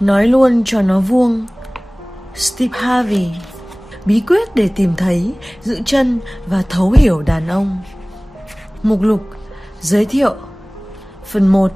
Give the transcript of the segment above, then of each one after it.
Nói luôn cho nó vuông Steve Harvey Bí quyết để tìm thấy, giữ chân và thấu hiểu đàn ông Mục lục Giới thiệu Phần 1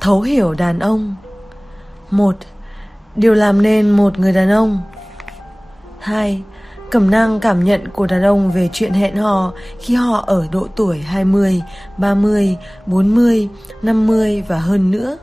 Thấu hiểu đàn ông 1. Điều làm nên một người đàn ông 2. Cẩm năng cảm nhận của đàn ông về chuyện hẹn hò khi họ ở độ tuổi 20, 30, 40, 50 và hơn nữa.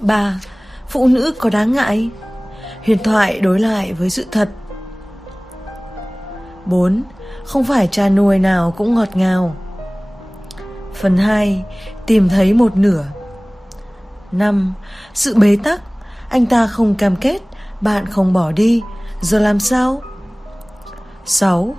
3. Phụ nữ có đáng ngại? Huyền thoại đối lại với sự thật. 4. Không phải cha nuôi nào cũng ngọt ngào. Phần 2. Tìm thấy một nửa. 5. Sự bế tắc, anh ta không cam kết, bạn không bỏ đi, giờ làm sao? 6.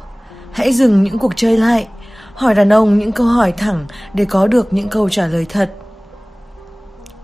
Hãy dừng những cuộc chơi lại, hỏi đàn ông những câu hỏi thẳng để có được những câu trả lời thật.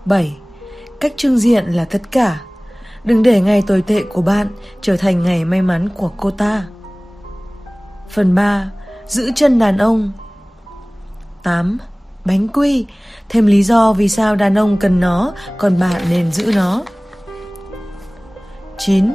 7. Cách trưng diện là tất cả. Đừng để ngày tồi tệ của bạn trở thành ngày may mắn của cô ta. Phần 3. Giữ chân đàn ông 8. Bánh quy Thêm lý do vì sao đàn ông cần nó, Còn bạn nên giữ nó 9.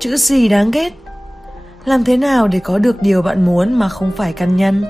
Chữ gì đáng ghét Làm thế nào để có được điều bạn muốn mà không phải căn nhăn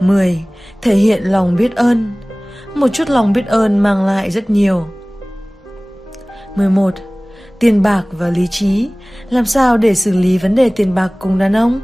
10. Thể hiện lòng biết ơn một chút lòng biết ơn mang lại rất nhiều. 11. Tiền bạc và lý trí. Làm sao để xử lý vấn đề tiền bạc cùng đàn ông?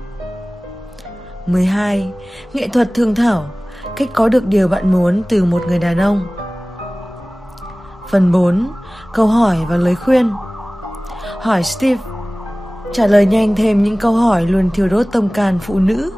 12. Nghệ thuật thương thảo. Cách có được điều bạn muốn từ một người đàn ông. Phần 4. Câu hỏi và lời khuyên. Hỏi Steve. Trả lời nhanh thêm những câu hỏi luôn thiêu đốt tâm can phụ nữ.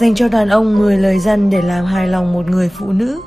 Dành cho đàn ông 10 lời dân để làm hài lòng một người phụ nữ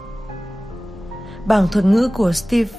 Bảng thuật ngữ của Steve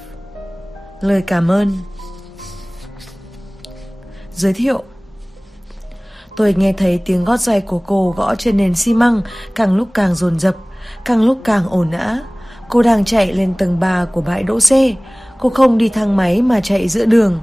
Lời cảm ơn Giới thiệu Tôi nghe thấy tiếng gót giày của cô gõ trên nền xi măng càng lúc càng dồn dập, càng lúc càng ồn ã. Cô đang chạy lên tầng 3 của bãi đỗ xe. Cô không đi thang máy mà chạy giữa đường.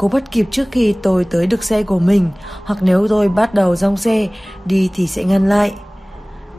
Cô bắt kịp trước khi tôi tới được xe của mình, hoặc nếu tôi bắt đầu rong xe, đi thì sẽ ngăn lại.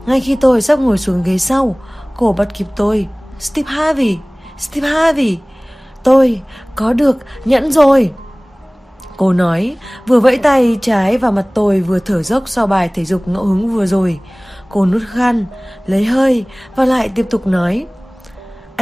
Ngay khi tôi sắp ngồi xuống ghế sau, cô bắt kịp tôi. Steve Harvey, Steve Harvey. Tôi có được nhẫn rồi. Cô nói, vừa vẫy tay trái vào mặt tôi vừa thở dốc sau bài thể dục ngẫu hứng vừa rồi. Cô nút khăn, lấy hơi và lại tiếp tục nói.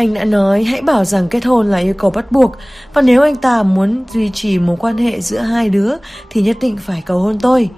Anh đã nói hãy bảo rằng kết hôn là yêu cầu bắt buộc và nếu anh ta muốn duy trì mối quan hệ giữa hai đứa thì nhất định phải cầu hôn tôi.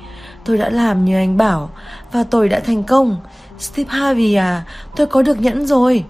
Tôi đã làm như anh bảo và tôi đã thành công. Steve Harvey à, tôi có được nhẫn rồi.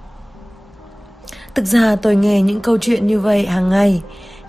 Thực ra tôi nghe những câu chuyện như vậy hàng ngày.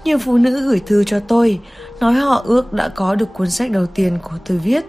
Nhiều phụ nữ gửi thư cho tôi, nói họ ước đã có được cuốn sách đầu tiên của tôi viết.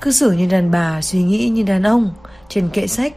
Cứ xử như đàn bà, suy nghĩ như đàn ông, trên kệ sách.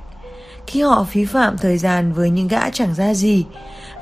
Khi họ phí phạm thời gian với những gã chẳng ra gì,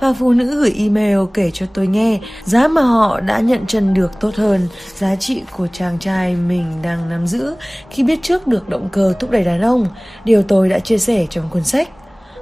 và phụ nữ gửi email kể cho tôi nghe giá mà họ đã nhận chân được tốt hơn giá trị của chàng trai mình đang nắm giữ khi biết trước được động cơ thúc đẩy đàn ông, điều tôi đã chia sẻ trong cuốn sách.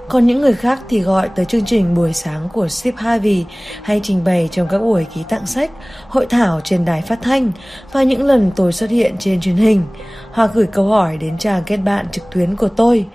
Còn những người khác thì gọi tới chương trình buổi sáng của Steve Harvey hay trình bày trong các buổi ký tặng sách, hội thảo trên đài phát thanh và những lần tôi xuất hiện trên truyền hình hoặc gửi câu hỏi đến trang kết bạn trực tuyến của tôi.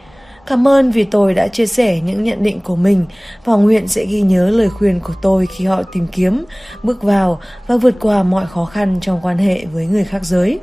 Cảm ơn vì tôi đã chia sẻ những nhận định của mình và nguyện sẽ ghi nhớ lời khuyên của tôi khi họ tìm kiếm, bước vào và vượt qua mọi khó khăn trong quan hệ với người khác giới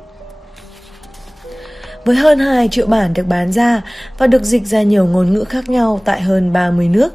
với hơn 2 triệu bản được bán ra và được dịch ra nhiều ngôn ngữ khác nhau tại hơn 30 nước.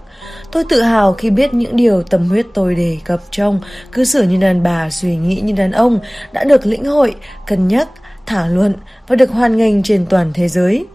Tôi tự hào khi biết những điều tâm huyết tôi đề cập trong cư xử như đàn bà, suy nghĩ như đàn ông đã được lĩnh hội, cân nhắc, thảo luận và được hoan nghênh trên toàn thế giới.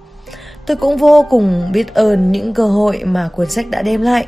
Tôi cũng vô cùng biết ơn những cơ hội mà cuốn sách đã đem lại.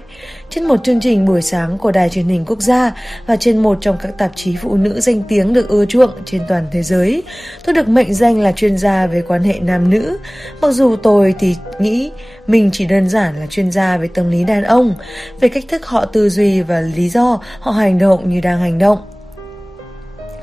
Trên một chương trình buổi sáng của Đài truyền hình quốc gia và trên một trong các tạp chí phụ nữ danh tiếng được ưa chuộng trên toàn thế giới, tôi được mệnh danh là chuyên gia về quan hệ nam nữ. Mặc dù tôi thì nghĩ mình chỉ đơn giản là chuyên gia về tâm lý đàn ông, về cách thức họ tư duy và lý do họ hành động như đang hành động.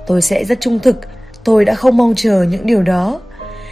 Tôi sẽ rất trung thực, tôi đã không mong chờ những điều đó.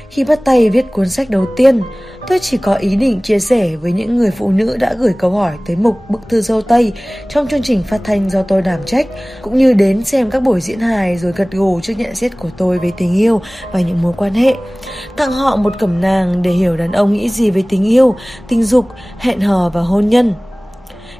Khi bắt tay viết cuốn sách đầu tiên, tôi chỉ có ý định chia sẻ với những người phụ nữ đã gửi câu hỏi tới mục Bức thư dâu Tây trong chương trình phát thanh do tôi đảm trách, cũng như đến xem các buổi diễn hài rồi gật gù trước nhận xét của tôi về tình yêu và những mối quan hệ. Tặng họ một cẩm nàng để hiểu đàn ông nghĩ gì về tình yêu, tình dục, hẹn hò và hôn nhân.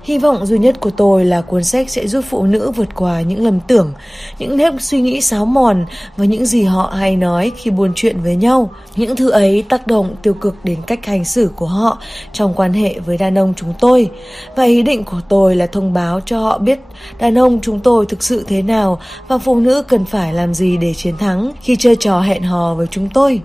Hy vọng duy nhất của tôi là cuốn sách sẽ giúp phụ nữ vượt qua những lầm tưởng, những nếp suy nghĩ xáo mòn và những gì họ hay nói khi buôn chuyện với nhau. Những thứ ấy tác động tiêu cực đến cách hành xử của họ trong quan hệ với đàn ông chúng tôi. Và ý định của tôi là thông báo cho họ biết đàn ông chúng tôi thực sự thế nào và phụ nữ cần phải làm gì để chiến thắng khi chơi trò hẹn hò với chúng tôi.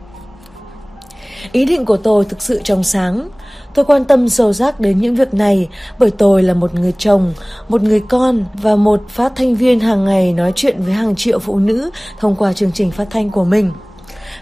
Ý định của tôi thực sự trong sáng. Tôi quan tâm sâu sắc đến những việc này bởi tôi là một người chồng, một người con và một phát thanh viên hàng ngày nói chuyện với hàng triệu phụ nữ thông qua chương trình phát thanh của mình.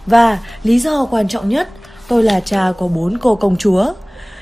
Và lý do quan trọng nhất, tôi là cha của bốn cô công chúa.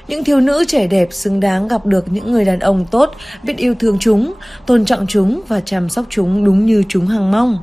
Những thiếu nữ trẻ đẹp xứng đáng gặp được những người đàn ông tốt, biết yêu thương chúng, tôn trọng chúng và chăm sóc chúng đúng như chúng hằng mong.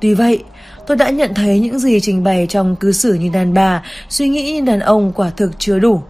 Tuy vậy, tôi đã nhận thấy những gì trình bày trong cư xử như đàn bà, suy nghĩ như đàn ông quả thực chưa đủ.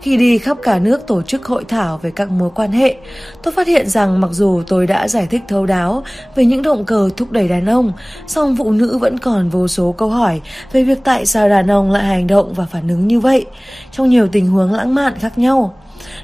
Khi đi khắp cả nước tổ chức hội thảo về các mối quan hệ, tôi phát hiện rằng mặc dù tôi đã giải thích thấu đáo về những động cơ thúc đẩy đàn ông, song phụ nữ vẫn còn vô số câu hỏi về việc tại sao đàn ông lại hành động và phản ứng như vậy trong nhiều tình huống lãng mạn khác nhau.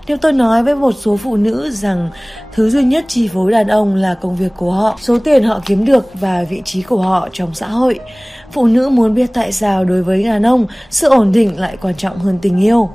Nếu tôi nói với một số phụ nữ rằng thứ duy nhất chi phối đàn ông là công việc của họ, số tiền họ kiếm được và vị trí của họ trong xã hội, phụ nữ muốn biết tại sao đối với đàn ông sự ổn định lại quan trọng hơn tình yêu.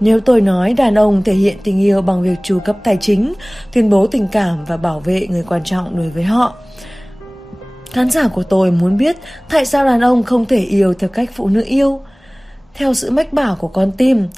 Nếu tôi nói đàn ông thể hiện tình yêu bằng việc chu cấp tài chính, tuyên bố tình cảm và bảo vệ người quan trọng đối với họ, Khán giả của tôi muốn biết tại sao đàn ông không thể yêu theo cách phụ nữ yêu. Theo sự mách bảo của con tim,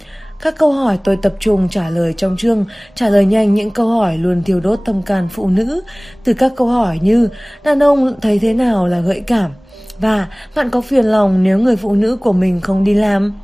các câu hỏi tôi tập trung trả lời trong chương, trả lời nhanh những câu hỏi luôn thiêu đốt tâm can phụ nữ, từ các câu hỏi như đàn ông thấy thế nào là gợi cảm, và bạn có phiền lòng nếu người phụ nữ của mình không đi làm?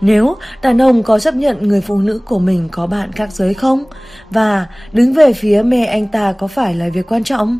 Nếu đàn ông có chấp nhận người phụ nữ của mình có bạn khác giới không? Và đứng về phía mẹ anh ta có phải là việc quan trọng?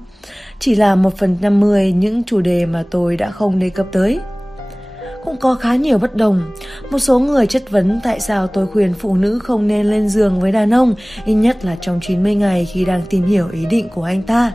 Chỉ là một phần 50 những chủ đề mà tôi đã không đề cập tới cũng có khá nhiều bất đồng. Một số người chất vấn tại sao tôi khuyên phụ nữ không nên lên giường với đàn ông, ít nhất là trong 90 ngày khi đang tìm hiểu ý định của anh ta.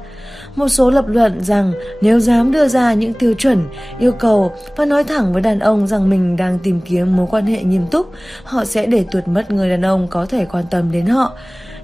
Một số lập luận rằng nếu dám đưa ra những tiêu chuẩn, yêu cầu và nói thẳng với đàn ông rằng mình đang tìm kiếm mối quan hệ nghiêm túc, họ sẽ để tuột mất người đàn ông có thể quan tâm đến họ.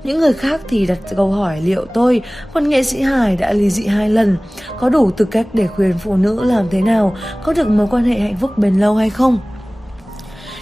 Những người khác thì đặt câu hỏi liệu tôi, một nghệ sĩ hài đã ly dị hai lần, có đủ tư cách để khuyên phụ nữ làm thế nào có được mối quan hệ hạnh phúc bền lâu hay không?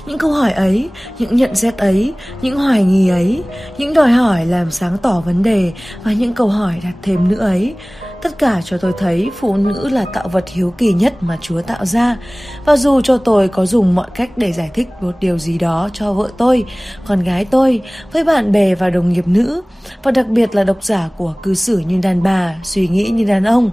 Những câu hỏi ấy, những nhận xét ấy, những hoài nghi ấy, những đòi hỏi làm sáng tỏ vấn đề và những câu hỏi đặt thêm nữa ấy Tất cả cho tôi thấy phụ nữ là tạo vật hiếu kỳ nhất mà Chúa tạo ra. Và dù cho tôi có dùng mọi cách để giải thích một điều gì đó cho vợ tôi, con gái tôi, với bạn bè và đồng nghiệp nữ, và đặc biệt là độc giả của cư xử như đàn bà, suy nghĩ như đàn ông,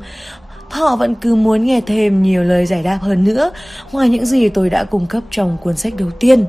họ vẫn cứ muốn nghe thêm nhiều lời giải đáp hơn nữa ngoài những gì tôi đã cung cấp trong cuốn sách đầu tiên.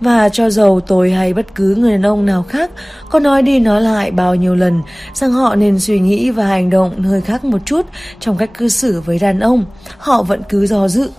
Và cho dầu tôi hay bất cứ người đàn ông nào khác có nói đi nói lại bao nhiêu lần rằng họ nên suy nghĩ và hành động hơi khác một chút trong cách cư xử với đàn ông, họ vẫn cứ do dự.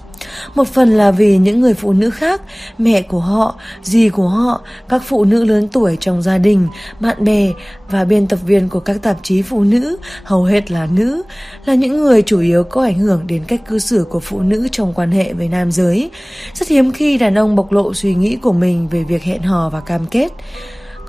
Một phần là vì những người phụ nữ khác, mẹ của họ, dì của họ, các phụ nữ lớn tuổi trong gia đình, bạn bè và biên tập viên của các tạp chí phụ nữ, hầu hết là nữ, là những người chủ yếu có ảnh hưởng đến cách cư xử của phụ nữ trong quan hệ với nam giới. Rất hiếm khi đàn ông bộc lộ suy nghĩ của mình về việc hẹn hò và cam kết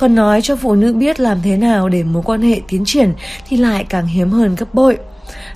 còn nói cho phụ nữ biết làm thế nào để mối quan hệ tiến triển thì lại càng hiếm hơn gấp bội.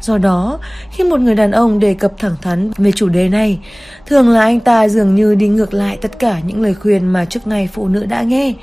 Do đó, khi một người đàn ông đề cập thẳng thắn về chủ đề này, thường là anh ta dường như đi ngược lại tất cả những lời khuyên mà trước nay phụ nữ đã nghe.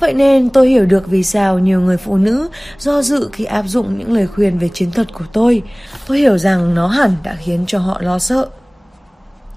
Vậy nên tôi hiểu được vì sao nhiều người phụ nữ do dự khi áp dụng những lời khuyên về chiến thuật của tôi. Tôi hiểu rằng nó hẳn đã khiến cho họ lo sợ.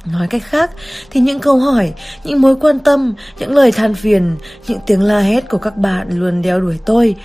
Nói cách khác thì những câu hỏi, những mối quan tâm, những lời than phiền, những tiếng la hét của các bạn luôn đeo đuổi tôi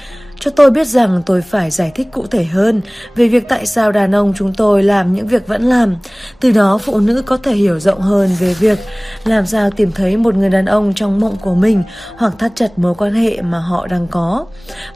cho tôi biết rằng tôi phải giải thích cụ thể hơn về việc tại sao đàn ông chúng tôi làm những việc vẫn làm. Từ đó phụ nữ có thể hiểu rộng hơn về việc làm sao tìm thấy một người đàn ông trong mộng của mình hoặc thắt chặt mối quan hệ mà họ đang có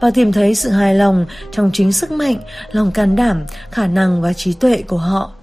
và tìm thấy sự hài lòng trong chính sức mạnh, lòng can đảm, khả năng và trí tuệ của họ.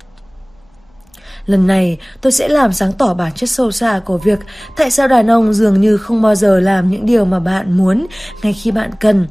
Lần này, tôi sẽ làm sáng tỏ bản chất sâu xa của việc tại sao đàn ông dường như không bao giờ làm những điều mà bạn muốn ngay khi bạn cần.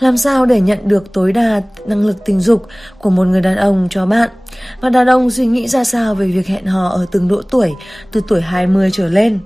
Làm sao để nhận được tối đa năng lực tình dục của một người đàn ông cho bạn. Và đàn ông suy nghĩ ra sao về việc hẹn hò ở từng độ tuổi, từ tuổi 20 trở lên.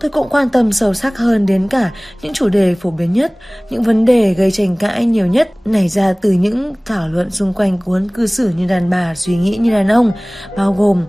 Tôi cũng quan tâm sâu sắc hơn đến cả những chủ đề phổ biến nhất, những vấn đề gây tranh cãi nhiều nhất nảy ra từ những thảo luận xung quanh cuốn cư xử như đàn bà, suy nghĩ như đàn ông, bao gồm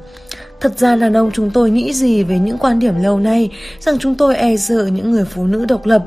Thật ra đàn ông chúng tôi nghĩ gì về những quan điểm lâu nay rằng chúng tôi e sợ những người phụ nữ độc lập,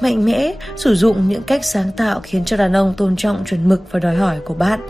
mạnh mẽ, sử dụng những cách sáng tạo khiến cho đàn ông tôn trọng chuẩn mực và đòi hỏi của bạn.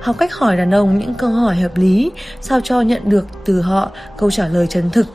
Học cách hỏi đàn ông những câu hỏi hợp lý, sao cho nhận được từ họ câu trả lời chân thực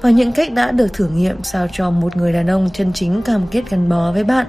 và những cách đã được thử nghiệm sao cho một người đàn ông chân chính cam kết gắn bó với bạn.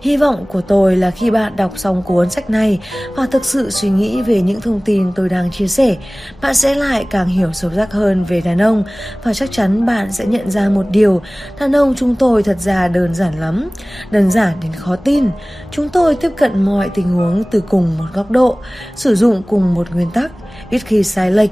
Hy vọng của tôi là khi bạn đọc xong cuốn sách này và thực sự suy nghĩ về những thông tin tôi đang chia sẻ, bạn sẽ lại càng hiểu sâu sắc hơn về đàn ông và chắc chắn bạn sẽ nhận ra một điều, đàn ông chúng tôi thật ra đơn giản lắm, đơn giản đến khó tin. Chúng tôi tiếp cận mọi tình huống từ cùng một góc độ, sử dụng cùng một nguyên tắc, ít khi sai lệch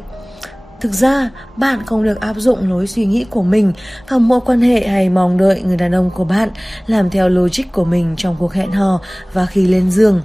Thực ra, bạn không được áp dụng lối suy nghĩ của mình vào mối quan hệ hay mong đợi người đàn ông của bạn làm theo logic của mình trong cuộc hẹn hò và khi lên giường.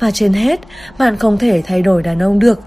Và trên hết, bạn không thể thay đổi đàn ông được.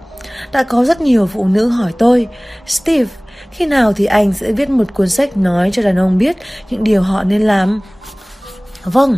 Đã có rất nhiều phụ nữ hỏi tôi, Steve, khi nào thì anh sẽ viết một cuốn sách nói cho đàn ông biết những điều họ nên làm? Vâng,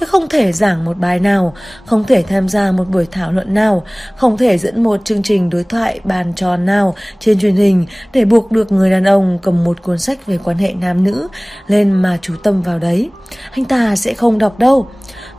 tôi không thể giảng một bài nào, không thể tham gia một buổi thảo luận nào, không thể dẫn một chương trình đối thoại bàn tròn nào trên truyền hình để buộc được người đàn ông cầm một cuốn sách về quan hệ nam nữ lên mà chú tâm vào đấy. Anh ta sẽ không đọc đâu.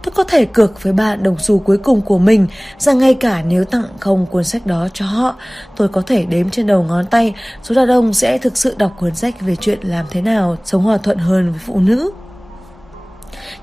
Tôi có thể cược với bạn đồng xu cuối cùng của mình rằng ngay cả nếu tặng không cuốn sách đó cho họ, tôi có thể đếm trên đầu ngón tay số đàn ông sẽ thực sự đọc cuốn sách về chuyện làm thế nào sống hòa thuận hơn với phụ nữ.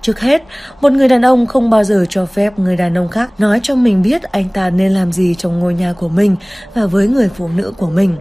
Trước hết, một người đàn ông không bao giờ cho phép người đàn ông khác nói cho mình biết anh ta nên làm gì trong ngôi nhà của mình và với người phụ nữ của mình.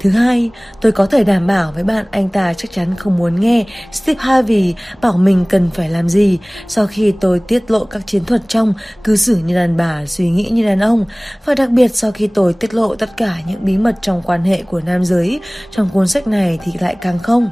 Thứ hai, tôi có thể đảm bảo với bạn anh ta chắc chắn không muốn nghe Steve Harvey bảo mình cần phải làm gì sau khi tôi tiết lộ các chiến thuật trong cư xử như đàn bà, suy nghĩ như đàn ông và đặc biệt sau khi tôi tiết lộ tất cả những bí mật trong quan hệ của nam giới trong cuốn sách này thì lại càng không.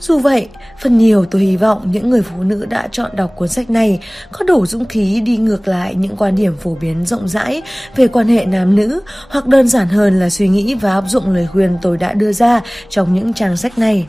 Dù vậy, phần nhiều tôi hy vọng những người phụ nữ đã chọn đọc cuốn sách này có đủ dũng khí đi ngược lại những quan điểm phổ biến rộng rãi về quan hệ nam nữ hoặc đơn giản hơn là suy nghĩ và áp dụng lời khuyên tôi đã đưa ra trong những trang sách này.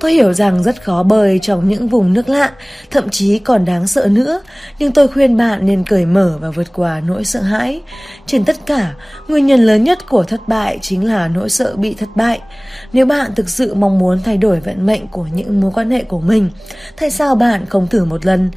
Tôi hiểu rằng rất khó bơi trong những vùng nước lạ, thậm chí còn đáng sợ nữa, nhưng tôi khuyên bạn nên cởi mở và vượt qua nỗi sợ hãi. Trên tất cả, nguyên nhân lớn nhất của thất bại chính là nỗi sợ bị thất bại. Nếu bạn thực sự mong muốn thay đổi vận mệnh của những mối quan hệ của mình, tại sao bạn không thử một lần?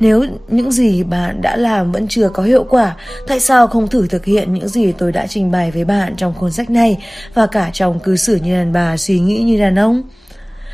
Nếu những gì bạn đã làm vẫn chưa có hiệu quả, tại sao không thử thực hiện những gì tôi đã trình bày với bạn trong cuốn sách này và cả trong cư xử như đàn bà suy nghĩ như đàn ông?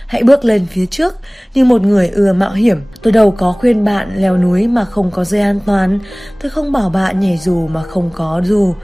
Hãy bước lên phía trước như một người ưa mạo hiểm. Tôi đâu có khuyên bạn leo núi mà không có dây an toàn. Tôi không bảo bạn nhảy dù mà không có dù.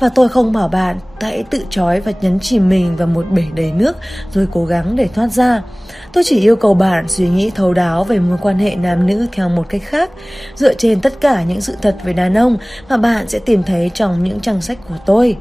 Và tôi không bảo bạn hãy tự trói và nhấn chìm mình vào một bể đầy nước rồi cố gắng để thoát ra. Tôi chỉ yêu cầu bạn suy nghĩ thấu đáo về mối quan hệ nam nữ theo một cách khác, dựa trên tất cả những sự thật về đàn ông mà bạn sẽ tìm thấy trong những trang sách của tôi.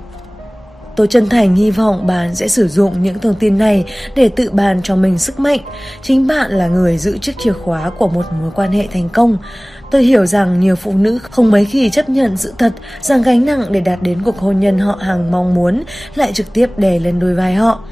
Tôi chân thành hy vọng bạn sẽ sử dụng những thông tin này để tự bàn cho mình sức mạnh. Chính bạn là người giữ chiếc chìa khóa của một mối quan hệ thành công. Tôi hiểu rằng nhiều phụ nữ không mấy khi chấp nhận sự thật rằng gánh nặng để đạt đến cuộc hôn nhân họ hàng mong muốn lại trực tiếp đè lên đôi vai họ.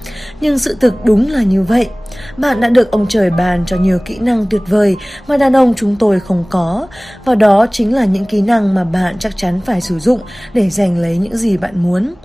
Nhưng sự thực đúng là như vậy. Bạn đã được ông trời bàn cho nhiều kỹ năng tuyệt vời mà đàn ông chúng tôi không có. Và đó chính là những kỹ năng mà bạn chắc chắn phải sử dụng để giành lấy những gì bạn muốn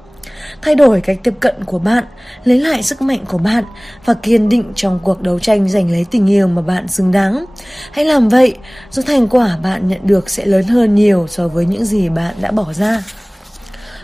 thay đổi cách tiếp cận của bạn, lấy lại sức mạnh của bạn và kiên định trong cuộc đấu tranh giành lấy tình yêu mà bạn xứng đáng. Hãy làm vậy, dù thành quả bạn nhận được sẽ lớn hơn nhiều so với những gì bạn đã bỏ ra.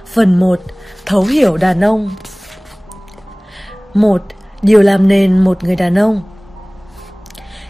Phần 1. Thấu hiểu đàn ông 1. Điều làm nên một người đàn ông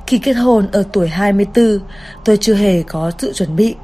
Khi kết hôn ở tuổi 24, tôi chưa hề có sự chuẩn bị.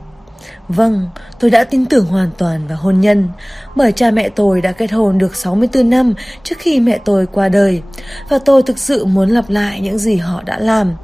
Vâng, tôi đã tin tưởng hoàn toàn vào hôn nhân, bởi cha mẹ tôi đã kết hôn được 64 năm trước khi mẹ tôi qua đời, và tôi thực sự muốn lặp lại những gì họ đã làm.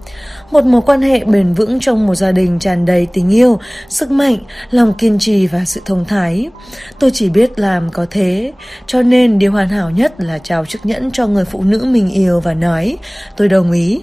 Một mối quan hệ bền vững trong một gia đình tràn đầy tình yêu, sức mạnh, lòng kiên trì và sự thông thái. Tôi chỉ biết làm có thế, cho nên điều hoàn hảo nhất là trao chiếc nhẫn cho người phụ nữ mình yêu và nói, tôi đồng ý.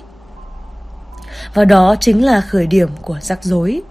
Và đó chính là khởi điểm của rắc rối.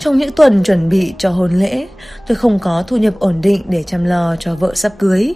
Trong những tuần chuẩn bị cho hôn lễ, tôi không có thu nhập ổn định để chăm lo cho vợ sắp cưới.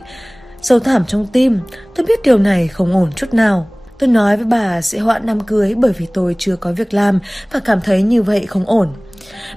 Sâu thẳm trong tim, tôi biết điều này không ổn chút nào. Tôi nói với bà sẽ hoãn đám cưới bởi vì tôi chưa có việc làm và cảm thấy như vậy không ổn.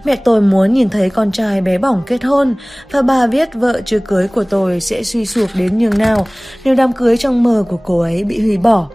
Mẹ tôi muốn nhìn thấy con trai bé bỏng kết hôn và bà biết vợ chưa cưới của tôi sẽ suy sụp đến nhường nào nếu đám cưới trong mơ của cô ấy bị hủy bỏ.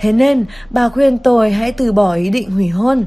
Thế nên bà khuyên tôi hãy từ bỏ ý định hủy hôn.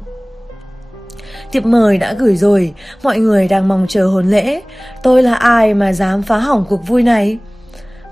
Thiệp mời đã gửi rồi, mọi người đang mong chờ hôn lễ. Tôi là ai mà dám phá hỏng cuộc vui này?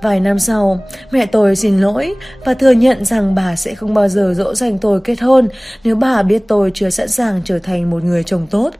Vài năm sau, mẹ tôi xin lỗi và thừa nhận rằng bà sẽ không bao giờ dỗ dành tôi kết hôn nếu bà biết tôi chưa sẵn sàng trở thành một người chồng tốt.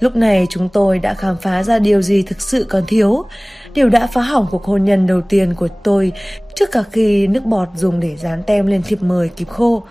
Lúc này chúng tôi đã khám phá ra điều gì thực sự còn thiếu. Điều đã phá hỏng cuộc hôn nhân đầu tiên của tôi trước cả khi nước bọt dùng để dán tem lên thiệp mời kịp khô.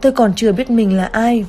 Tôi còn chưa biết mình là ai.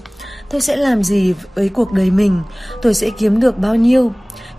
Tôi sẽ làm gì với cuộc đời mình? Tôi sẽ kiếm được bao nhiêu?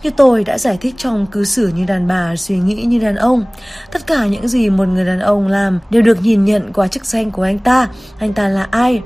Như tôi đã giải thích trong cư xử như đàn bà, suy nghĩ như đàn ông. Tất cả những gì một người đàn ông làm đều được nhìn nhận qua chức danh của anh ta. Anh ta là ai?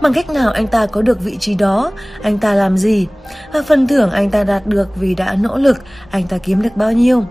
Bằng cách nào anh ta có được vị trí đó, anh ta làm gì, và phần thưởng anh ta đạt được vì đã nỗ lực, anh ta kiếm được bao nhiêu.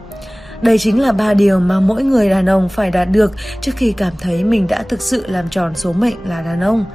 Đây chính là ba điều mà mỗi người đàn ông phải đạt được trước khi cảm thấy mình đã thực sự làm tròn số mệnh là đàn ông.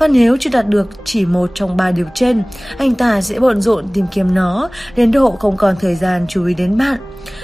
Và nếu chưa đạt được chỉ một trong ba điều trên, anh ta sẽ bận rộn tìm kiếm nó đến độ không còn thời gian chú ý đến bạn.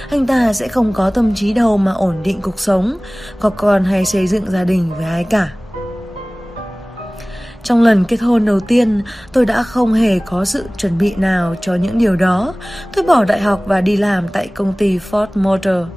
Anh ta sẽ không có tâm trí đâu mà ổn định cuộc sống, có con hay xây dựng gia đình với ai cả. Trong lần kết hôn đầu tiên, tôi đã không hề có sự chuẩn bị nào cho những điều đó. Tôi bỏ đại học và đi làm tại công ty Ford Motor.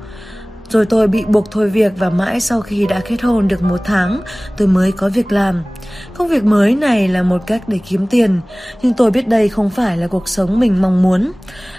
Rồi tôi bị buộc thôi việc và mãi sau khi đã kết hôn được một tháng, tôi mới có việc làm. Công việc mới này là một cách để kiếm tiền, nhưng tôi biết đây không phải là cuộc sống mình mong muốn.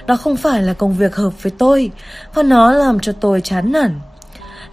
Đó không phải là công việc hợp với tôi, và nó làm cho tôi chán nản.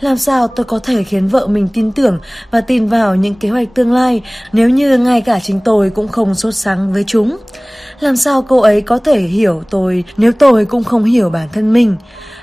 Làm sao tôi có thể khiến vợ mình tin tưởng và tin vào những kế hoạch tương lai nếu như ngay cả chính tôi cũng không sốt sắng với chúng? Làm sao cô ấy có thể hiểu tôi nếu tôi cũng không hiểu bản thân mình?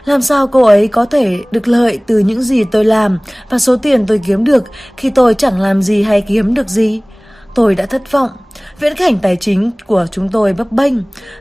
Làm sao cô ấy có thể được lợi từ những gì tôi làm và số tiền tôi kiếm được khi tôi chẳng làm gì hay kiếm được gì? Tôi đã thất vọng. Viễn cảnh tài chính của chúng tôi bấp bênh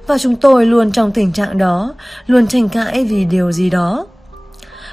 và chúng tôi luôn trong tình trạng đó, luôn tranh cãi vì điều gì đó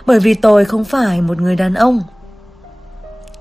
bởi vì tôi không phải một người đàn ông.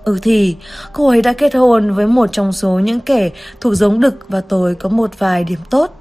Ừ thì, cô ấy đã kết hôn với một trong số những kẻ thuộc giống đực và tôi có một vài điểm tốt.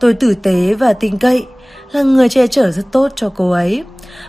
Tôi tử tế và tin cậy, là người che chở rất tốt cho cô ấy.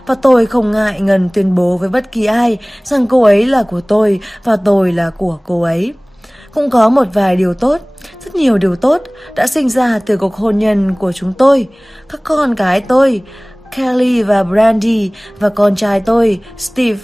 Và tôi không ngại ngần tuyên bố với bất kỳ ai rằng cô ấy là của tôi và tôi là của cô ấy. Cũng có một vài điều tốt, rất nhiều điều tốt đã sinh ra từ cuộc hôn nhân của chúng tôi. Các con cái tôi, Kelly và Brandy và con trai tôi, Steve.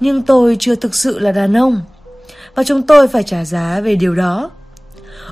Nhưng tôi chưa thực sự là đàn ông. Và chúng tôi phải trả giá về điều đó.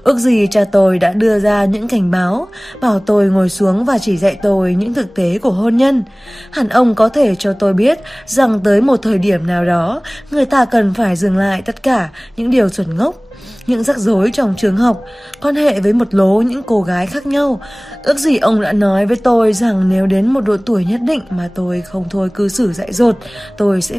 Ước gì cha tôi đã đưa ra những cảnh báo, bảo tôi ngồi xuống và chỉ dạy tôi những thực tế của hôn nhân. Hẳn ông có thể cho tôi biết rằng tới một thời điểm nào đó, người ta cần phải dừng lại tất cả những điều chuẩn ngốc những rắc rối trong trường học, quan hệ với một lố những cô gái khác nhau. Ước gì ông đã nói với tôi rằng nếu đến một độ tuổi nhất định mà tôi không thôi cư xử dại dột, tôi sẽ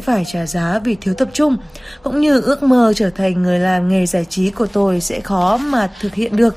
phải trả giá vì thiếu tập trung. Cũng như ước mơ trở thành người làm nghề giải trí của tôi sẽ khó mà thực hiện được.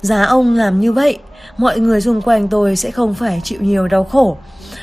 Giá ông làm như vậy, mọi người xung quanh tôi sẽ không phải chịu nhiều đau khổ.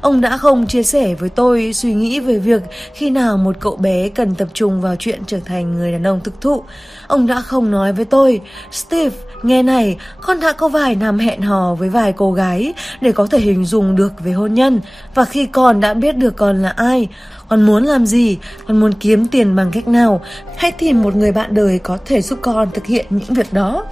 Ông đã không chia sẻ với tôi suy nghĩ về việc khi nào một cậu bé cần tập trung vào chuyện trở thành người đàn ông thực thụ. Ông đã không nói với tôi, Steve, nghe này, con đã có vài năm hẹn hò với vài cô gái để có thể hình dung được về hôn nhân. Và khi con đã biết được con là ai, con muốn làm gì, con muốn kiếm tiền bằng cách nào, hãy tìm một người bạn đời có thể giúp con thực hiện những việc đó.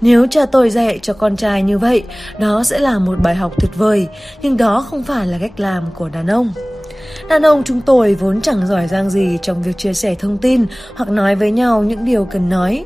Nếu cha tôi dạy cho con trai như vậy, đó sẽ là một bài học tuyệt vời, nhưng đó không phải là cách làm của đàn ông. Đàn ông chúng tôi vốn chẳng giỏi giang gì trong việc chia sẻ thông tin hoặc nói với nhau những điều cần nói.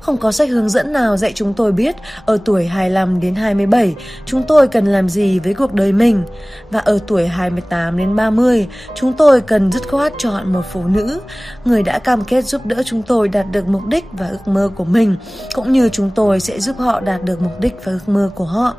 Không có sách hướng dẫn nào dạy chúng tôi biết ở tuổi 25 đến 27 chúng tôi cần làm gì với cuộc đời mình. Và ở tuổi 28 đến 30 chúng tôi cần dứt khoát chọn một phụ nữ, người đã cam kết giúp đỡ chúng tôi đạt được mục đích và ước mơ của mình, cũng như chúng tôi sẽ giúp họ đạt được mục đích và ước mơ của họ.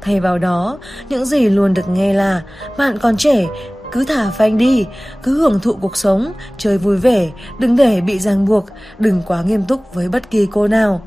Thay vào đó, những gì luôn được nghe là bạn còn trẻ, cứ thả phanh đi, cứ hưởng thụ cuộc sống, chơi vui vẻ, đừng để bị ràng buộc, đừng quá nghiêm túc với bất kỳ cô nào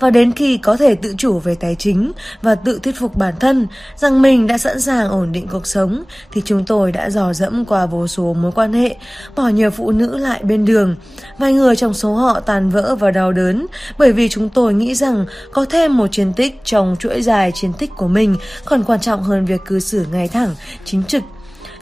và đến khi có thể tự chủ về tài chính và tự thuyết phục bản thân rằng mình đã sẵn sàng ổn định cuộc sống thì chúng tôi đã dò dẫm qua vô số mối quan hệ, bỏ nhiều phụ nữ lại bên đường. Vài người trong số họ tàn vỡ và đau đớn bởi vì chúng tôi nghĩ rằng có thêm một chiến tích trong chuỗi dài chiến tích của mình còn quan trọng hơn việc cư xử ngay thẳng, chính trực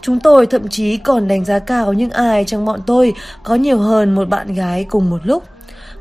Chúng tôi thậm chí còn đánh giá cao những ai trong bọn tôi có nhiều hơn một bạn gái cùng một lúc.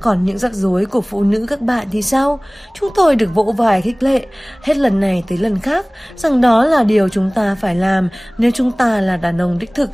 Còn những rắc rối của phụ nữ các bạn thì sao? Chúng tôi được vỗ vài khích lệ, hết lần này tới lần khác, rằng đó là điều chúng ta phải làm nếu chúng ta là đàn ông đích thực.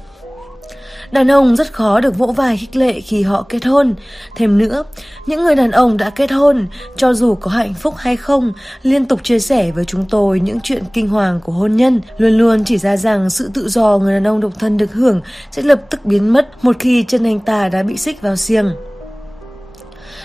Đàn ông rất khó được vỗ vai khích lệ khi họ kết hôn. Thêm nữa, những người đàn ông đã kết hôn, cho dù có hạnh phúc hay không, liên tục chia sẻ với chúng tôi những chuyện kinh hoàng của hôn nhân, luôn luôn chỉ ra rằng sự tự do người đàn ông độc thân được hưởng sẽ lập tức biến mất một khi chân anh ta đã bị xích vào xiềng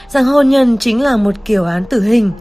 rằng hôn nhân chính là một kiểu án tử hình.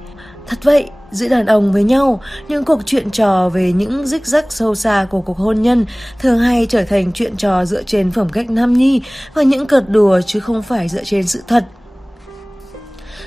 Thật vậy, giữa đàn ông với nhau, những cuộc chuyện trò về những rích rắc sâu xa của cuộc hôn nhân thường hay trở thành chuyện trò dựa trên phẩm cách nam nhi và những cợt đùa chứ không phải dựa trên sự thật.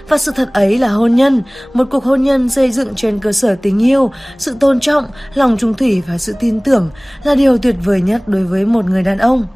Và sự thật ấy là hôn nhân, một cuộc hôn nhân xây dựng trên cơ sở tình yêu, sự tôn trọng, lòng trung thủy và sự tin tưởng là điều tuyệt vời nhất đối với một người đàn ông.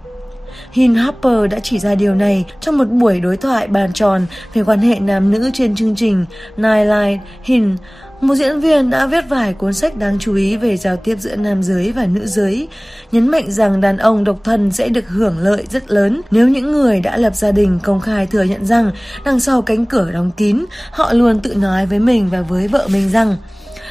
Hin Harper đã chỉ ra điều này trong một buổi đối thoại bàn tròn về quan hệ nam nữ trên chương trình Nightline Hin một diễn viên đã viết vài cuốn sách đáng chú ý về giao tiếp giữa nam giới và nữ giới, nhấn mạnh rằng đàn ông độc thân sẽ được hưởng lợi rất lớn nếu những người đã lập gia đình công khai thừa nhận rằng đằng sau cánh cửa đóng kín, họ luôn tự nói với mình và với vợ mình rằng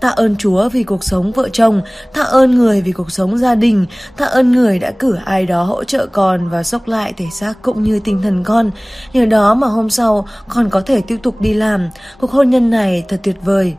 Tạ ơn Chúa vì cuộc sống vợ chồng, tạ ơn người vì cuộc sống gia đình, tạ ơn người đã cử ai đó hỗ trợ con và sốc lại thể xác cũng như tinh thần con. Nhờ đó mà hôm sau con có thể tiếp tục đi làm. Cuộc hôn nhân này thật tuyệt vời.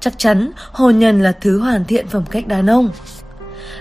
Chắc chắn hôn nhân là thứ hoàn thiện phẩm cách đàn ông.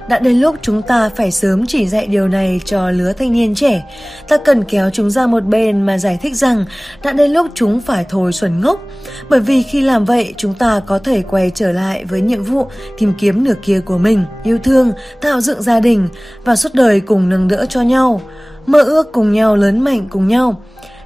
Đã đến lúc chúng ta phải sớm chỉ dạy điều này cho lứa thanh niên trẻ. Ta cần kéo chúng ra một bên mà giải thích rằng đã đến lúc chúng phải thôi xuẩn ngốc. Bởi vì khi làm vậy chúng ta có thể quay trở lại với nhiệm vụ tìm kiếm nửa kia của mình, yêu thương, tạo dựng gia đình và suốt đời cùng nâng đỡ cho nhau. Mơ ước cùng nhau lớn mạnh cùng nhau.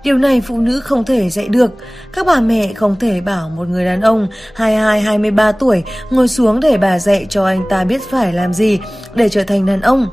Điều này phụ nữ không thể dạy được. Các bà mẹ không thể bảo một người đàn ông 22-23 tuổi ngồi xuống để bà dạy cho anh ta biết phải làm gì để trở thành đàn ông.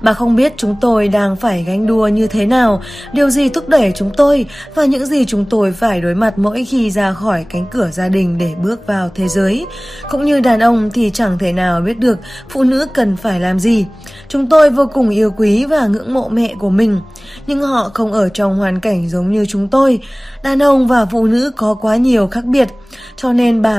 Bà không biết chúng tôi đang phải gánh đua như thế nào, điều gì thúc đẩy chúng tôi và những gì chúng tôi phải đối mặt mỗi khi ra khỏi cánh cửa gia đình để bước vào thế giới. Cũng như đàn ông thì chẳng thể nào biết được phụ nữ cần phải làm gì. Chúng tôi vô cùng yêu quý và ngưỡng mộ mẹ của mình, nhưng họ không ở trong hoàn cảnh giống như chúng tôi. Đàn ông và phụ nữ có quá nhiều khác biệt, cho nên bà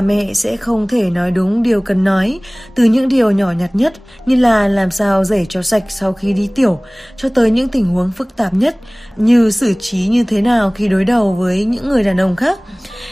mẹ sẽ không thể nói đúng điều cần nói, từ những điều nhỏ nhặt nhất như là làm sao rể cho sạch sau khi đi tiểu, cho tới những tình huống phức tạp nhất như xử trí như thế nào khi đối đầu với những người đàn ông khác.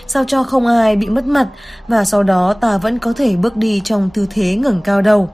Sao cho không ai bị mất mặt và sau đó ta vẫn có thể bước đi trong tư thế ngẩng cao đầu.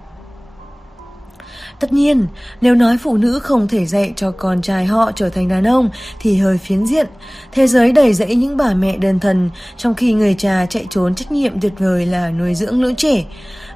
Tất nhiên, nếu nói phụ nữ không thể dạy cho con trai họ trở thành đàn ông thì hơi phiến diện. Thế giới đầy dẫy những bà mẹ đơn thần, trong khi người cha chạy trốn trách nhiệm tuyệt vời là nuôi dưỡng lũ trẻ.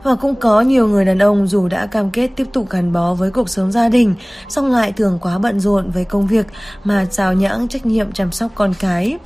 Và cũng có nhiều người đàn ông dù đã cam kết tiếp tục gắn bó với cuộc sống gia đình, song lại thường quá bận rộn với công việc mà rào nhãng trách nhiệm chăm sóc con cái.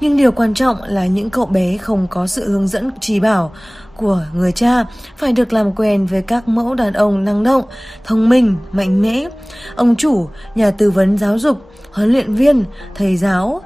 Nhưng điều quan trọng là những cậu bé không có sự hướng dẫn chỉ bảo của người cha phải được làm quen với các mẫu đàn ông năng động, thông minh, mạnh mẽ. Ông chủ, nhà tư vấn giáo dục, huấn luyện viên, thầy giáo,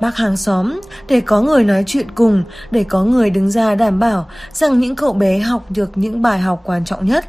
bác hàng xóm để có người nói chuyện cùng, để có người đứng ra đảm bảo rằng những cậu bé học được những bài học quan trọng nhất.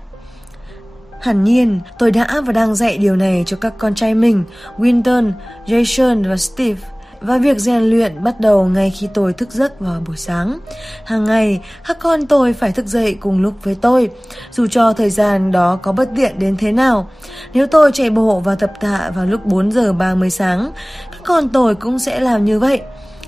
Hẳn nhiên, tôi đã và đang dạy điều này cho các con trai mình, Winton, Jason và Steve và việc rèn luyện bắt đầu ngay khi tôi thức giấc vào buổi sáng. Hàng ngày, các con tôi phải thức dậy cùng lúc với tôi, dù cho thời gian đó có bất tiện đến thế nào. Nếu tôi chạy bộ và tập tạ vào lúc 4 giờ 30 sáng, các con tôi cũng sẽ làm như vậy.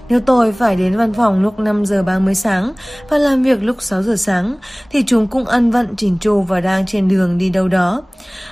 Nếu tôi phải đến văn phòng lúc 5 giờ 30 sáng và làm việc lúc 6 giờ sáng thì chúng cũng ăn vận chỉnh chu và đang trên đường đi đâu đó.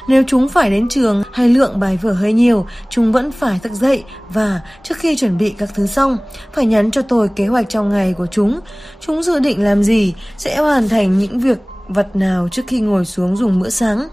Nếu chúng phải đến trường hay lượng bài vở hơi nhiều, chúng vẫn phải thức dậy và trước khi chuẩn bị các thứ xong, phải nhắn cho tôi kế hoạch trong ngày của chúng. Chúng dự định làm gì, sẽ hoàn thành những việc vật nào trước khi ngồi xuống dùng bữa sáng.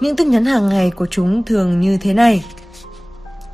Những tin nhắn hàng ngày của chúng thường như thế này.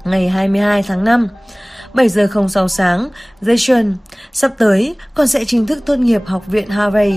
Ngày 22 tháng 5 7 giờ 06 sáng, Jason, sắp tới con sẽ chính thức tốt nghiệp học viện Harvard.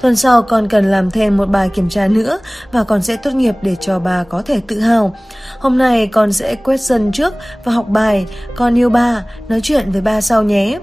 Tuần sau con cần làm thêm một bài kiểm tra nữa và con sẽ tốt nghiệp để cho bà có thể tự hào. Hôm nay con sẽ quét sân trước và học bài. Con yêu ba, nói chuyện với ba sau nhé.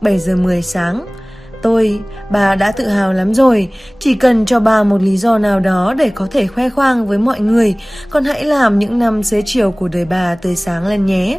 7 giờ 10 sáng. Tôi, bà đã tự hào lắm rồi, chỉ cần cho bà một lý do nào đó để có thể khoe khoang với mọi người, con hãy làm những năm xế chiều của đời bà tươi sáng lên nhé.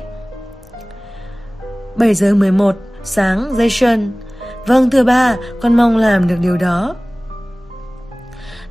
7 giờ 11 sáng Jason. Vâng thưa ba, con mong làm được điều đó.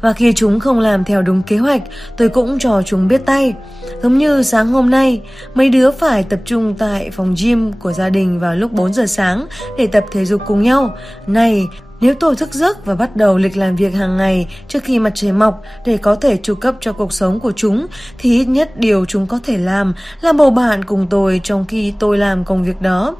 Và khi chúng không làm theo đúng kế hoạch, tôi cũng cho chúng biết tay. Giống như sáng hôm nay, mấy đứa phải tập trung tại phòng gym của gia đình vào lúc 4 giờ sáng để tập thể dục cùng nhau. Này, nếu tôi thức giấc và bắt đầu lịch làm việc hàng ngày trước khi mặt trời mọc để có thể tru cấp cho cuộc sống của chúng, thì ít nhất điều chúng có thể làm là bầu bạn cùng tôi trong khi tôi làm công việc đó.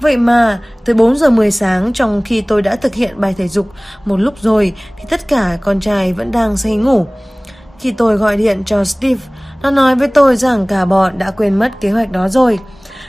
Vậy mà, tới 4 giờ 10 sáng trong khi tôi đã thực hiện bài thể dục một lúc rồi thì tất cả con trai vẫn đang say ngủ. Khi tôi gọi điện cho Steve, nó nói với tôi rằng cả bọn đã quên mất kế hoạch đó rồi.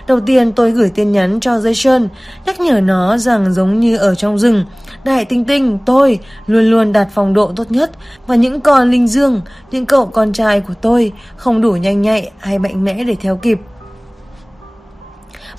Đầu tiên tôi gửi tin nhắn cho Jason, nhắc nhở nó rằng giống như ở trong rừng, Đại Tinh Tinh, tôi luôn luôn đạt phong độ tốt nhất và những con linh dương, những cậu con trai của tôi không đủ nhanh nhạy hay mạnh mẽ để theo kịp.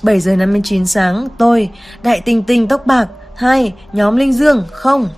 7 giờ 59 sáng, tôi, Đại Tinh Tinh tóc bạc, hai nhóm Linh Dương, không.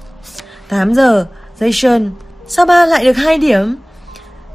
8 giờ, Jason, sao ba lại được hai điểm?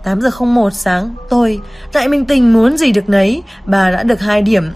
8 giờ 01 sáng, tôi, Đại Minh tình muốn gì được nấy, bà đã được 2 điểm.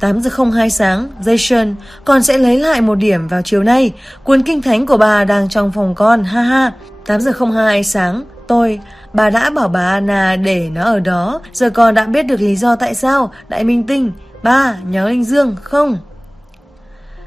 8 giờ 02 sáng, Jason, còn sẽ lấy lại một điểm vào chiều nay. Cuốn kinh thánh của bà đang trong phòng con, ha ha. 8 giờ 02 sáng, tôi, bà đã bảo bà Anna để nó ở đó. Giờ con đã biết được lý do tại sao, Đại Minh Tinh. Ba, nhớ Linh Dương, không?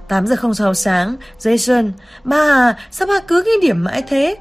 8 giờ 06 sáng, Jason, ba sao ba cứ ghi điểm mãi thế?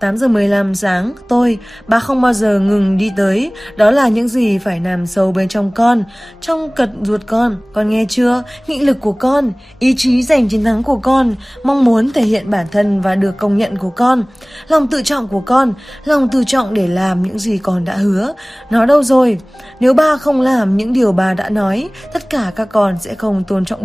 8 giờ 15 sáng, tôi, bà không bao giờ ngừng đi tới. Đó là những gì phải nằm sâu bên trong con, trong cật ruột con. Con nghe chưa? Nghị lực của con, ý chí giành chiến thắng của con, mong muốn thể hiện bản thân và được công nhận của con. Lòng tự trọng của con, lòng tự trọng để làm những gì con đã hứa. Nó đâu rồi? Nếu ba không làm những điều bà đã nói, tất cả các con sẽ không tôn trọng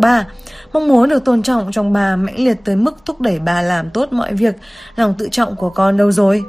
ba. Mong muốn được tôn trọng trong bà mãnh liệt tới mức thúc đẩy bà làm tốt mọi việc. Lòng tự trọng của con đâu đâu rồi?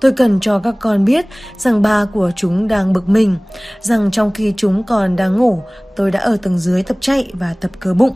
Tôi cần cho các con biết rằng ba của chúng đang bực mình, rằng trong khi chúng còn đang ngủ, tôi đã ở tầng dưới tập chạy và tập cơ bụng.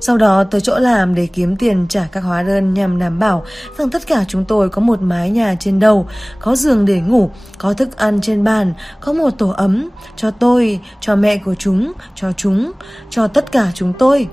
Sau đó tới chỗ làm để kiếm tiền trả các hóa đơn nhằm đảm bảo rằng tất cả chúng tôi có một mái nhà trên đầu, có giường để ngủ, có thức ăn trên bàn, có một tổ ấm cho tôi, cho mẹ của chúng, cho chúng, cho tất cả chúng tôi.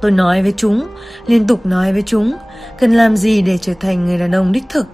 Tôi nói với chúng, liên tục nói với chúng, cần làm gì để trở thành người đàn ông đích thực.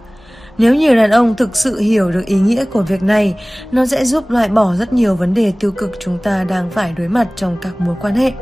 Nếu nhiều đàn ông thực sự hiểu được ý nghĩa của việc này, nó sẽ giúp loại bỏ rất nhiều vấn đề tiêu cực chúng ta đang phải đối mặt trong các mối quan hệ.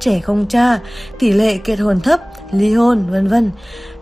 Trẻ không cha, tỷ lệ kết hôn thấp, ly hôn, vân vân.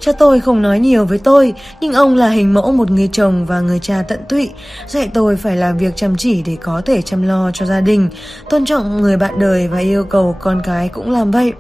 Cha tôi không nói nhiều với tôi, nhưng ông là hình mẫu một người chồng và người cha tận tụy, dạy tôi phải làm việc chăm chỉ để có thể chăm lo cho gia đình, tôn trọng người bạn đời và yêu cầu con cái cũng làm vậy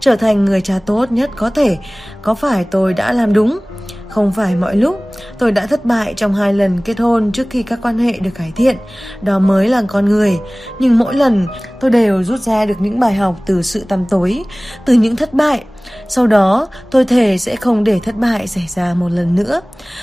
trở thành người cha tốt nhất có thể. Có phải tôi đã làm đúng? Không phải mọi lúc, tôi đã thất bại trong hai lần kết hôn trước khi các quan hệ được cải thiện. Đó mới là con người. Nhưng mỗi lần tôi đều rút ra được những bài học từ sự tăm tối, từ những thất bại. Sau đó, tôi thề sẽ không để thất bại xảy ra một lần nữa.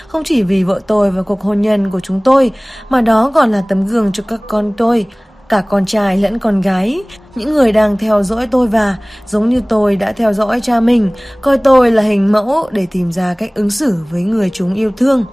Không chỉ vì vợ tôi và cuộc hôn nhân của chúng tôi, mà đó còn là tấm gương cho các con tôi cả con trai lẫn con gái, những người đang theo dõi tôi và giống như tôi đã theo dõi cha mình, coi tôi là hình mẫu để tìm ra cách ứng xử với người chúng yêu thương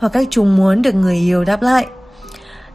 và cách chúng muốn được người yêu đáp lại.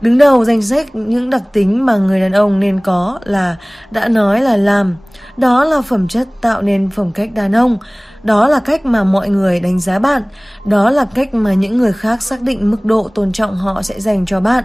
Đứng đầu danh sách những đặc tính mà người đàn ông nên có là đã nói là làm. Đó là phẩm chất tạo nên phẩm cách đàn ông. Đó là cách mà mọi người đánh giá bạn. Đó là cách mà những người khác xác định mức độ tôn trọng họ sẽ dành cho bạn.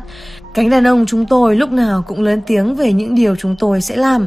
Cánh đàn ông chúng tôi lúc nào cũng lớn tiếng về những điều chúng tôi sẽ làm.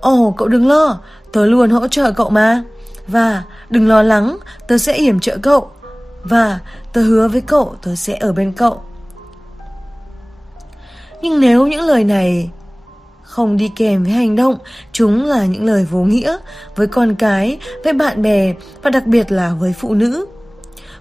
Ồ, cậu đừng lo, tớ luôn hỗ trợ cậu mà. Và đừng lo lắng, tớ sẽ yểm trợ cậu. Và tớ hứa với cậu tớ sẽ ở bên cậu. Nhưng nếu những lời này không đi kèm với hành động, chúng là những lời vô nghĩa với con cái, với bạn bè và đặc biệt là với phụ nữ.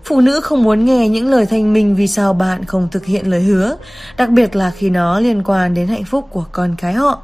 Phụ nữ không muốn nghe những lời thanh minh vì sao bạn không thực hiện lời hứa, đặc biệt là khi nó liên quan đến hạnh phúc của con cái họ.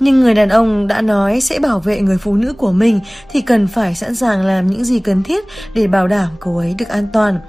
Nhưng người đàn ông đã nói sẽ bảo vệ người phụ nữ của mình thì cần phải sẵn sàng làm những gì cần thiết để bảo đảm cô ấy được an toàn.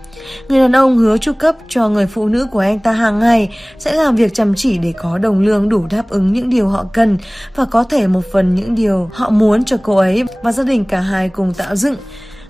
Người đàn ông hứa chu cấp cho người phụ nữ của anh ta hàng ngày sẽ làm việc chăm chỉ để có đồng lương đủ đáp ứng những điều họ cần và có thể một phần những điều họ muốn cho cô ấy và gia đình cả hai cùng tạo dựng.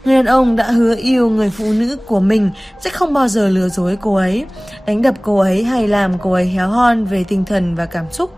Người đàn ông đã hứa yêu người phụ nữ của mình sẽ không bao giờ lừa dối cô ấy, đánh đập cô ấy hay làm cô ấy héo hon về tinh thần và cảm xúc.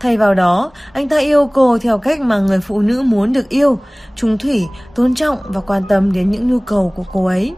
Thay vào đó, anh ta yêu cô theo cách mà người phụ nữ muốn được yêu, trung thủy, tôn trọng và quan tâm đến những nhu cầu của cô ấy.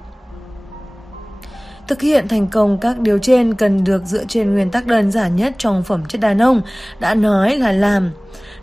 Thực hiện thành công các điều trên cần được dựa trên nguyên tắc đơn giản nhất trong phẩm chất đàn ông, đã nói là làm.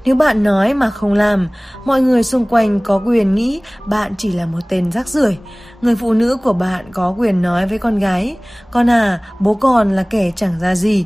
Nếu bạn nói mà không làm, mọi người xung quanh có quyền nghĩ bạn chỉ là một tên rác rưởi. Người phụ nữ của bạn có quyền nói với con gái, con à, bố con là kẻ chẳng ra gì.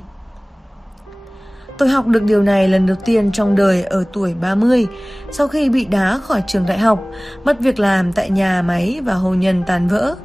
Tôi học được điều này lần đầu tiên trong đời ở tuổi 30, sau khi bị đá khỏi trường đại học, mất việc làm tại nhà máy và hôn nhân tàn vỡ.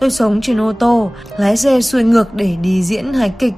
Tôi sống trên ô tô, lái xe xuôi ngược để đi diễn hài kịch,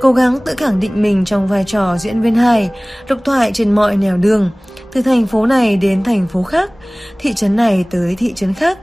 cố gắng tự khẳng định mình trong vai trò diễn viên hài, độc thoại trên mọi nẻo đường, từ thành phố này đến thành phố khác, thị trấn này tới thị trấn khác,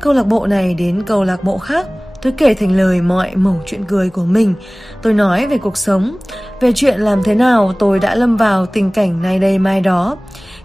câu lạc bộ này đến câu lạc bộ khác. Tôi kể thành lời mọi mẩu chuyện cười của mình. Tôi nói về cuộc sống, về chuyện làm thế nào tôi đã lâm vào tình cảnh này đây mai đó.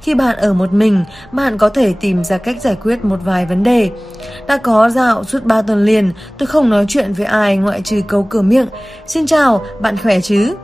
Khi bạn ở một mình, bạn có thể tìm ra cách giải quyết một vài vấn đề. Đã có dạo suốt 3 tuần liền, tôi không nói chuyện với ai ngoại trừ câu cửa miệng. Xin chào, bạn khỏe chứ?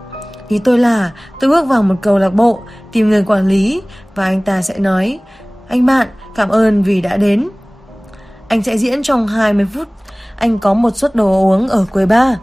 Ý tôi là tôi bước vào một câu lạc bộ, tìm người quản lý và anh ta sẽ nói Anh bạn, cảm ơn vì đã đến. Anh sẽ diễn trong 20 phút anh có một suất đồ uống ở quầy ba.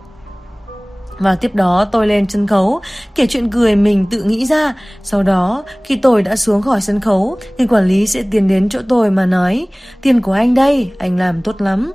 Và tiếp đó tôi lên sân khấu, kể chuyện cười mình tự nghĩ ra. Sau đó, khi tôi đã xuống khỏi sân khấu, thì quản lý sẽ tiến đến chỗ tôi mà nói, tiền của anh đây, anh làm tốt lắm.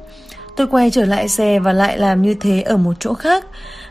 Tôi quay trở lại xe và lại làm như thế ở một chỗ khác.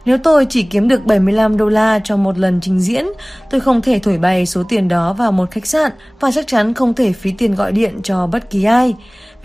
Nếu tôi chỉ kiếm được 75 đô la trong một lần trình diễn, tôi không thể thổi bay số tiền đó vào một khách sạn và chắc chắn không thể phí tiền gọi điện cho bất kỳ ai.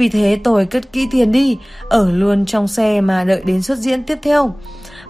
Vì thế tôi cất kỹ tiền đi, ở luôn trong xe mà đợi đến xuất diễn tiếp theo.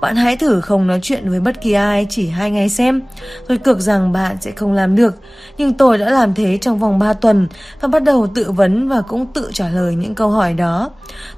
Bạn hãy thử không nói chuyện với bất kỳ ai chỉ hai ngày xem. Tôi cược rằng bạn sẽ không làm được. Nhưng tôi đã làm thế trong vòng 3 tuần và bắt đầu tự vấn và cũng tự trả lời những câu hỏi đó.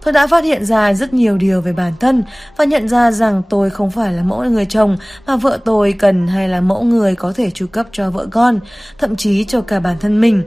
Tôi đã phát hiện ra rất nhiều điều về bản thân và nhận ra rằng tôi không phải là mẫu người chồng mà vợ tôi cần hay là mẫu người có thể chu cấp cho vợ con, thậm chí cho cả bản thân mình.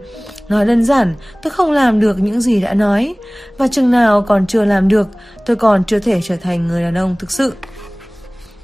Nói đơn giản, tôi không làm được những gì đã nói. Và chừng nào còn chưa làm được, tôi còn chưa thể trở thành người đàn ông thực sự.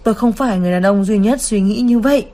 Tôi không phải người đàn ông duy nhất suy nghĩ như vậy.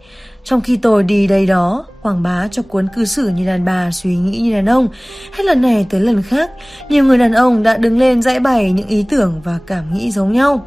Trong khi tôi đi đây đó, quảng bá cho cuốn cư xử như đàn bà suy nghĩ như đàn ông, hết lần này tới lần khác, nhiều người đàn ông đã đứng lên giải bày những ý tưởng và cảm nghĩ giống nhau.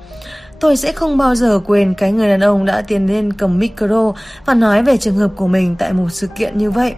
Tôi sẽ không bao giờ quên cái người đàn ông đã tiến lên cầm micro và nói về trường hợp của mình tại một sự kiện như vậy.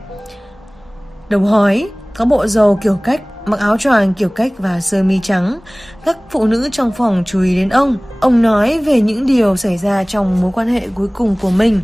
Đầu hói, có bộ dầu kiểu cách, mặc áo choàng kiểu cách và sơ mi trắng. Các phụ nữ trong phòng chú ý đến ông. Ông nói về những điều xảy ra trong mối quan hệ cuối cùng của mình.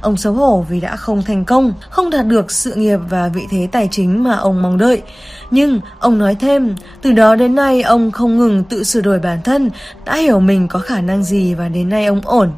Ông xấu hổ vì đã không thành công, không đạt được sự nghiệp và vị thế tài chính mà ông mong đợi. Nhưng ông nói thêm, từ đó đến nay ông không ngừng tự sửa đổi bản thân, đã hiểu mình có khả năng gì và đến nay ông ổn.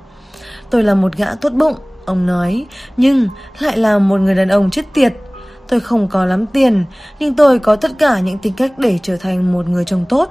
Tôi là một gã tốt bụng, ông nói, nhưng lại là một người đàn ông chết tiệt. Tôi không có lắm tiền, nhưng tôi có tất cả những tính cách để trở thành một người chồng tốt.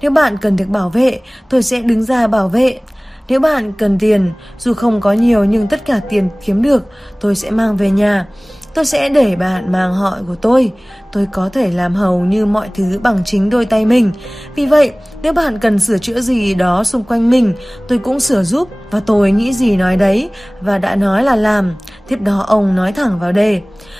Nếu bạn cần được bảo vệ, tôi sẽ đứng ra bảo vệ. Nếu bạn cần tiền, dù không có nhiều nhưng tất cả tiền kiếm được, tôi sẽ mang về nhà. Tôi sẽ để bạn mang họ của tôi. Tôi có thể làm hầu như mọi thứ bằng chính đôi tay mình. Vì vậy, nếu bạn cần sửa chữa gì đó xung quanh mình, tôi cũng sửa giúp. Và tôi nghĩ gì nói đấy, và đã nói là làm. Tiếp đó ông nói thẳng vào đề.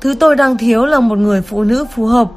Thứ tôi đang thiếu là một người phụ nữ phù hợp.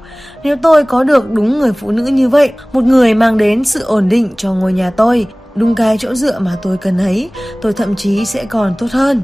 Nếu tôi có được đúng người phụ nữ như vậy, một người mang đến sự ổn định cho ngôi nhà tôi, đúng cái chỗ dựa mà tôi cần ấy, tôi thậm chí sẽ còn tốt hơn.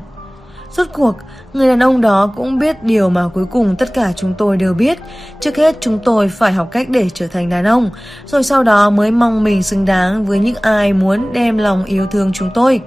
Rốt cuộc, người đàn ông đó cũng biết điều mà cuối cùng tất cả chúng tôi đều biết. Trước hết chúng tôi phải học cách để trở thành đàn ông, rồi sau đó mới mong mình xứng đáng với những ai muốn đem lòng yêu thương chúng tôi.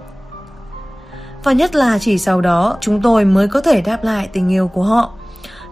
Và nhất là chỉ sau đó chúng tôi mới có thể đáp lại tình yêu của họ.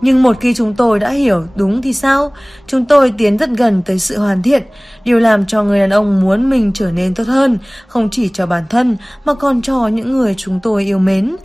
Nhưng một khi chúng tôi đã hiểu đúng thì sao? Chúng tôi tiến rất gần tới sự hoàn thiện, điều làm cho người đàn ông muốn mình trở nên tốt hơn, không chỉ cho bản thân mà còn cho những người chúng tôi yêu mến.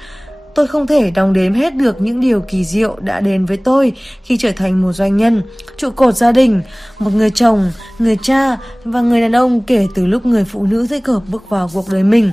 Tôi không thể đong đếm hết được những điều kỳ diệu đã đến với tôi khi trở thành một doanh nhân, trụ cột gia đình, một người chồng, người cha và người đàn ông kể từ lúc người phụ nữ thích hợp bước vào cuộc đời mình.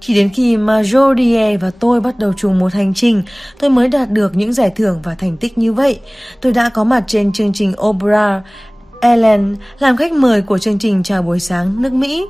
Chỉ đến khi mà Jodie và tôi bắt đầu chung một hành trình, tôi mới đạt được những giải thưởng và thành tích như vậy. Tôi đã có mặt trên chương trình Oprah Ellen làm khách mời của chương trình chào buổi sáng nước Mỹ.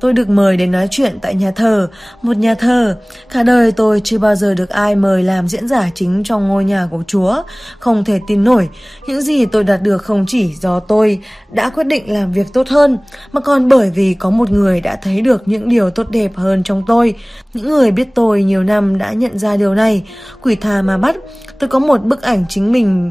Tôi được mời đến nói chuyện tại nhà thờ, một nhà thờ. Cả đời tôi chưa bao giờ được ai mời làm diễn giả chính trong ngôi nhà của Chúa. Không thể tin nổi, những gì tôi đạt được không chỉ do tôi đã quyết định làm việc tốt hơn, mà còn bởi vì có một người đã thấy được những điều tốt đẹp hơn trong tôi. Những người biết tôi nhiều năm đã nhận ra điều này. Quỷ thà mà bắt, tôi có một bức ảnh chính mình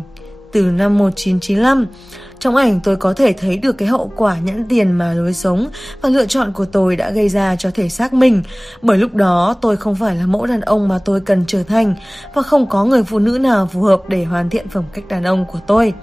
từ năm 1995. Trong ảnh tôi có thể thấy được cái hậu quả nhãn tiền mà lối sống và lựa chọn của tôi đã gây ra cho thể xác mình. Bởi lúc đó tôi không phải là mẫu đàn ông mà tôi cần trở thành và không có người phụ nữ nào phù hợp để hoàn thiện phẩm cách đàn ông của tôi.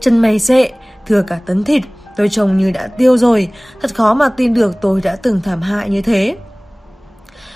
Chân mày xệ, thừa cả tấn thịt, tôi trông như đã tiêu rồi, thật khó mà tin được tôi đã từng thảm hại như thế.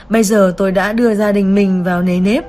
Bây giờ tôi đã đưa gia đình mình vào nề nếp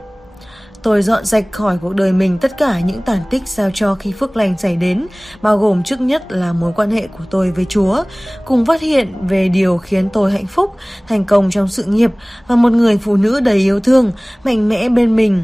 Tôi dọn dẹp khỏi cuộc đời mình tất cả những tàn tích sao cho khi phước lành xảy đến, bao gồm trước nhất là mối quan hệ của tôi với Chúa, cùng phát hiện về điều khiến tôi hạnh phúc, thành công trong sự nghiệp và một người phụ nữ đầy yêu thương, mạnh mẽ bên mình.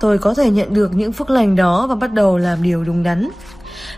Tôi có thể nhận được những phước lành đó và bắt đầu làm điều đúng đắn.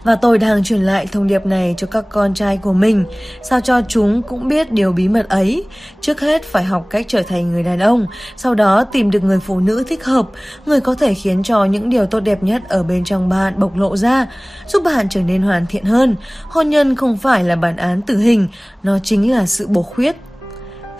Và tôi đang truyền lại thông điệp này cho các con trai của mình, sao cho chúng cũng biết điều bí mật ấy. Trước hết phải học cách trở thành người đàn ông, sau đó tìm được người phụ nữ thích hợp, người có thể khiến cho những điều tốt đẹp nhất ở bên trong bạn bộc lộ ra, giúp bạn trở nên hoàn thiện hơn. Hôn nhân không phải là bản án tử hình, nó chính là sự bổ khuyết.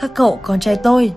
Các cậu con trai tôi,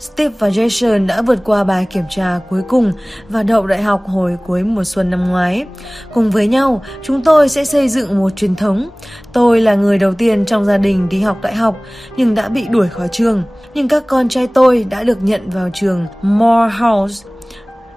Steve và Jason đã vượt qua bài kiểm tra cuối cùng và đậu đại học hồi cuối mùa xuân năm ngoái. Cùng với nhau, chúng tôi sẽ xây dựng một truyền thống. Tôi là người đầu tiên trong gia đình đi học đại học nhưng đã bị đuổi khỏi trường. Nhưng các con trai tôi đã được nhận vào trường Morehouse.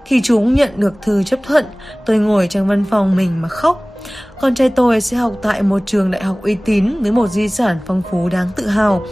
Khi chúng nhận được thư chấp thuận, tôi ngồi trong văn phòng mình mà khóc. Con trai tôi sẽ học tại một trường đại học uy tín với một di sản phong phú đáng tự hào.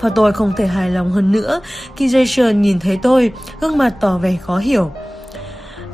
Và tôi không thể hài lòng hơn nữa khi Jason nhìn thấy tôi, gương mặt tỏ vẻ khó hiểu.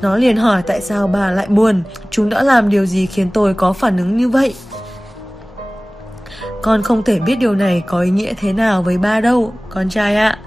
Nó liền hỏi tại sao bà lại buồn, chúng đã làm điều gì khiến tôi có phản ứng như vậy. Con không thể biết điều này có ý nghĩa thế nào với ba đâu, con trai ạ.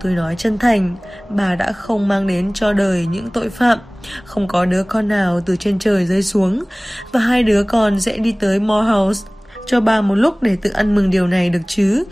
Tôi nói chân thành, bà đã không mang đến cho đời những tội phạm, không có đứa con nào từ trên trời rơi xuống, và hai đứa con sẽ đi tới Morehouse cho bà một lúc để tự ăn mừng điều này được chứ.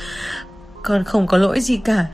Con không có lỗi gì cả.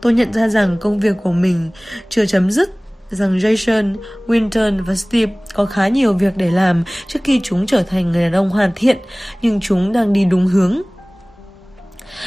Tôi nhận ra rằng công việc của mình chưa chấm dứt rằng Jason, Winton và Steve có khá nhiều việc để làm trước khi chúng trở thành người đàn ông hoàn thiện, nhưng chúng đang đi đúng hướng.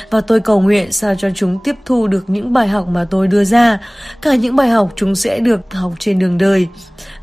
Và tôi cầu nguyện sao cho chúng tiếp thu được những bài học mà tôi đưa ra, cả những bài học chúng sẽ được học trên đường đời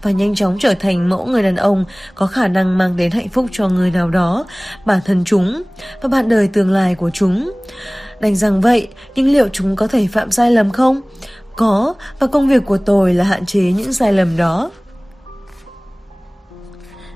và nhanh chóng trở thành mẫu người đàn ông có khả năng mang đến hạnh phúc cho người nào đó, bản thân chúng và bạn đời tương lai của chúng. Đành rằng vậy, nhưng liệu chúng có thể phạm sai lầm không? Có, và công việc của tôi là hạn chế những sai lầm đó.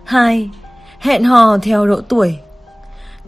2. Hẹn hò theo độ tuổi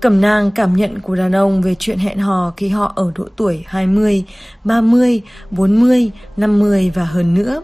Cẩm nang cảm nhận của đàn ông về chuyện hẹn hò khi họ ở độ tuổi 20, 30, 40, 50 và hơn nữa.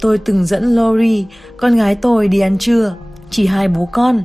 Tôi từng dẫn Lori, con gái tôi đi ăn trưa, chỉ hai bố con.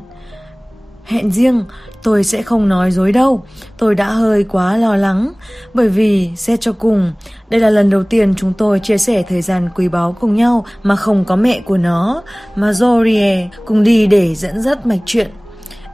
Hẹn riêng, tôi sẽ không nói dối đâu, tôi đã hơi quá lo lắng, bởi vì, xét cho cùng, đây là lần đầu tiên chúng tôi chia sẻ thời gian quý báu cùng nhau mà không có mẹ của nó, mà Zorie cùng đi để dẫn dắt mạch chuyện.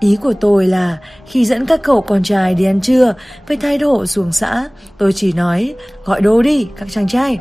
Ý của tôi là khi dẫn các cậu con trai đi ăn trưa với thái độ xuống xã, tôi chỉ nói gọi đồ đi các chàng trai.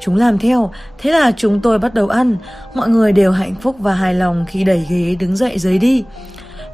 Chúng làm theo, thế là chúng tôi bắt đầu ăn, mọi người đều hạnh phúc và hài lòng khi đẩy ghế đứng dậy rời đi.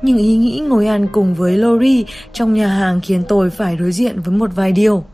Nhưng ý nghĩ ngồi ăn cùng với Lori trong nhà hàng khiến tôi phải đối diện với một vài điều.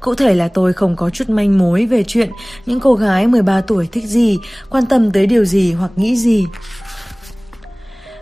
Cụ thể là tôi không có chút manh mối về chuyện những cô gái 13 tuổi thích gì, quan tâm tới điều gì hoặc nghĩ gì.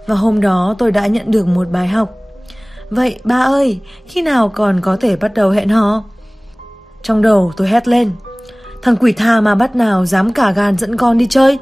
Và hôm đó tôi đã nhận được một bài học. Vậy ba ơi, khi nào còn có thể bắt đầu hẹn hò? Trong đầu tôi hét lên. Thằng quỷ tha mà bắt nào dám cả gan dẫn con đi chơi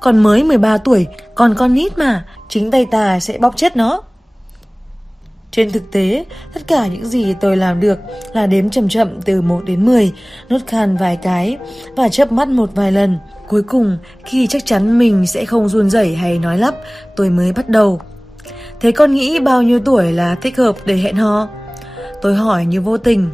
Còn mới 13 tuổi Còn con nít mà Chính tay ta sẽ bóc chết nó trên thực tế, tất cả những gì tôi làm được là đếm chậm chậm từ 1 đến 10, nốt khan vài cái và chớp mắt một vài lần. Cuối cùng, khi chắc chắn mình sẽ không run rẩy hay nói lắp, tôi mới bắt đầu. Thế con nghĩ bao nhiêu tuổi là thích hợp để hẹn hò? Tôi hỏi như vô tình.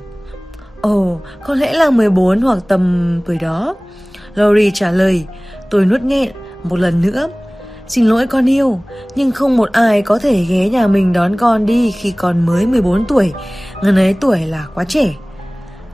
Ồ, có lẽ là 14 hoặc tầm tuổi đó. Lori trả lời, tôi nuốt nghẹn một lần nữa. Xin lỗi con yêu, nhưng không một ai có thể ghé nhà mình đón con đi khi còn mới 14 tuổi, ngần ấy tuổi là quá trẻ.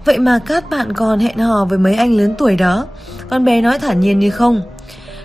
Vậy mà các bạn còn hẹn hò với mấy anh lớn tuổi đó, con bé nói thản nhiên như không.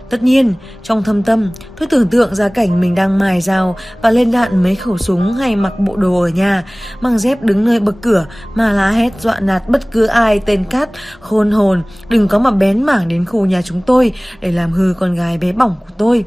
Tất nhiên, trong thâm tâm, tôi tưởng tượng ra cảnh mình đang mài dao và lên đạn mấy khẩu súng hay mặc bộ đồ ở nhà, mang dép đứng nơi bậc cửa mà lá hét dọa nạt bất cứ ai tên cát, khôn hồn, đừng có mà bén mảng đến khu nhà chúng tôi để làm hư con gái bé bỏng của tôi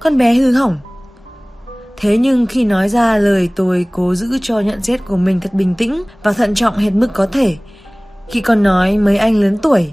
con bé hư hỏng. Thế nhưng khi nói ra lời tôi cố giữ cho nhận xét của mình thật bình tĩnh và thận trọng hết mức có thể. Khi con nói mấy anh lớn tuổi,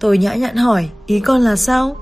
tôi nhã nhặn hỏi ý con là sao?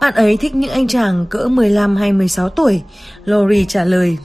Bạn ấy thích những anh chàng cỡ 15 hay 16 tuổi, Lori trả lời.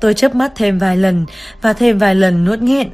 Tôi chớp mắt thêm vài lần và thêm vài lần nuốt nghẹn.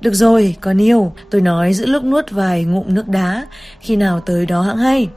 Được rồi, con yêu, tôi nói giữa lúc nuốt vài ngụm nước đá, khi nào tới đó hãng hay.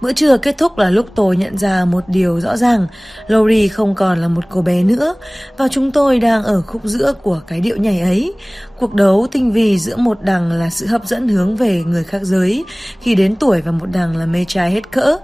Bữa trưa kết thúc là lúc tôi nhận ra một điều rõ ràng, Lori không còn là một cô bé nữa và chúng tôi đang ở khúc giữa của cái điệu nhảy ấy. Cuộc đấu tinh vi giữa một đằng là sự hấp dẫn hướng về người khác giới khi đến tuổi và một đằng là mê trai hết cỡ.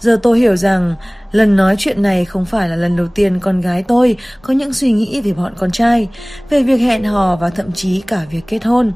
Giờ tôi hiểu rằng lần nói chuyện này không phải là lần đầu tiên con gái tôi có những suy nghĩ về bọn con trai, về việc hẹn hò và thậm chí cả việc kết hôn.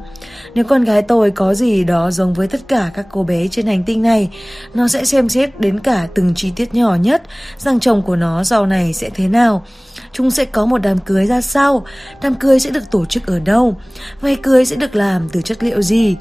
Nếu con gái tôi có gì đó giống với tất cả các cô bé trên hành tinh này, nó sẽ xem xét đến cả từng chi tiết nhỏ nhất rằng chồng của nó sau này sẽ thế nào. Chúng sẽ có một đám cưới ra sao, đám cưới sẽ được tổ chức ở đâu, váy cưới sẽ được làm từ chất liệu gì,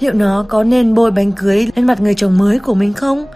liệu nó có nên bôi bánh cưới lên mặt người chồng mới của mình không?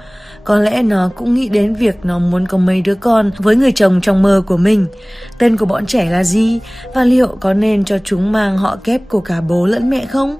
Có lẽ nó cũng nghĩ đến việc nó muốn có mấy đứa con với người chồng trong mơ của mình. Tên của bọn trẻ là gì? Và liệu có nên cho chúng mang họ kép của cả bố lẫn mẹ không?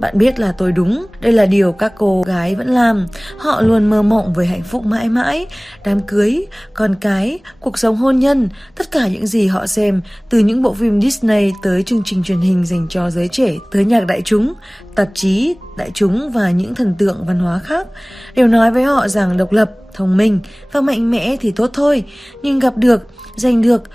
Bạn biết là tôi đúng, đây là điều các cô gái vẫn làm. Họ luôn mơ mộng về hạnh phúc mãi mãi, đám cưới, con cái, cuộc sống hôn nhân, tất cả những gì họ xem, từ những bộ phim Disney tới chương trình truyền hình dành cho giới trẻ, tới nhạc đại chúng, tạp chí, đại chúng và những thần tượng văn hóa khác, đều nói với họ rằng độc lập, thông minh và mạnh mẽ thì tốt thôi, nhưng gặp được, giành được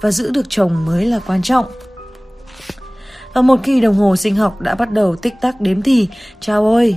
và giữ được chồng mới là quan trọng. Và một khi đồng hồ sinh học đã bắt đầu tích tắc đếm thì, chào ơi,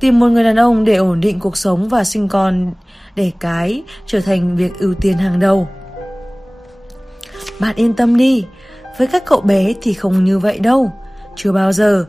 tìm một người đàn ông để ổn định cuộc sống và sinh con để cái trở thành việc ưu tiên hàng đầu. Bạn yên tâm đi, với các cậu bé thì không như vậy đâu. Chưa bao giờ,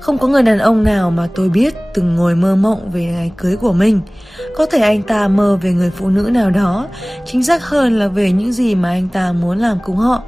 không có người đàn ông nào mà tôi biết từng ngồi mơ mộng về ngày cưới của mình. Có thể anh ta mơ về người phụ nữ nào đó, chính xác hơn là về những gì mà anh ta muốn làm cùng họ.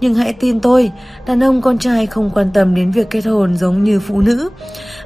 Nhưng hãy tin tôi, đàn ông con trai không quan tâm đến việc kết hôn giống như phụ nữ.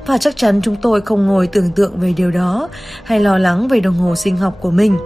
Và chắc chắn chúng tôi không ngồi tưởng tượng về điều đó hay lo lắng về đồng hồ sinh học của mình.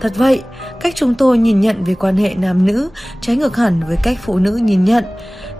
Thật vậy, cách chúng tôi nhìn nhận về quan hệ nam nữ trái ngược hẳn với cách phụ nữ nhìn nhận.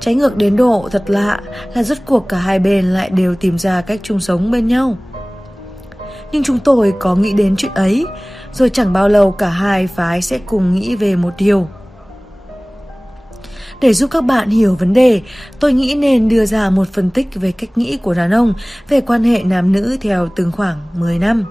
Trái ngược đến độ thật lạ là rốt cuộc cả hai bên lại đều tìm ra cách chung sống bên nhau. Nhưng chúng tôi có nghĩ đến chuyện ấy, rồi chẳng bao lâu cả hai phái sẽ cùng nghĩ về một điều. Để giúp các bạn hiểu vấn đề, tôi nghĩ nên đưa ra một phân tích về cách nghĩ của đàn ông về quan hệ nam nữ theo từng khoảng 10 năm.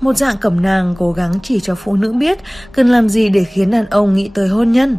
Một dạng cẩm nang cố gắng chỉ cho phụ nữ biết cần làm gì để khiến đàn ông nghĩ tới hôn nhân.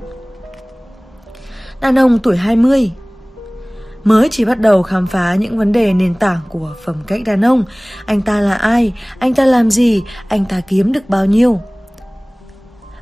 Đàn ông tuổi 20 Mới chỉ bắt đầu khám phá những vấn đề nền tảng của phẩm cách đàn ông Anh ta là ai? Anh ta làm gì? Anh ta kiếm được bao nhiêu?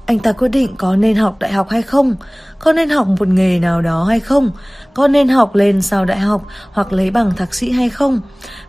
Anh ta quyết định có nên học đại học hay không? Có nên học một nghề nào đó hay không? Có nên học lên sau đại học hoặc lấy bằng thạc sĩ hay không?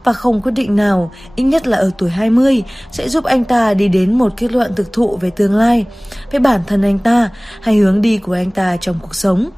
Và không quyết định nào, ít nhất là ở tuổi 20, sẽ giúp anh ta đi đến một kết luận thực thụ về tương lai, về bản thân anh ta hay hướng đi của anh ta trong cuộc sống.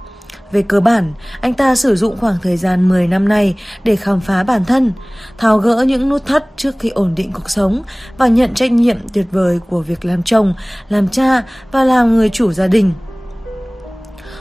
Về cơ bản, anh ta sử dụng khoảng thời gian 10 năm này để khám phá bản thân, tháo gỡ những nút thắt trước khi ổn định cuộc sống và nhận trách nhiệm tuyệt vời của việc làm chồng, làm cha và làm người chủ gia đình.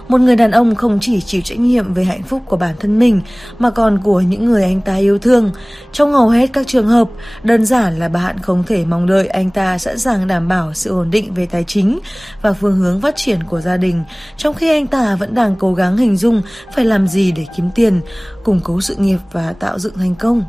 Một người đàn ông không chỉ chịu trách nhiệm về hạnh phúc của bản thân mình mà còn của những người anh ta yêu thương. Trong hầu hết các trường hợp, đơn giản là bạn không thể mong đợi anh ta sẵn sàng đảm bảo sự ổn định về tài chính và phương hướng phát triển của gia đình, trong khi anh ta vẫn đang cố gắng hình dung phải làm gì để kiếm tiền, củng cố sự nghiệp và tạo dựng thành công.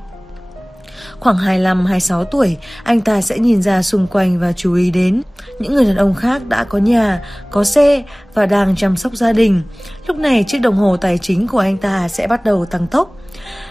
Khoảng 25-26 tuổi, anh ta sẽ nhìn ra xung quanh và chú ý đến những người đàn ông khác đã có nhà, có xe và đang chăm sóc gia đình. Lúc này chiếc đồng hồ tài chính của anh ta sẽ bắt đầu tăng tốc.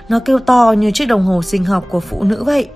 Nó kêu to như chiếc đồng hồ sinh học của phụ nữ vậy.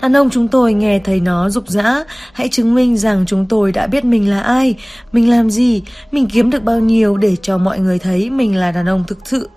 Đàn ông chúng tôi nghe thấy nó rục rã, hãy chứng minh rằng chúng tôi đã biết mình là ai, mình làm gì, mình kiếm được bao nhiêu để cho mọi người thấy mình là đàn ông thực sự.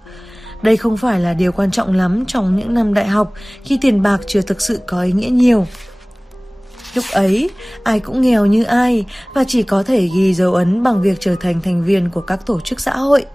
Đây không phải là điều quan trọng lắm trong những năm đại học khi tiền bạc chưa thực sự có ý nghĩa nhiều. Lúc ấy, ai cũng nghèo như ai và chỉ có thể ghi dấu ấn bằng việc trở thành thành viên của các tổ chức xã hội,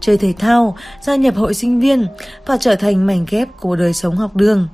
chơi thể thao, gia nhập hội sinh viên và trở thành mảnh ghép của đời sống học đường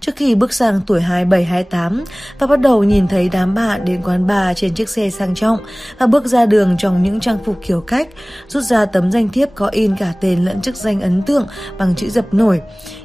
trước khi bước sang tuổi 27-28 và bắt đầu nhìn thấy đám bạn đến quán bar trên chiếc xe sang trọng và bước ra đường trong những trang phục kiểu cách, rút ra tấm danh thiếp có in cả tên lẫn chức danh ấn tượng bằng chữ dập nổi.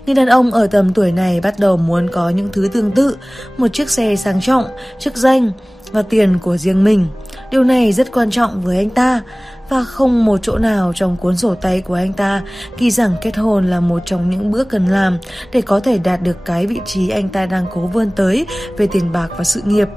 Người đàn ông ở tầm tuổi này bắt đầu muốn có những thứ tương tự, một chiếc xe sang trọng, chức danh và tiền của riêng mình. Điều này rất quan trọng với anh ta và không một chỗ nào trong cuốn sổ tay của anh ta ghi rằng kết hôn là một trong những bước cần làm để có thể đạt được cái vị trí anh ta đang cố vươn tới về tiền bạc và sự nghiệp.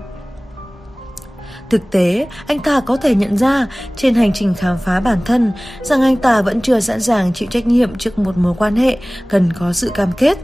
Thực tế, anh ta có thể nhận ra trên hành trình khám phá bản thân rằng anh ta vẫn chưa sẵn sàng chịu trách nhiệm trước một mối quan hệ cần có sự cam kết.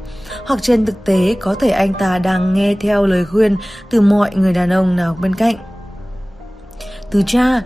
Hoặc trên thực tế, có thể anh ta đang nghe theo lời khuyên từ mọi người đàn ông nào bên cạnh. Từ cha,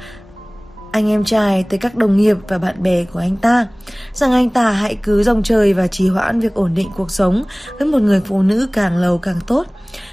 anh em trai tới các đồng nghiệp và bạn bè của anh ta. Rằng anh ta hãy cứ dòng trời và trì hoãn việc ổn định cuộc sống với một người phụ nữ càng lâu càng tốt.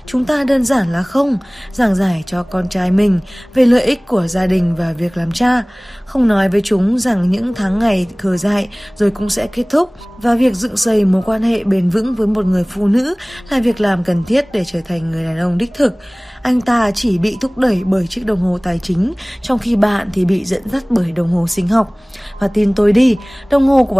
Chúng ta đơn giản là không giảng giải cho con trai mình về lợi ích của gia đình và việc làm cha, không nói với chúng rằng những tháng ngày khờ dại rồi cũng sẽ kết thúc và việc dựng xây mối quan hệ bền vững với một người phụ nữ là việc làm cần thiết để trở thành người đàn ông đích thực anh ta chỉ bị thúc đẩy bởi chiếc đồng hồ tài chính, trong khi bạn thì bị dẫn dắt bởi đồng hồ sinh học. Và tin tôi đi, đồng hồ của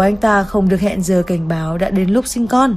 anh ta không được hẹn giờ cảnh báo đã đến lúc sinh con.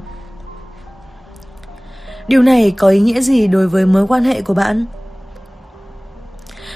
Điều này có ý nghĩa gì đối với mối quan hệ của bạn?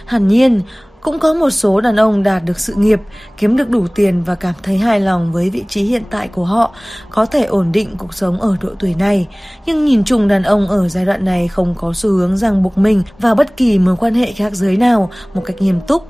Hẳn nhiên, cũng có một số đàn ông đạt được sự nghiệp, kiếm được đủ tiền và cảm thấy hài lòng với vị trí hiện tại của họ, có thể ổn định cuộc sống ở độ tuổi này. Nhưng nhìn chung đàn ông ở giai đoạn này không có xu hướng ràng buộc mình vào bất kỳ mối quan hệ khác giới nào một cách nghiêm túc.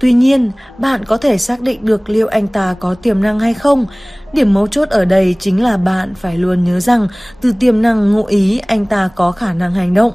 Tuy nhiên, bạn có thể xác định được liệu anh ta có tiềm năng hay không. Điểm mấu chốt ở đây chính là bạn phải luôn nhớ rằng từ tiềm năng ngụ ý anh ta có khả năng hành động.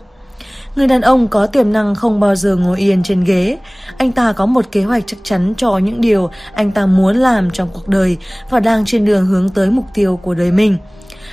Người đàn ông có tiềm năng không bao giờ ngồi yên trên ghế. Anh ta có một kế hoạch chắc chắn cho những điều anh ta muốn làm trong cuộc đời và đang trên đường hướng tới mục tiêu của đời mình.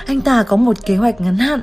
Anh ta có một kế hoạch ngắn hạn.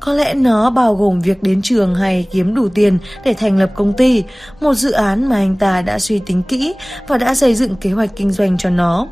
Có lẽ nó bao gồm việc đến trường hay kiếm đủ tiền để thành lập công ty, một dự án mà anh ta đã suy tính kỹ và đã xây dựng kế hoạch kinh doanh cho nó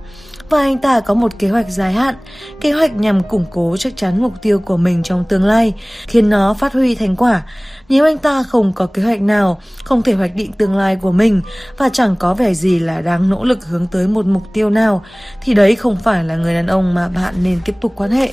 và anh ta có một kế hoạch dài hạn, kế hoạch nhằm củng cố chắc chắn mục tiêu của mình trong tương lai, khiến nó phát huy thành quả. Nếu anh ta không có kế hoạch nào, không thể hoạch định tương lai của mình và chẳng có vẻ gì là đang nỗ lực hướng tới một mục tiêu nào, thì đấy không phải là người đàn ông mà bạn nên tiếp tục quan hệ.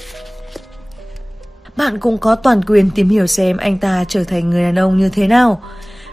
Bạn cũng có toàn quyền tìm hiểu xem anh ta trở thành người đàn ông như thế nào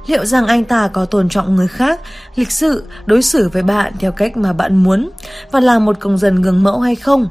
liệu rằng anh ta có tôn trọng người khác, lịch sự, đối xử với bạn theo cách mà bạn muốn và là một công dân gương mẫu hay không.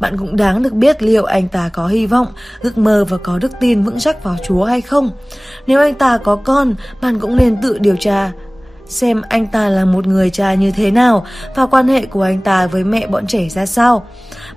Bạn cũng đáng được biết liệu anh ta có hy vọng, ước mơ và có đức tin vững chắc vào Chúa hay không. Nếu anh ta có con, bạn cũng nên tự điều tra xem anh ta là một người cha như thế nào và quan hệ của anh ta với mẹ bọn trẻ ra sao.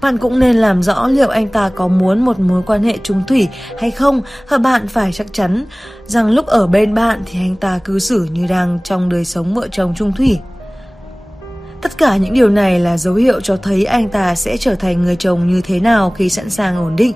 Bạn cũng nên làm rõ liệu anh ta có muốn một mối quan hệ trung thủy hay không và bạn phải chắc chắn rằng lúc ở bên bạn thì anh ta cư xử như đang trong đời sống vợ chồng trung thủy. Tất cả những điều này là dấu hiệu cho thấy anh ta sẽ trở thành người chồng như thế nào khi sẵn sàng ổn định.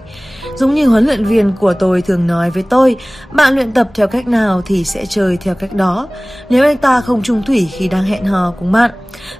Giống như huấn luyện viên của tôi thường nói với tôi, bạn luyện tập theo cách nào thì sẽ chơi theo cách đó. Nếu anh ta không trung thủy khi đang hẹn hò cùng bạn,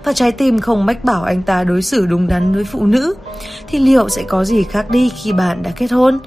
và trái tim không mách bảo anh ta đối xử đúng đắn với phụ nữ, thì liệu sẽ có gì khác đi khi bạn đã kết hôn?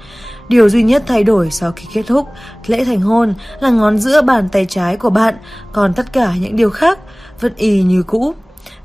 Điều duy nhất thay đổi sau khi kết thúc lễ thành hôn là ngón giữa bàn tay trái của bạn, còn tất cả những điều khác vẫn y như cũ.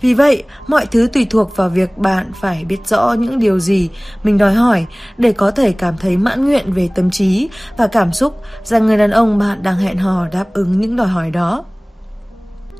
Vì vậy, mọi thứ tùy thuộc vào việc bạn phải biết rõ những điều gì mình đòi hỏi để có thể cảm thấy mãn nguyện về tâm trí và cảm xúc rằng người đàn ông bạn đang hẹn hò đáp ứng những đòi hỏi đó.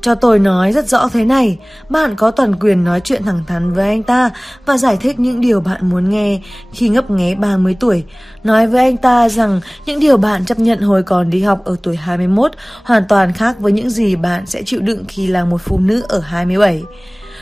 Cho tôi nói rất rõ thế này, bạn có toàn quyền nói chuyện thẳng thắn với anh ta và giải thích những điều bạn muốn nghe khi ngấp nghé 30 tuổi. Nói với anh ta rằng những điều bạn chấp nhận hồi còn đi học ở tuổi 21 hoàn toàn khác với những gì bạn sẽ chịu đựng khi là một phụ nữ ở 27.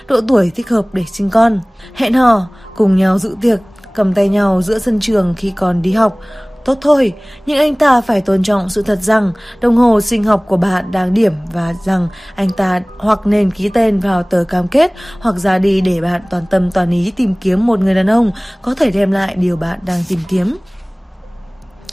Độ tuổi thích hợp để sinh con, hẹn hò, cùng nhau dự tiệc, cầm tay nhau giữa sân trường khi còn đi học, Tốt thôi, nhưng anh ta phải tôn trọng sự thật rằng đồng hồ sinh học của bạn đang điểm và rằng anh ta hoặc nên ký tên vào tờ cam kết hoặc ra đi để bạn toàn tâm toàn ý tìm kiếm một người đàn ông có thể đem lại điều bạn đang tìm kiếm.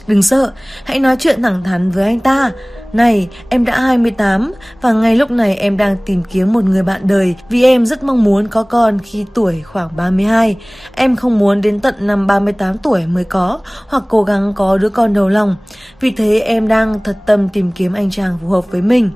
Đừng sợ, hãy nói chuyện thẳng thắn với anh ta. Này, em đã 28 và ngay lúc này em đang tìm kiếm một người bạn đời vì em rất mong muốn có con khi tuổi khoảng 32. Em không muốn đến tận năm 38 tuổi mới có hoặc cố gắng có đứa con đầu lòng. Vì thế em đang thật tâm tìm kiếm anh chàng phù hợp với mình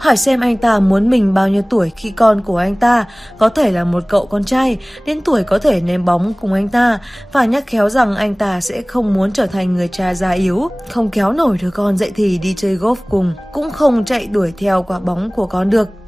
hỏi xem anh ta muốn mình bao nhiêu tuổi khi con của anh ta có thể là một cậu con trai, đến tuổi có thể ném bóng cùng anh ta và nhắc khéo rằng anh ta sẽ không muốn trở thành người cha già yếu, không kéo nổi đứa con dậy thì đi chơi golf cùng, cũng không chạy đuổi theo quả bóng của con được.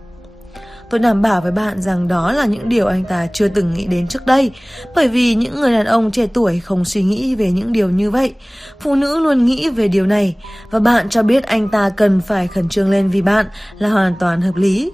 Tôi đảm bảo với bạn rằng đó là những điều anh ta chưa từng nghĩ đến trước đây. Bởi vì những người đàn ông trẻ tuổi không suy nghĩ về những điều như vậy. Phụ nữ luôn nghĩ về điều này. Và bạn cho biết anh ta cần phải khẩn trương lên vì bạn là hoàn toàn hợp lý.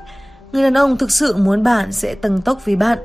Người đàn ông thực sự muốn bạn sẽ tăng tốc vì bạn.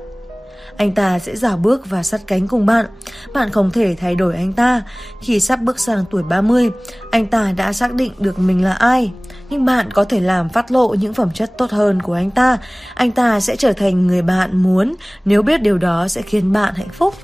Anh ta sẽ giả bước và sát cánh cùng bạn. Bạn không thể thay đổi anh ta. Khi sắp bước sang tuổi 30, anh ta đã xác định được mình là ai. Nhưng bạn có thể làm phát lộ những phẩm chất tốt hơn của anh ta. Anh ta sẽ trở thành người bạn muốn nếu biết điều đó sẽ khiến bạn hạnh phúc.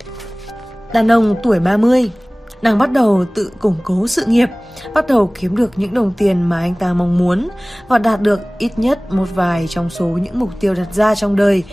Đàn ông tuổi 30 đang bắt đầu tự củng cố sự nghiệp, bắt đầu kiếm được những đồng tiền mà anh ta mong muốn và đạt được ít nhất một vài trong số những mục tiêu đặt ra trong đời.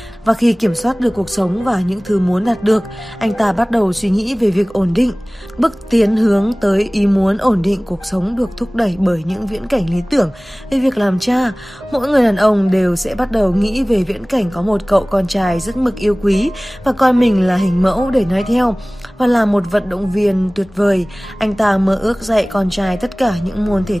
Và khi kiểm soát được cuộc sống và những thứ muốn đạt được, anh ta bắt đầu suy nghĩ về việc ổn định. Bước tiến hướng tới ý muốn ổn định cuộc sống được thúc đẩy bởi những viễn cảnh lý tưởng về việc làm cha. Mỗi người đàn ông đều sẽ bắt đầu nghĩ về viễn cảnh có một cậu con trai rất mực yêu quý và coi mình là hình mẫu để nói theo và là một vận động viên tuyệt vời. Anh ta mơ ước dạy con trai tất cả những môn thể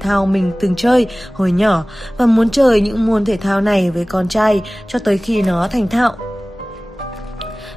thao mình từng chơi hồi nhỏ và muốn chơi những môn thể thao này với con trai cho tới khi nó thành thạo.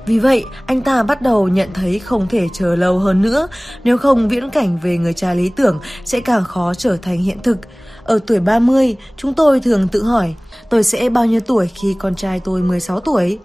Vì vậy, anh ta bắt đầu nhận thấy không thể chờ lâu hơn nữa, nếu không viễn cảnh về người cha lý tưởng sẽ càng khó trở thành hiện thực. Ở tuổi 30, chúng tôi thường tự hỏi, tôi sẽ bao nhiêu tuổi khi con trai tôi 16 tuổi?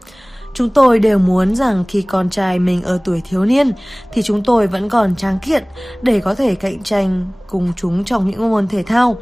Chúng tôi đều muốn rằng khi con trai mình ở tuổi thiếu niên thì chúng tôi vẫn còn tráng kiện để có thể cạnh tranh cùng chúng trong những môn thể thao.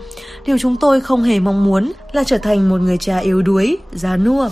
Điều chúng tôi không hề mong muốn là trở thành một người cha yếu đuối, già nua.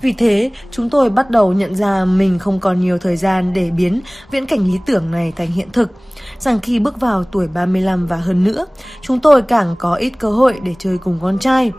Vì thế, chúng tôi bắt đầu nhận ra mình không còn nhiều thời gian để biến viễn cảnh lý tưởng này thành hiện thực. Rằng khi bước vào tuổi 35 và hơn nữa, chúng tôi càng có ít cơ hội để chơi cùng con trai.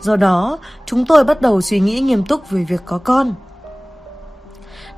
Do đó, chúng tôi bắt đầu suy nghĩ nghiêm túc về việc có con.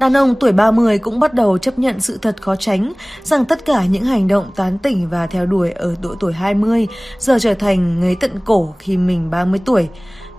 Đàn ông tuổi 30 cũng bắt đầu chấp nhận sự thật khó tránh rằng tất cả những hành động tán tỉnh và theo đuổi ở độ tuổi 20 giờ trở thành ngấy tận cổ khi mình 30 tuổi.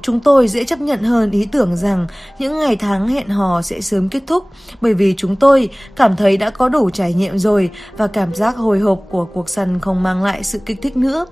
Chúng tôi dễ chấp nhận hơn ý tưởng rằng những ngày tháng hẹn hò sẽ sớm kết thúc, bởi vì chúng tôi cảm thấy đã có đủ trải nghiệm rồi và cảm giác hồi hộp của cuộc săn không mang lại sự kích thích nữa.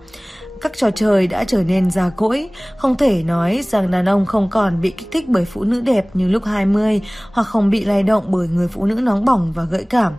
Các trò chơi đã trở nên già cỗi, không thể nói rằng đàn ông không còn bị kích thích bởi phụ nữ đẹp như lúc 20 hoặc không bị lay động bởi người phụ nữ nóng bỏng và gợi cảm.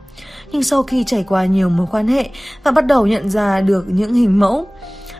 Nhưng sau khi trải qua nhiều mối quan hệ và bắt đầu nhận ra được những hình mẫu,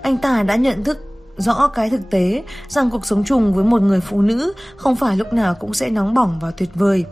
anh ta đã nhận thức rõ cái thực tế rằng cuộc sống chung với một người phụ nữ không phải lúc nào cũng sẽ nóng bỏng và tuyệt vời.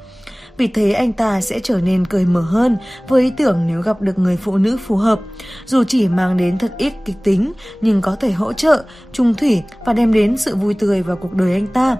Vì thế anh ta sẽ trở nên cởi mở hơn với ý tưởng nếu gặp được người phụ nữ phù hợp. Dù chỉ mang đến thật ít kịch tính nhưng có thể hỗ trợ, trung thủy và đem đến sự vui tươi vào cuộc đời anh ta,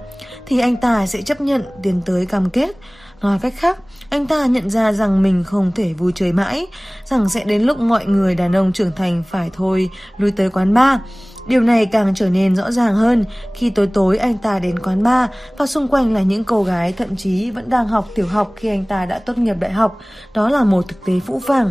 thì anh ta sẽ chấp nhận tiến tới cam kết. Nói cách khác, anh ta nhận ra rằng mình không thể vui chơi mãi, rằng sẽ đến lúc mọi người đàn ông trưởng thành phải thôi lui tới quán bar. Điều này càng trở nên rõ ràng hơn khi tối tối anh ta đến quán bar và xung quanh là những cô gái thậm chí vẫn đang học tiểu học khi anh ta đã tốt nghiệp đại học. Đó là một thực tế phũ phàng.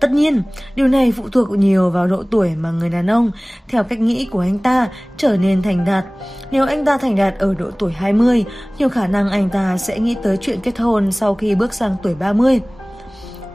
Tất nhiên, điều này phụ thuộc nhiều vào độ tuổi mà người đàn ông, theo cách nghĩ của anh ta, trở nên thành đạt. Nếu anh ta thành đạt ở độ tuổi 20, nhiều khả năng anh ta sẽ nghĩ tới chuyện kết hôn sau khi bước sang tuổi 30.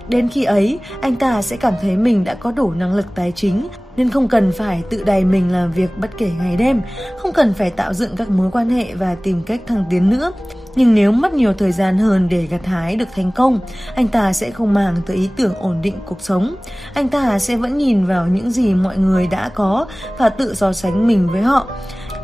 Đến khi ấy, anh ta sẽ cảm thấy mình đã có đủ năng lực tài chính nên không cần phải tự đầy mình làm việc bất kể ngày đêm, không cần phải tạo dựng các mối quan hệ và tìm cách thăng tiến nữa. Nhưng nếu mất nhiều thời gian hơn để gặt hái được thành công, anh ta sẽ không màng tới ý tưởng ổn định cuộc sống. Anh ta sẽ vẫn nhìn vào những gì mọi người đã có và tự so sánh mình với họ.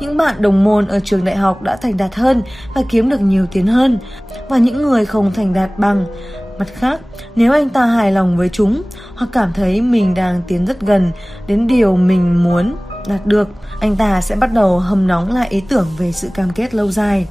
Những bạn đồng môn ở trường đại học đã thành đạt hơn và kiếm được nhiều tiền hơn, và những người không thành đạt bằng Mặt khác, nếu anh ta hài lòng với chúng hoặc cảm thấy mình đang tiến rất gần đến điều mình muốn đạt được, anh ta sẽ bắt đầu hầm nóng lại ý tưởng về sự cam kết lâu dài.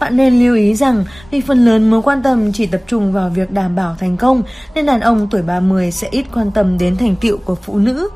Bạn nên lưu ý rằng vì phần lớn mối quan tâm chỉ tập trung vào việc đảm bảo thành công nên đàn ông tuổi 30 sẽ ít quan tâm đến thành tựu của phụ nữ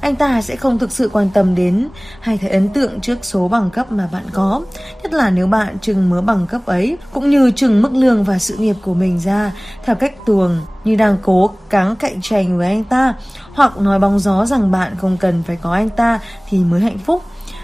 anh ta sẽ không thực sự quan tâm đến hay thấy ấn tượng trước số bằng cấp mà bạn có, nhất là nếu bạn trừng mớ bằng cấp ấy, cũng như trừng mức lương và sự nghiệp của mình ra theo cách tuồng như đang cố gắng cạnh tranh với anh ta, hoặc nói bóng gió rằng bạn không cần phải có anh ta thì mới hạnh phúc.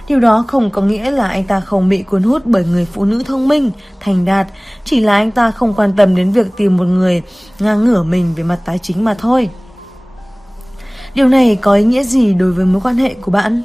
Điều đó không có nghĩa là anh ta không bị cuốn hút bởi người phụ nữ thông minh, thành đạt, chỉ là anh ta không quan tâm đến việc tìm một người ngang ngửa mình về mặt tài chính mà thôi. Điều này có ý nghĩa gì đối với mối quan hệ của bạn?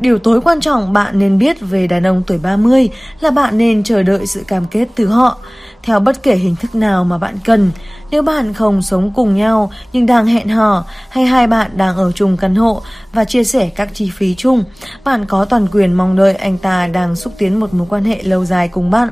Điều tối quan trọng bạn nên biết về đàn ông tuổi 30 là bạn nên chờ đợi sự cam kết từ họ, theo bất kể hình thức nào mà bạn cần. Nếu bạn không sống cùng nhau nhưng đang hẹn hò hay hai bạn đang ở chung căn hộ và chia sẻ các chi phí chung, bạn có toàn quyền mong đợi anh ta đang xúc tiến một mối quan hệ lâu dài cùng bạn.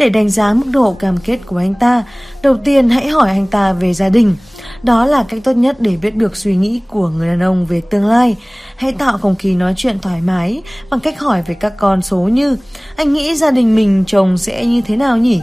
Để đánh giá mức độ cam kết của anh ta, đầu tiên hãy hỏi anh ta về gia đình. Đó là cách tốt nhất để biết được suy nghĩ của người đàn ông về tương lai. Hãy tạo không khí nói chuyện thoải mái bằng cách hỏi về các con số như Anh nghĩ gia đình mình chồng sẽ như thế nào nhỉ?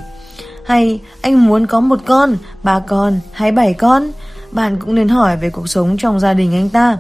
Hay anh muốn có một con, ba con hay bảy con? Bạn cũng nên hỏi về cuộc sống trong gia đình anh ta.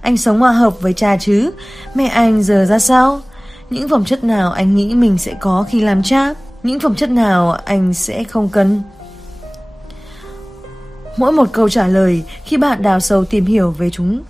Anh sống hòa hợp với cha chứ? Mẹ anh giờ ra sao? Những phẩm chất nào anh nghĩ mình sẽ có khi làm cha? Những phẩm chất nào anh sẽ không cần? Mỗi một câu trả lời khi bạn đào sâu tìm hiểu về chúng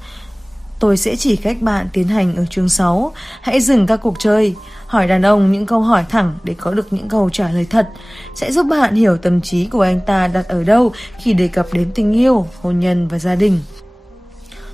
Tôi sẽ chỉ cách bạn tiến hành ở chương 6 Hãy dừng các cuộc chơi. Hỏi đàn ông những câu hỏi thẳng để có được những câu trả lời thật. Sẽ giúp bạn hiểu tâm trí của anh ta đặt ở đâu khi đề cập đến tình yêu, hôn nhân và gia đình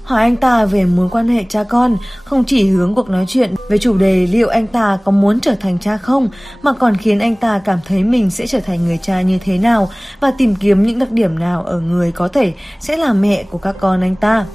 hỏi anh ta về mối quan hệ cha con, không chỉ hướng cuộc nói chuyện về chủ đề liệu anh ta có muốn trở thành cha không, mà còn khiến anh ta cảm thấy mình sẽ trở thành người cha như thế nào và tìm kiếm những đặc điểm nào ở người có thể sẽ là mẹ của các con anh ta.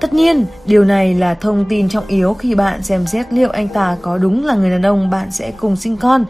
Tất nhiên, điều này là thông tin trọng yếu khi bạn xem xét liệu anh ta có đúng là người đàn ông bạn sẽ cùng sinh con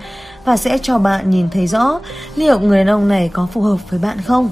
và sẽ cho bạn nhìn thấy rõ liệu người đàn ông này có phù hợp với bạn không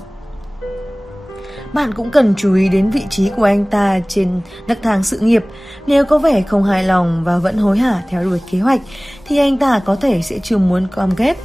bạn cũng cần chú ý đến vị trí của anh ta trên nấc thang sự nghiệp. Nếu có vẻ không hài lòng và vẫn hối hả theo đuổi kế hoạch, thì anh ta có thể sẽ chưa muốn cam kết.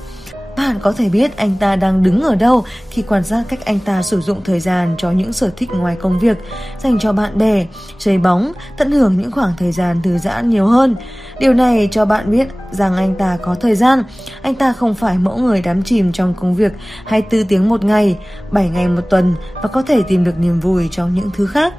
Bạn có thể biết anh ta đang đứng ở đâu khi quan sát cách anh ta sử dụng thời gian cho những sở thích ngoài công việc, dành cho bạn bè, chơi bóng, tận hưởng những khoảng thời gian thư giãn nhiều hơn. Điều này cho bạn biết rằng anh ta có thời gian, anh ta không phải mẫu người đắm chìm trong công việc 24 tiếng một ngày, 7 ngày một tuần và có thể tìm được niềm vui trong những thứ khác.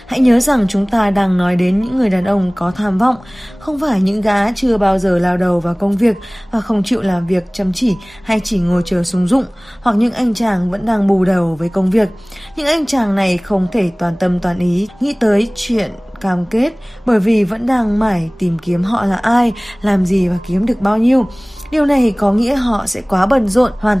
Hãy nhớ rằng chúng ta đang nói đến những người đàn ông có tham vọng, không phải những gã chưa bao giờ lao đầu vào công việc và không chịu làm việc chăm chỉ hay chỉ ngồi chờ sung dụng, hoặc những anh chàng vẫn đang bù đầu với công việc. Những anh chàng này không thể toàn tâm toàn ý nghĩ tới chuyện cam kết bởi vì vẫn đang mải tìm kiếm họ là ai, làm gì và kiếm được bao nhiêu. Điều này có nghĩa họ sẽ quá bận rộn hoàn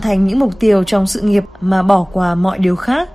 thành những mục tiêu trong sự nghiệp mà bỏ qua mọi điều khác.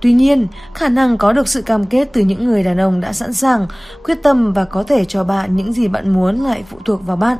Tuy nhiên, khả năng có được sự cam kết từ những người đàn ông đã sẵn sàng, quyết tâm và có thể cho bạn những gì bạn muốn lại phụ thuộc vào bạn.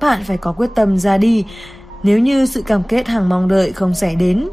Bạn phải có quyết tâm ra đi. Nếu như sự cam kết hàng mong đợi không xảy đến,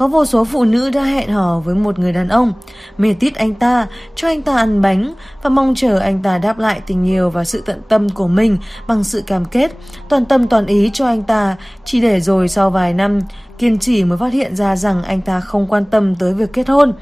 có vô số phụ nữ đã hẹn hò với một người đàn ông, mê tít anh ta, cho anh ta ăn bánh và mong chờ anh ta đáp lại tình yêu và sự tận tâm của mình bằng sự cam kết, toàn tâm toàn ý cho anh ta, chỉ để rồi sau vài năm kiên trì mới phát hiện ra rằng anh ta không quan tâm tới việc kết hôn.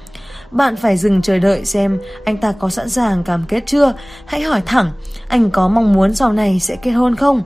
Bạn phải dừng chờ đợi xem anh ta có sẵn sàng cam kết chưa. Hãy hỏi thẳng, anh có mong muốn sau này sẽ kết hôn không?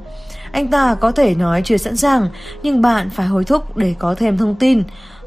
Anh ta có thể nói chưa sẵn sàng, nhưng bạn phải hối thúc để có thêm thông tin.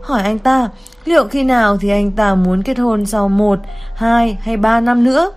Hỏi anh ta, liệu khi nào thì anh ta muốn kết hôn sau 1, 2 hay 3 năm nữa?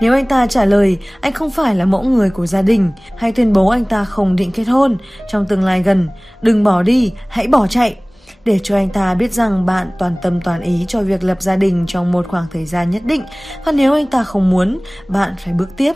Nếu anh ta trả lời anh không phải là mẫu người của gia đình hay tuyên bố anh ta không định kết hôn trong tương lai gần, đừng bỏ đi, hãy bỏ chạy để cho anh ta biết rằng bạn toàn tâm toàn ý cho việc lập gia đình trong một khoảng thời gian nhất định và nếu anh ta không muốn, bạn phải bước tiếp.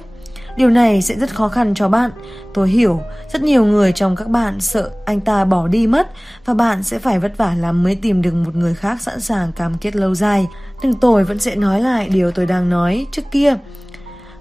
Điều này sẽ rất khó khăn cho bạn. Tôi hiểu, rất nhiều người trong các bạn sợ anh ta bỏ đi mất và bạn sẽ phải vất vả lắm mới tìm được một người khác sẵn sàng cam kết lâu dài. Nhưng tôi vẫn sẽ nói lại điều tôi đang nói trước kia.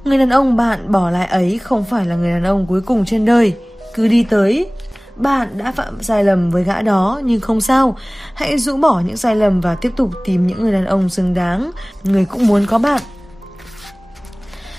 Người đàn ông bạn bỏ lại ấy không phải là người đàn ông cuối cùng trên đời. Cứ đi tới, bạn đã phạm sai lầm với gã đó nhưng không sao. Hãy rũ bỏ những sai lầm và tiếp tục tìm những người đàn ông xứng đáng, người cũng muốn có bạn.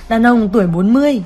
Đàn ông tuổi 40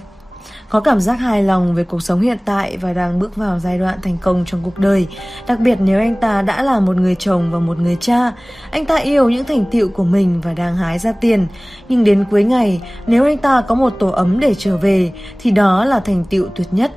có cảm giác hài lòng về cuộc sống hiện tại và đang bước vào giai đoạn thành công trong cuộc đời. Đặc biệt nếu anh ta đã là một người chồng và một người cha, anh ta yêu những thành tựu của mình và đang hái ra tiền. Nhưng đến cuối ngày, nếu anh ta có một tổ ấm để trở về, thì đó là thành tựu tuyệt nhất.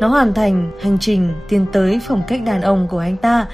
Nó hoàn thành hành trình tiến tới phong cách đàn ông của anh ta.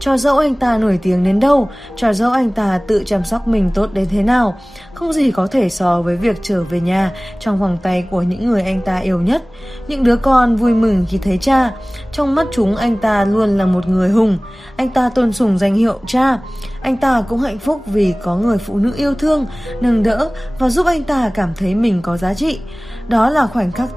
Cho dẫu anh ta nổi tiếng đến đâu, cho dẫu anh ta tự chăm sóc mình tốt đến thế nào, không gì có thể so với việc trở về nhà trong vòng tay của những người anh ta yêu nhất. Những đứa con vui mừng khi thấy cha, trong mắt chúng anh ta luôn là một người hùng. Anh ta tôn sùng danh hiệu cha. Anh ta cũng hạnh phúc vì có người phụ nữ yêu thương, nâng đỡ và giúp anh ta cảm thấy mình có giá trị. Đó là khoảnh khắc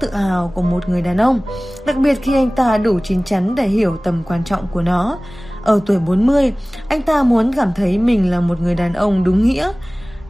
tự hào của một người đàn ông, đặc biệt khi anh ta đủ chín chắn để hiểu tầm quan trọng của nó. Ở tuổi 40, anh ta muốn cảm thấy mình là một người đàn ông đúng nghĩa.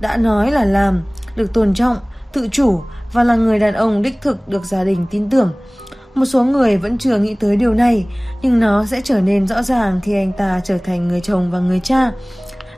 Đã nói là làm, được tôn trọng, tự chủ và là người đàn ông đích thực được gia đình tin tưởng. Một số người vẫn chưa nghĩ tới điều này, nhưng nó sẽ trở nên rõ ràng khi anh ta trở thành người chồng và người cha.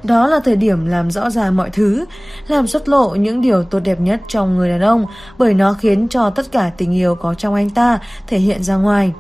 Đó là thời điểm làm rõ ràng mọi thứ, làm xuất lộ những điều tốt đẹp nhất trong người đàn ông bởi nó khiến cho tất cả tình yêu có trong anh ta thể hiện ra ngoài.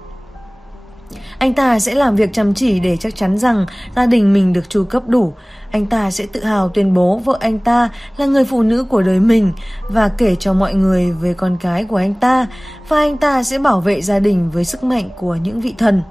Anh ta sẽ làm việc chăm chỉ để chắc chắn rằng gia đình mình được chu cấp đủ. Anh ta sẽ tự hào tuyên bố vợ anh ta là người phụ nữ của đời mình và kể cho mọi người về con cái của anh ta, và anh ta sẽ bảo vệ gia đình với sức mạnh của những vị thần.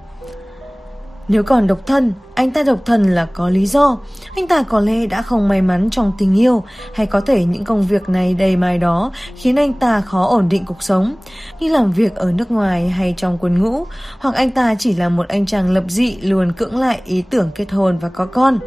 Nếu còn độc thân, anh ta độc thân là có lý do. Anh ta có lẽ đã không may mắn trong tình yêu, hay có thể những công việc này đầy mai đó khiến anh ta khó ổn định cuộc sống, như làm việc ở nước ngoài hay trong quân ngũ, hoặc anh ta chỉ là một anh chàng lập dị luôn cưỡng lại ý tưởng kết hôn và có con.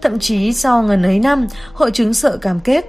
Thậm chí sau ngần ấy năm, hội chứng sợ cam kết.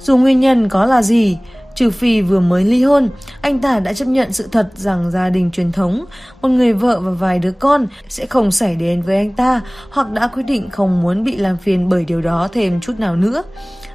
Dù nguyên nhân có là gì, Trừ phi vừa mới ly hôn, anh ta đã chấp nhận sự thật rằng gia đình truyền thống, một người vợ và vài đứa con sẽ không xảy đến với anh ta hoặc đã quyết định không muốn bị làm phiền bởi điều đó thêm chút nào nữa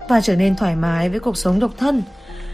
và trở nên thoải mái với cuộc sống độc thân.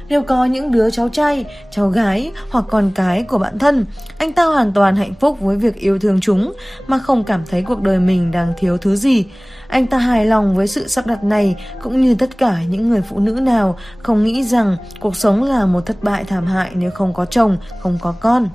Nếu có những đứa cháu trai, cháu gái hoặc con cái của bạn thân, anh ta hoàn toàn hạnh phúc với việc yêu thương chúng mà không cảm thấy cuộc đời mình đang thiếu thứ gì. Anh ta hài lòng với sự sắp đặt này cũng như tất cả những người phụ nữ nào không nghĩ rằng cuộc sống là một thất bại thảm hại nếu không có chồng, không có con.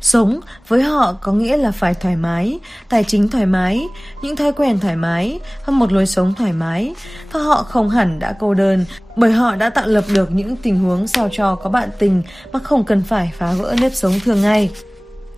Sống với họ có nghĩa là phải thoải mái, tài chính thoải mái, những thói quen thoải mái và một lối sống thoải mái. Và họ không hẳn đã cô đơn bởi họ đã tạo lập được những tình huống sao cho có bạn tình mà không cần phải phá vỡ nếp sống thường ngày.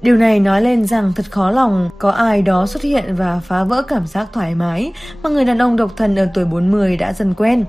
Điều này nói lên rằng thật khó lòng có ai đó xuất hiện và phá vỡ cảm giác thoải mái mà người đàn ông độc thân ở tuổi 40 đã dần quen.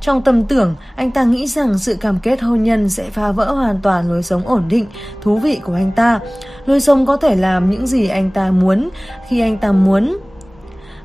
Trong tâm tưởng, anh ta nghĩ rằng sự cam kết hôn nhân sẽ phá vỡ hoàn toàn lối sống ổn định, thú vị của anh ta. Lối sống có thể làm những gì anh ta muốn khi anh ta muốn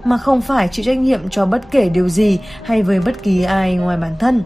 mà không phải chịu trách nhiệm cho bất kể điều gì hay với bất kỳ ai ngoài bản thân.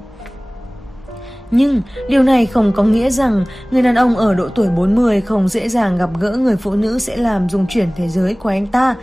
Nhưng điều này không có nghĩa rằng người đàn ông ở độ tuổi 40 không dễ dàng gặp gỡ người phụ nữ sẽ làm dung chuyển thế giới của anh ta.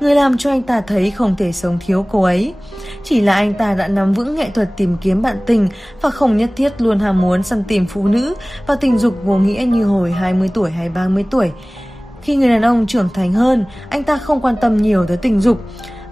Người làm cho anh ta thấy không thể sống thiếu cô ấy. Chỉ là anh ta đã nắm vững nghệ thuật tìm kiếm bạn tình và không nhất thiết luôn ham muốn săn tìm phụ nữ và tình dục vô nghĩa như hồi 20 tuổi hay 30 tuổi. Khi người đàn ông trưởng thành hơn, anh ta không quan tâm nhiều tới tình dục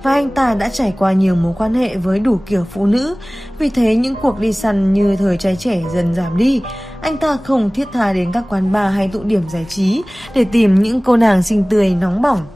và anh ta đã trải qua nhiều mối quan hệ với đủ kiểu phụ nữ. Vì thế những cuộc đi săn như thời trai trẻ dần giảm đi. Anh ta không thiết tha đến các quán bar hay tụ điểm giải trí để tìm những cô nàng xinh tươi nóng bỏng.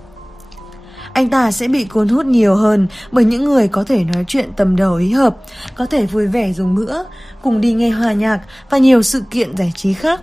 anh ta sẽ bị cuốn hút nhiều hơn bởi những người có thể nói chuyện tầm đầu ý hợp, có thể vui vẻ dùng bữa, cùng đi nghe hòa nhạc và nhiều sự kiện giải trí khác.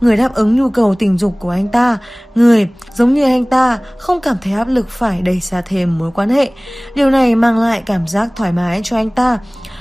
Người đáp ứng nhu cầu tình dục của anh ta, người giống như anh ta không cảm thấy áp lực phải đẩy xa thêm mối quan hệ. Điều này mang lại cảm giác thoải mái cho anh ta.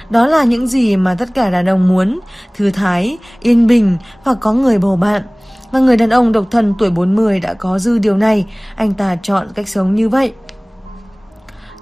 Đó là những gì mà tất cả đàn ông muốn, thư thái, yên bình và có người bầu bạn. Và người đàn ông độc thân tuổi 40 đã có dư điều này, anh ta chọn cách sống như vậy.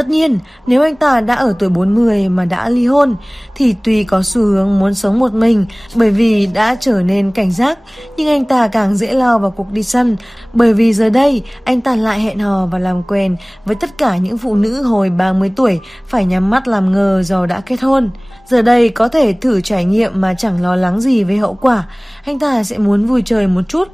Tất nhiên, nếu anh ta đã ở tuổi 40 mà đã ly hôn thì tuy có xu hướng muốn sống một mình bởi vì đã trở nên cảnh giác, nhưng anh ta càng dễ lao vào cuộc đi săn bởi vì giờ đây anh ta lại hẹn hò và làm quen với tất cả những phụ nữ hồi 30 tuổi phải nhắm mắt làm ngờ do đã kết hôn. Giờ đây có thể thử trải nghiệm mà chẳng lo lắng gì về hậu quả, anh ta sẽ muốn vui chơi một chút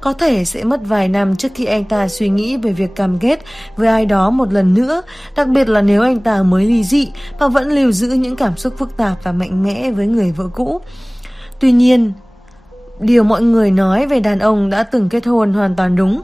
có thể sẽ mất vài năm trước khi anh ta suy nghĩ về việc cam kết với ai đó một lần nữa, đặc biệt là nếu anh ta mới ly dị và vẫn lưu giữ những cảm xúc phức tạp và mạnh mẽ với người vợ cũ. Tuy nhiên, điều mọi người nói về đàn ông đã từng kết hôn hoàn toàn đúng.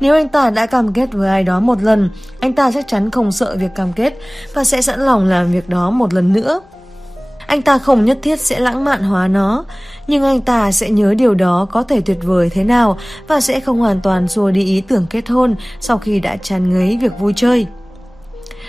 Nếu anh ta đã cam kết với ai đó một lần, anh ta chắc chắn không sợ việc cam kết và sẽ sẵn lòng làm việc đó một lần nữa. Anh ta không nhất thiết sẽ lãng mạn hóa nó, nhưng anh ta sẽ nhớ điều đó có thể tuyệt vời thế nào và sẽ không hoàn toàn xua đi ý tưởng kết hôn sau khi đã chán ngấy việc vui chơi.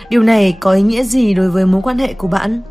Điều này có ý nghĩa gì đối với mối quan hệ của bạn?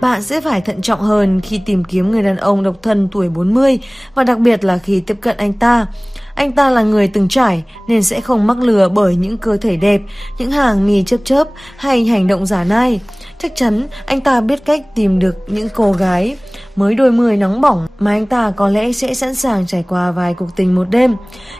Bạn sẽ phải thận trọng hơn khi tìm kiếm người đàn ông độc thân tuổi 40 và đặc biệt là khi tiếp cận anh ta. Anh ta là người từng trải nên sẽ không mắc lừa bởi những cơ thể đẹp, những hàng mì chớp chớp hay hành động giả nai. Chắc chắn anh ta biết cách tìm được những cô gái mới đôi mươi nóng bỏng mà anh ta có lẽ sẽ sẵn sàng trải qua vài cuộc tình một đêm.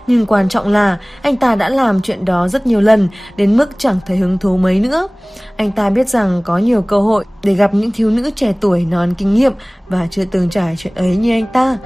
Nhưng quan trọng là anh ta đã làm chuyện đó rất nhiều lần đến mức chẳng thấy hứng thú mấy nữa. Anh ta biết rằng có nhiều cơ hội để gặp những thiếu nữ trẻ tuổi non kinh nghiệm và chưa từng trải chuyện ấy như anh ta.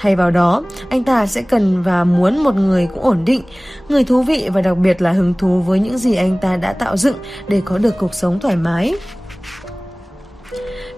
Thay vào đó, anh ta sẽ cần và muốn một người cũng ổn định, người thú vị và đặc biệt là hứng thú với những gì anh ta đã tạo dựng để có được cuộc sống thoải mái.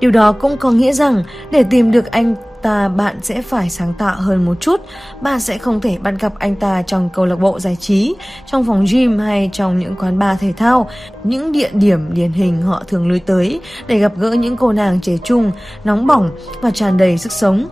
Điều đó cũng có nghĩa rằng để tìm được anh ta bạn sẽ phải sáng tạo hơn một chút. Bạn sẽ không thể bắt gặp anh ta trong câu lạc bộ giải trí, trong phòng gym hay trong những quán bar thể thao, những địa điểm điển hình họ thường lui tới để gặp gỡ những cô nàng trẻ trung, nóng bỏng và tràn đầy sức sống.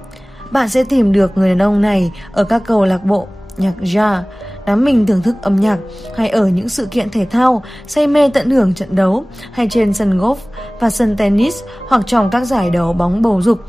Bạn sẽ tìm được người đàn ông này ở các câu lạc bộ nhạc jazz, đám mình thưởng thức âm nhạc hay ở những sự kiện thể thao, say mê tận hưởng trận đấu hay trên sân golf và sân tennis hoặc trong các giải đấu bóng bầu dục.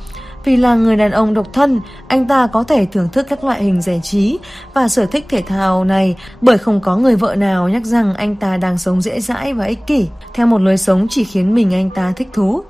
Vì là người đàn ông độc thân, anh ta có thể thưởng thức các loại hình giải trí và sở thích thể thao này bởi không có người vợ nào nhắc rằng anh ta đang sống dễ dãi và ích kỷ, theo một lối sống chỉ khiến mình anh ta thích thú.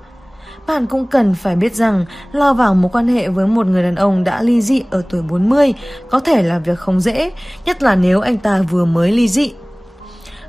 Bạn cũng cần phải biết rằng lao vào mối quan hệ với một người đàn ông đã ly dị ở tuổi 40 có thể là việc không dễ, nhất là nếu anh ta vừa mới ly dị.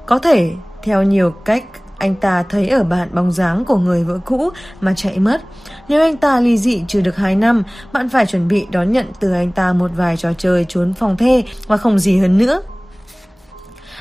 Có thể, theo nhiều cách, anh ta thấy ở bạn bóng dáng của người vợ cũ mà chạy mất. Nếu anh ta ly dị chưa được 2 năm, bạn phải chuẩn bị đón nhận từ anh ta một vài trò chơi trốn phòng thê và không gì hơn nữa.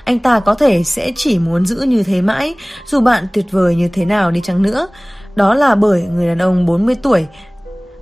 Anh ta có thể sẽ chỉ muốn giữ như thế mãi, dù bạn tuyệt vời như thế nào đi chăng nữa. Đó là bởi người đàn ông 40 tuổi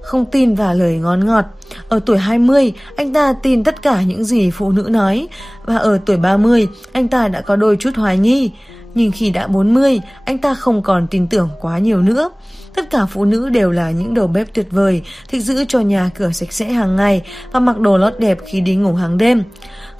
không tin vào lời ngon ngọt. Ở tuổi 20, anh ta tin tất cả những gì phụ nữ nói. Và ở tuổi 30, anh ta đã có đôi chút hoài nghi. Nhưng khi đã 40, anh ta không còn tin tưởng quá nhiều nữa. Tất cả phụ nữ đều là những đầu bếp tuyệt vời, thích giữ cho nhà cửa sạch sẽ hàng ngày và mặc đồ lót đẹp khi đi ngủ hàng đêm.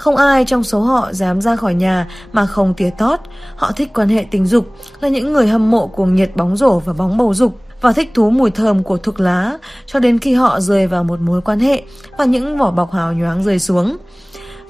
Không ai trong số họ dám ra khỏi nhà mà không tía tót. Họ thích quan hệ tình dục, là những người hâm mộ cuồng nhiệt bóng rổ và bóng bầu dục và thích thú mùi thơm của thuốc lá cho đến khi họ rơi vào một mối quan hệ và những vỏ bọc hào nhoáng rơi xuống.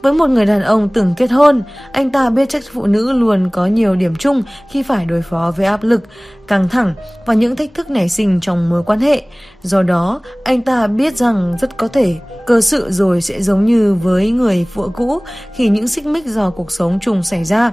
Với một người đàn ông từng kết hôn, anh ta biết chắc phụ nữ luôn có nhiều điểm chung khi phải đối phó với áp lực, căng thẳng và những thách thức nảy sinh trong mối quan hệ. Do đó, anh ta biết rằng rất có thể cơ sự rồi sẽ giống như với người phụ cũ khi những xích mích do cuộc sống chung xảy ra.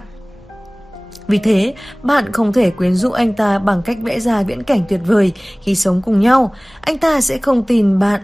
Vì thế, bạn không thể quyến rũ anh ta bằng cách vẽ ra viễn cảnh tuyệt vời khi sống cùng nhau. Anh ta sẽ không tin bạn.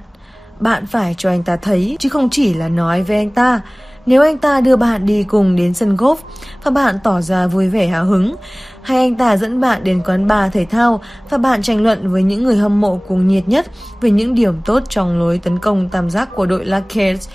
Bạn phải cho anh ta thấy, chứ không chỉ là nói với anh ta. Nếu anh ta đưa bạn đi cùng đến sân golf và bạn tỏ ra vui vẻ hào hứng, hay anh ta dẫn bạn đến quán bar thể thao và bạn tranh luận với những người hâm mộ cuồng nhiệt nhất về những điểm tốt trong lối tấn công tam giác của đội Lakers,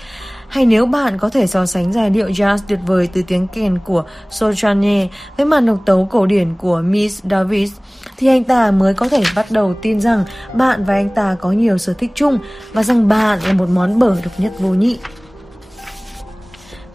hay nếu bạn có thể so sánh giai điệu jazz tuyệt vời từ tiếng kèn của Soprano với màn độc tấu cổ điển của Miss Davis, thì anh ta mới có thể bắt đầu tin rằng bạn và anh ta có nhiều sở thích chung và rằng bạn là một món bở độc nhất vô nhị.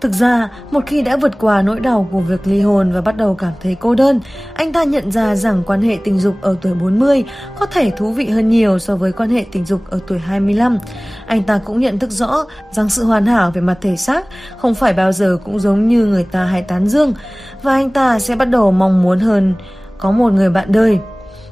Thực ra, một khi đã vượt qua nỗi đau của việc ly hôn và bắt đầu cảm thấy cô đơn, anh ta nhận ra rằng quan hệ tình dục ở tuổi 40 có thể thú vị hơn nhiều so với quan hệ tình dục ở tuổi 25. Anh ta cũng nhận thức rõ rằng sự hoàn hảo về mặt thể xác không phải bao giờ cũng giống như người ta hay tán dương và anh ta sẽ bắt đầu mong muốn hơn có một người bạn đời,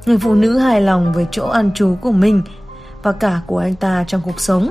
người phụ nữ hài lòng với chỗ ăn trú của mình và cả của anh ta trong cuộc sống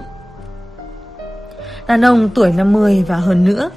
đàn ông tuổi 50 và hơn nữa.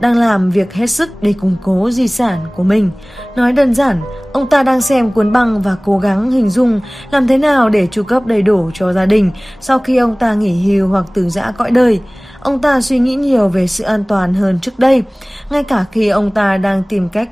Đang làm việc hết sức để củng cố di sản của mình. Nói đơn giản, ông ta đang xem cuốn băng và cố gắng hình dung làm thế nào để chu cấp đầy đủ cho gia đình sau khi ông ta nghỉ hưu hoặc từ giã cõi đời. Ông ta suy nghĩ nhiều về sự an toàn hơn trước đây, ngay cả khi ông ta đang tìm cách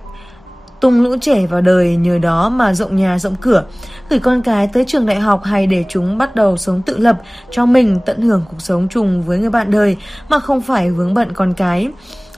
tung lũ trẻ vào đời nhờ đó mà rộng nhà rộng cửa, gửi con cái tới trường đại học hay để chúng bắt đầu sống tự lập cho mình tận hưởng cuộc sống chung với người bạn đời mà không phải vướng bận con cái.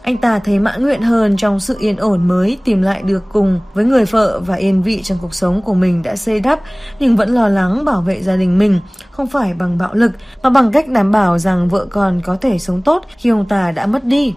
Anh ta thấy mãn nguyện hơn trong sự yên ổn mới tìm lại được cùng với người vợ và yên vị trong cuộc sống của mình đã xây đắp nhưng vẫn lo lắng bảo vệ gia đình mình, không phải bằng bạo lực mà bằng cách đảm bảo rằng vợ con có thể sống tốt khi ông ta đã mất đi.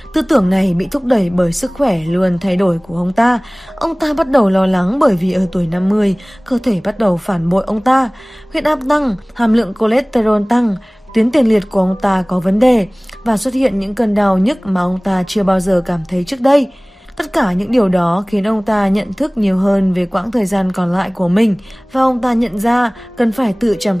Tư tưởng này bị thúc đẩy bởi sức khỏe luôn thay đổi của ông ta. Ông ta bắt đầu lo lắng bởi vì ở tuổi 50, cơ thể bắt đầu phản bội ông ta. Huyết áp tăng, hàm lượng cholesterol tăng, tuyến tiền liệt của ông ta có vấn đề và xuất hiện những cơn đau nhức mà ông ta chưa bao giờ cảm thấy trước đây. Tất cả những điều đó khiến ông ta nhận thức nhiều hơn về quãng thời gian còn lại của mình và ông ta nhận ra cần phải tự chăm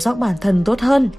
sóc bản thân tốt hơn.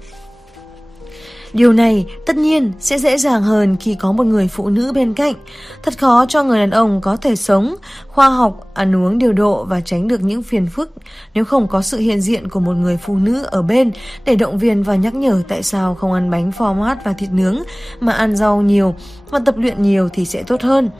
Điều này tất nhiên sẽ dễ dàng hơn khi có một người phụ nữ bên cạnh. Thật khó cho người đàn ông có thể sống, khoa học, ăn uống điều độ và tránh được những phiền phức nếu không có sự hiện diện của một người phụ nữ ở bên để động viên và nhắc nhở tại sao không ăn bánh format và thịt nướng mà ăn rau nhiều và tập luyện nhiều thì sẽ tốt hơn.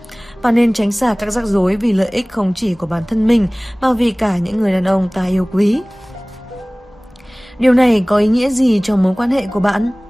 Và nên tránh xa các rắc rối vì lợi ích không chỉ của bản thân mình mà vì cả những người đàn ông ta yêu quý. Điều này có ý nghĩa gì trong mối quan hệ của bạn?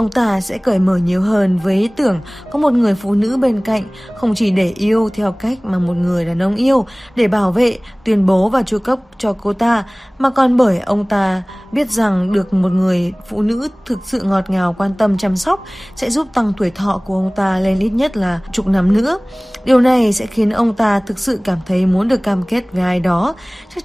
Ông ta sẽ cởi mở nhiều hơn với ý tưởng có một người phụ nữ bên cạnh không chỉ để yêu theo cách mà một người đàn ông yêu để bảo vệ, tuyên bố và chu cấp cho cô ta mà còn bởi ông ta biết rằng được một người phụ nữ thực sự ngọt ngào quan tâm chăm sóc sẽ giúp tăng tuổi thọ của ông ta lên ít nhất là chục năm nữa. Điều này sẽ khiến ông ta thực sự cảm thấy muốn được cam kết với ai đó. Chắc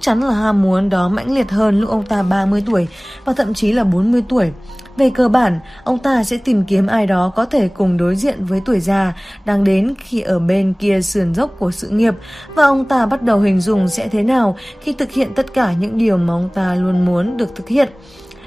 chắn là ham muốn đó mãnh liệt hơn lúc ông ta 30 tuổi và thậm chí là 40 tuổi. Về cơ bản, ông ta sẽ tìm kiếm ai đó có thể cùng đối diện với tuổi già đang đến khi ở bên kia sườn dốc của sự nghiệp và ông ta bắt đầu hình dung sẽ thế nào khi thực hiện tất cả những điều mà ông ta luôn muốn được thực hiện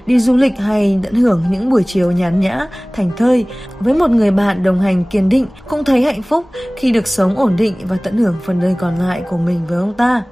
đi du lịch hay tận hưởng những buổi chiều nhàn nhã, thành thơi với một người bạn đồng hành kiên định cũng thấy hạnh phúc khi được sống ổn định và tận hưởng phần đời còn lại của mình với ông ta.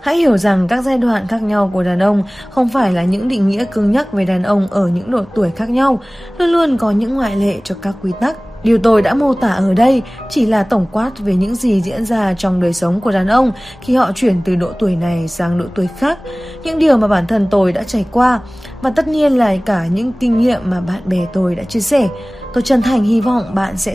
Hãy hiểu rằng các giai đoạn khác nhau của đàn ông không phải là những định nghĩa cứng nhắc về đàn ông ở những độ tuổi khác nhau, luôn luôn có những ngoại lệ cho các quy tắc. Điều tôi đã mô tả ở đây chỉ là tổng quát về những gì diễn ra trong đời sống của đàn ông khi họ chuyển từ độ tuổi này sang độ tuổi khác, những điều mà bản thân tôi đã trải qua và tất nhiên là cả những kinh nghiệm mà bạn bè tôi đã chia sẻ. Tôi chân thành hy vọng bạn sẽ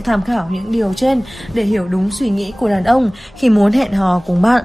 tham khảo những điều trên để hiểu đúng suy nghĩ của đàn ông khi muốn hẹn hò cùng bạn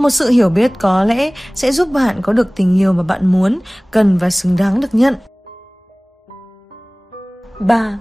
một sự hiểu biết có lẽ sẽ giúp bạn có được tình yêu mà bạn muốn, cần và xứng đáng được nhận. 3.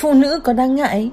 Phụ nữ có đáng ngại?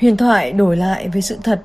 Huyền thoại đổi lại với sự thật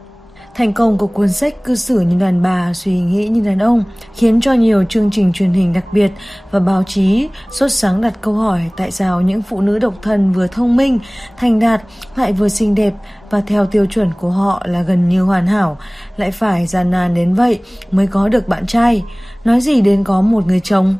Thành công của cuốn sách cư xử như đàn bà, suy nghĩ như đàn ông khiến cho nhiều chương trình truyền hình đặc biệt và báo chí sốt sáng đặt câu hỏi tại sao những phụ nữ độc thân vừa thông minh, thành đạt lại vừa xinh đẹp và theo tiêu chuẩn của họ là gần như hoàn hảo lại phải gian nan đến vậy mới có được bạn trai. Nói gì đến có một người chồng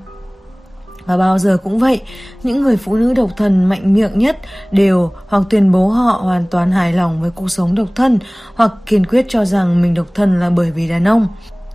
và bao giờ cũng vậy, những người phụ nữ độc thân mạnh miệng nhất đều hoặc tuyên bố họ hoàn toàn hài lòng với cuộc sống độc thân hoặc kiên quyết cho rằng mình độc thân là bởi vì đàn ông.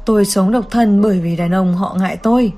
Tôi sống độc thân bởi vì đàn ông họ ngại tôi.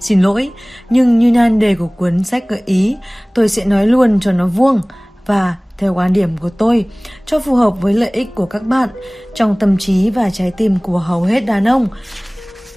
Xin lỗi, nhưng như nan đề của cuốn sách gợi ý, tôi sẽ nói luôn cho nó vuông và theo quan điểm của tôi, cho phù hợp với lợi ích của các bạn trong tâm trí và trái tim của hầu hết đàn ông.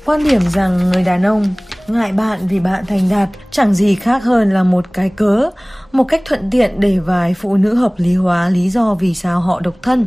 Quan điểm rằng người đàn ông ngại bạn vì bạn thành đạt chẳng gì khác hơn là một cái cớ, một cách thuận tiện để vài phụ nữ hợp lý hóa lý do vì sao họ độc thân.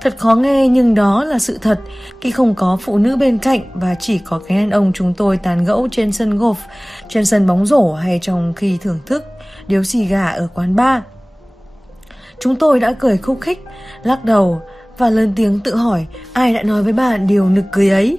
Thật khó nghe nhưng đó là sự thật Khi không có phụ nữ bên cạnh Và chỉ có cái đàn ông chúng tôi tán gẫu trên sân golf Trên sân bóng rổ hay trong khi thưởng thức Điếu xì gà ở quán bar Chúng tôi đã cười khúc khích Lắc đầu và lớn tiếng tự hỏi ai đã nói với bạn điều nực cười ấy.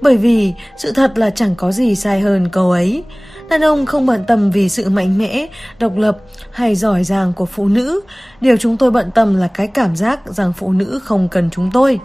Bởi vì sự thật là chẳng có gì sai hơn câu ấy. Đàn ông không bận tâm vì sự mạnh mẽ, độc lập hay giỏi giang của phụ nữ. Điều chúng tôi bận tâm là cái cảm giác rằng phụ nữ không cần chúng tôi.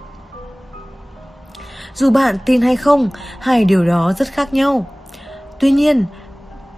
Dù bạn tin hay không, hai điều đó rất khác nhau. Tuy nhiên,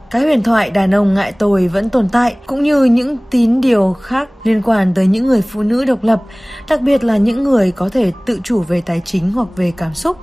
cái huyền thoại đàn ông ngại tồi vẫn tồn tại, cũng như những tín điều khác liên quan tới những người phụ nữ độc lập, đặc biệt là những người có thể tự chủ về tài chính hoặc về cảm xúc.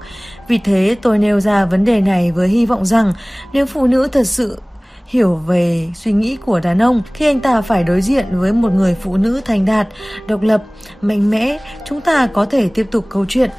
Vì thế tôi nêu ra vấn đề này với hy vọng rằng nếu phụ nữ thật sự hiểu về suy nghĩ của đàn ông khi anh ta phải đối diện với một người phụ nữ thành đạt, độc lập, mạnh mẽ, chúng ta có thể tiếp tục câu chuyện.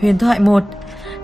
Huyền thoại 1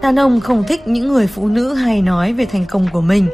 Đàn ông không thích những người phụ nữ hay nói về thành công của mình.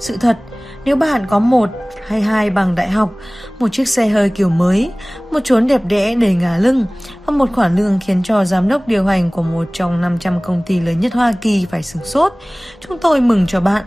Sự thật, nếu bạn có một hay hai bằng đại học, một chiếc xe hơi kiểu mới, một chốn đẹp đẽ đầy ngả lưng và một khoản lương khiến cho giám đốc điều hành của một trong 500 công ty lớn nhất Hoa Kỳ phải sửng sốt, chúng tôi mừng cho bạn.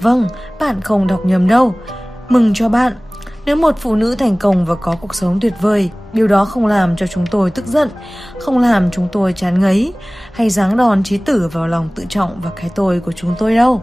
Vâng, bạn không đọc nhầm đâu. Mừng cho bạn, nếu một phụ nữ thành công và có cuộc sống tuyệt vời, điều đó không làm cho chúng tôi tức giận, không làm chúng tôi chán ngấy, hay giáng đòn trí tử vào lòng tự trọng và cái tôi của chúng tôi đâu.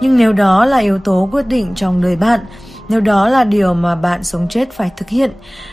Nhưng nếu đó là yếu tố quyết định trong đời bạn, nếu đó là điều mà bạn sống chết phải thực hiện,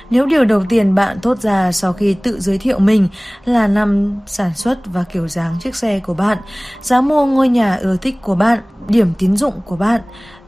nếu điều đầu tiên bạn thốt ra sau khi tự giới thiệu mình là năm sản xuất và kiểu dáng chiếc xe của bạn, giá mua ngôi nhà ưa thích của bạn, điểm tín dụng của bạn,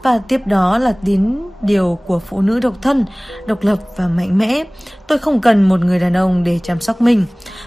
và tiếp đó là tín điều của phụ nữ độc thân, độc lập và mạnh mẽ. Tôi không cần một người đàn ông để chăm sóc mình.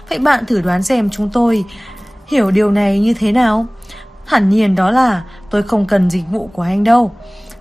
Vậy bạn thử đoán xem chúng tôi hiểu điều này như thế nào? Hẳn nhiên đó là tôi không cần dịch vụ của anh đâu.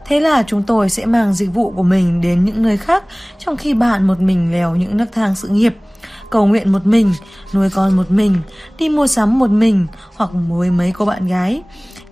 Thế là chúng tôi sẽ mang dịch vụ của mình đến những nơi khác trong khi bạn một mình leo những nấc thang sự nghiệp. Cầu nguyện một mình, nuôi con một mình, đi mua sắm một mình hoặc với mấy cô bạn gái.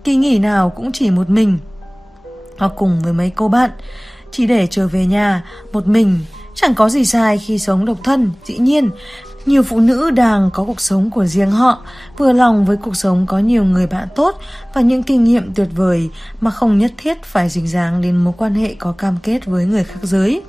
Kỳ nghỉ nào cũng chỉ một mình hoặc cùng với mấy cô bạn. Chỉ để trở về nhà một mình, chẳng có gì sai khi sống độc thân, dĩ nhiên. Nhiều phụ nữ đang có cuộc sống của riêng họ, vừa lòng với cuộc sống có nhiều người bạn tốt và những kinh nghiệm tuyệt vời mà không nhất thiết phải dính dáng đến mối quan hệ có cam kết với người khác giới.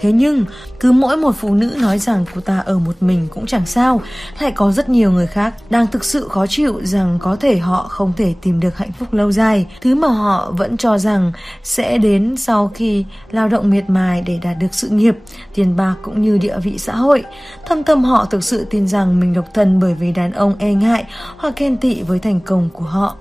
Thế nhưng, cứ mỗi một phụ nữ nói rằng cô ta ở một mình cũng chẳng sao, lại có rất nhiều người khác đang thực sự khó chịu rằng có thể họ không thể tìm được hạnh phúc lâu dài, thứ mà họ vẫn cho rằng sẽ đến sau khi lao động miệt mài để đạt được sự nghiệp, tiền bạc cũng như địa vị xã hội. Thâm tâm họ thực sự tin rằng mình độc thân bởi vì đàn ông e ngại hoặc ghen tị với thành công của họ.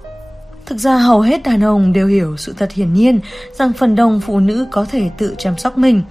Thực ra hầu hết đàn ông đều hiểu sự thật hiển nhiên rằng phần đông phụ nữ có thể tự chăm sóc mình.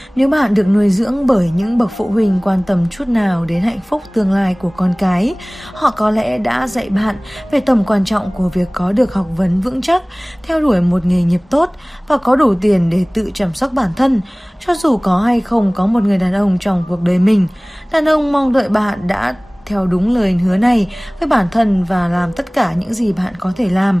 Nếu bạn được nuôi dưỡng bởi những bậc phụ huynh quan tâm chút nào đến hạnh phúc tương lai của con cái, họ có lẽ đã dạy bạn về tầm quan trọng của việc có được học vấn vững chắc, theo đuổi một nghề nghiệp tốt và có đủ tiền để tự chăm sóc bản thân, cho dù có hay không có một người đàn ông trong cuộc đời mình. Đàn ông mong đợi bạn đã theo đúng lời hứa này với bản thân và làm tất cả những gì bạn có thể làm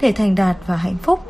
để thành đạt và hạnh phúc.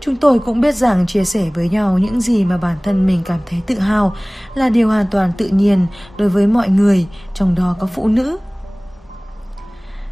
Chúng tôi cũng biết rằng chia sẻ với nhau những gì mà bản thân mình cảm thấy tự hào là điều hoàn toàn tự nhiên đối với mọi người, trong đó có phụ nữ.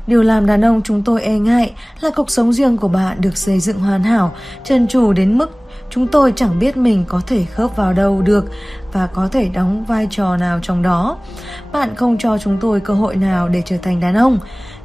Điều làm đàn ông chúng tôi e ngại là cuộc sống riêng của bạn được xây dựng hoàn hảo, trần trù đến mức chúng tôi chẳng biết mình có thể khớp vào đâu được và có thể đóng vai trò nào trong đó. Bạn không cho chúng tôi cơ hội nào để trở thành đàn ông.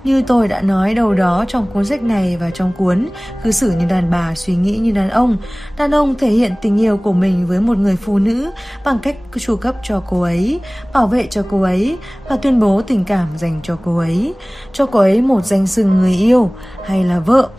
Như tôi đã nói đâu đó trong cuốn sách này và trong cuốn Cư xử như đàn bà suy nghĩ như đàn ông Đàn ông thể hiện tình yêu của mình với một người phụ nữ Bằng cách chu cấp cho cô ấy, bảo vệ cho cô ấy Và tuyên bố tình cảm dành cho cô ấy. Cho cô ấy một danh xưng người yêu hay là vợ.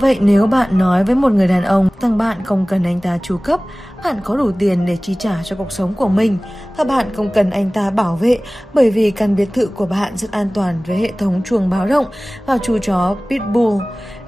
Vậy nếu bạn nói với một người đàn ông rằng bạn không cần anh ta chu cấp, bạn có đủ tiền để chi trả cho cuộc sống của mình và bạn không cần anh ta bảo vệ bởi vì căn biệt thự của bạn rất an toàn với hệ thống chuồng báo động và chú chó Pitbull.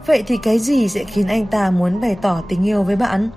Vậy thì cái gì sẽ khiến anh ta muốn bày tỏ tình yêu với bạn?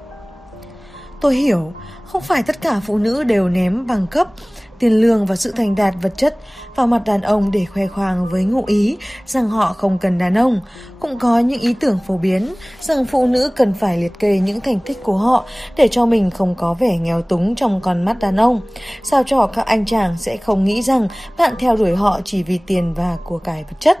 Tôi hiểu, không phải tất cả phụ nữ đều ném bằng cấp, tiền lương và sự thành đạt vật chất vào mặt đàn ông để khoe khoang với ngụ ý rằng họ không cần đàn ông. Cũng có những ý tưởng phổ biến rằng phụ nữ cần phải liệt kê những thành tích của họ để cho mình không có vẻ nghèo túng trong con mắt đàn ông. Sao cho các anh chàng sẽ không nghĩ rằng bạn theo đuổi họ chỉ vì tiền và của cải vật chất.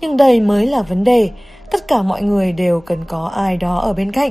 Nhưng đây mới là vấn đề. Tất cả mọi người đều cần có ai đó ở bên cạnh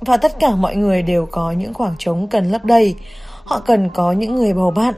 và tất cả mọi người đều có những khoảng trống cần lấp đầy. Họ cần có những người bầu bạn,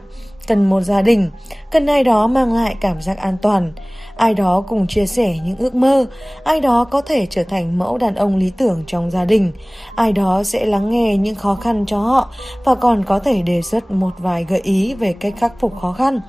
cần một gia đình, cần ai đó mang lại cảm giác an toàn, ai đó cùng chia sẻ những ước mơ, ai đó có thể trở thành mẫu đàn ông lý tưởng trong gia đình, ai đó sẽ lắng nghe những khó khăn cho họ và còn có thể đề xuất một vài gợi ý về cách khắc phục khó khăn.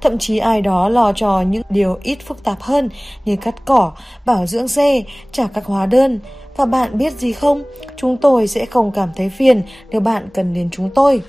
Thậm chí ai đó lo cho những điều ít phức tạp hơn như cắt cỏ, bảo dưỡng xe, trả các hóa đơn. Và bạn biết gì không? Chúng tôi sẽ không cảm thấy phiền nếu bạn cần đến chúng tôi.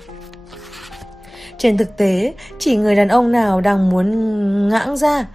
Trên thực tế, chỉ người đàn ông nào đang muốn ngãng ra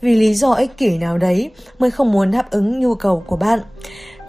vì lý do ích kỷ nào đấy mới không muốn đáp ứng nhu cầu của bạn.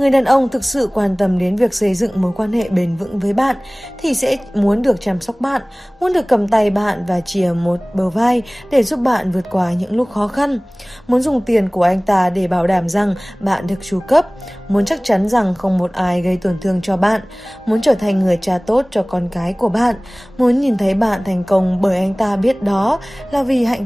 Người đàn ông thực sự quan tâm đến việc xây dựng mối quan hệ bền vững với bạn thì sẽ muốn được chăm sóc bạn, muốn được cầm tay bạn và chìa một bờ vai để giúp bạn vượt qua những lúc khó khăn. Muốn dùng tiền của anh ta để bảo đảm rằng bạn được chu cấp, muốn chắc chắn rằng không một ai gây tổn thương cho bạn, muốn trở thành người cha tốt cho con cái của bạn, muốn nhìn thấy bạn thành công bởi anh ta biết đó là vì hạnh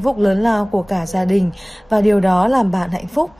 phúc lớn lao của cả gia đình và điều đó làm bạn hạnh phúc.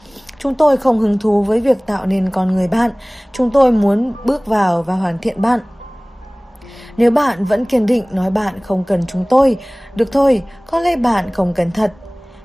Chúng tôi không hứng thú với việc tạo nên con người bạn, chúng tôi muốn bước vào và hoàn thiện bạn. Nếu bạn vẫn kiên định nói bạn không cần chúng tôi, được thôi, có lẽ bạn không cần thật.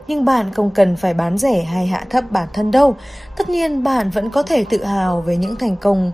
Nhưng bạn không cần phải bán rẻ hay hạ thấp bản thân đâu. Tất nhiên bạn vẫn có thể tự hào về những thành công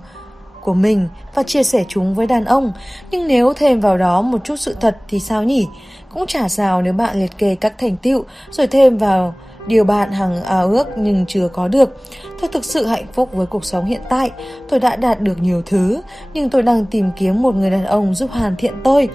của mình và chia sẻ chúng với đàn ông. Nhưng nếu thêm vào đó một chút sự thật thì sao nhỉ? Cũng chả sao nếu bạn liệt kê các thành tựu rồi thêm vào điều bạn hằng ao ước nhưng chưa có được. Tôi thực sự hạnh phúc với cuộc sống hiện tại. Tôi đã đạt được nhiều thứ, nhưng tôi đang tìm kiếm một người đàn ông giúp hoàn thiện tôi.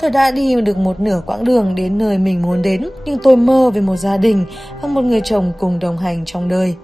Tôi đã đi được một nửa quãng đường đến nơi mình muốn đến, nhưng tôi mơ về một gia đình và một người chồng cùng đồng hành trong đời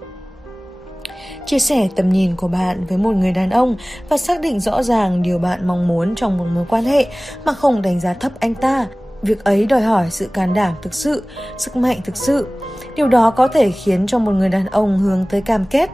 chia sẻ tầm nhìn của bạn với một người đàn ông và xác định rõ ràng điều bạn mong muốn trong một mối quan hệ mà không đánh giá thấp anh ta Việc ấy đòi hỏi sự can đảm thực sự, sức mạnh thực sự. Điều đó có thể khiến cho một người đàn ông hướng tới cam kết.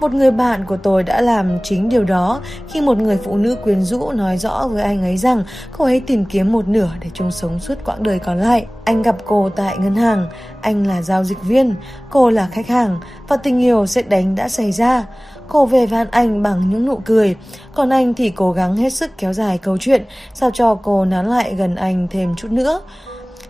Một người bạn của tôi đã làm chính điều đó khi một người phụ nữ quyến rũ nói rõ với anh ấy rằng cô ấy tìm kiếm một nửa để chung sống suốt quãng đời còn lại. Anh gặp cô tại ngân hàng, anh là giao dịch viên, cô là khách hàng và tình yêu sẽ đánh đã xảy ra. Cô về van anh bằng những nụ cười, còn anh thì cố gắng hết sức kéo dài câu chuyện, sao cho cô nán lại gần anh thêm chút nữa.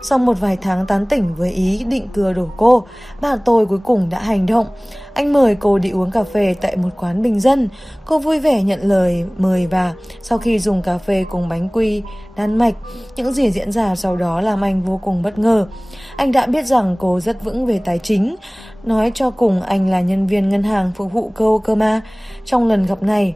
Sau một vài tháng tán tỉnh với ý định cưa đổ cô, bạn tôi cuối cùng đã hành động. Anh mời cô đi uống cà phê tại một quán bình dân. Cô vui vẻ nhận lời mời và sau khi dùng cà phê cùng bánh quy, đan mạch, những gì diễn ra sau đó làm anh vô cùng bất ngờ. Anh đã biết rằng cô rất vững về tài chính. Nói cho cùng anh là nhân viên ngân hàng phục vụ cô cơ mà. Trong lần gặp này,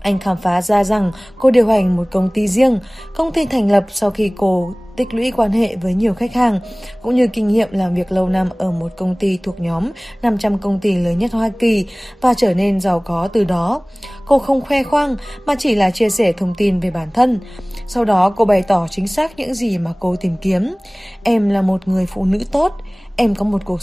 anh khám phá ra rằng cô điều hành một công ty riêng. Công ty thành lập sau khi cô tích lũy quan hệ với nhiều khách hàng, cũng như kinh nghiệm làm việc lâu năm ở một công ty thuộc nhóm 500 công ty lớn nhất Hoa Kỳ và trở nên giàu có từ đó. Cô không khoe khoang mà chỉ là chia sẻ thông tin về bản thân. Sau đó cô bày tỏ chính xác những gì mà cô tìm kiếm. Em là một người phụ nữ tốt, em có một cuộc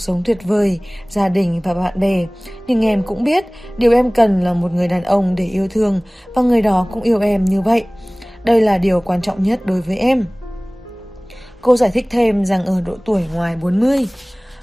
sống tuyệt vời, gia đình và bạn bè. Nhưng em cũng biết điều em cần là một người đàn ông để yêu thương và người đó cũng yêu em như vậy. Đây là điều quan trọng nhất đối với em. Cô giải thích thêm rằng ở độ tuổi ngoài 40,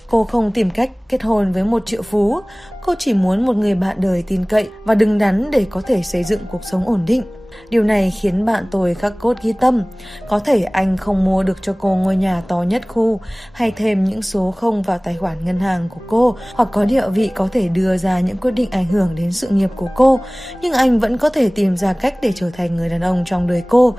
cô không tìm cách kết hôn với một triệu phú, cô chỉ muốn một người bạn đời tin cậy và đứng đắn để có thể xây dựng cuộc sống ổn định. Điều này khiến bạn tôi khắc cốt ghi tâm. Có thể anh không mua được cho cô ngôi nhà to nhất khu, hay thêm những số không vào tài khoản ngân hàng của cô, hoặc có địa vị có thể đưa ra những quyết định ảnh hưởng đến sự nghiệp của cô. Nhưng anh vẫn có thể tìm ra cách để trở thành người đàn ông trong đời cô,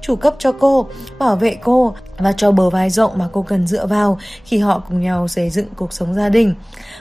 chủ cấp cho cô, bảo vệ cô và cho bờ vai rộng mà cô cần dựa vào khi họ cùng nhau xây dựng cuộc sống gia đình.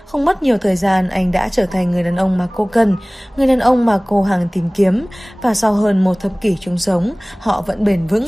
Không mất nhiều thời gian anh đã trở thành người đàn ông mà cô cần, người đàn ông mà cô hàng tìm kiếm và sau hơn một thập kỷ chung sống, họ vẫn bền vững.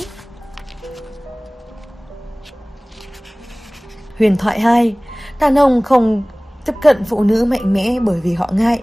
Huyền thoại 2 Đàn ông không tiếp cận phụ nữ mạnh mẽ bởi vì họ ngại.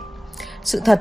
Sự thật,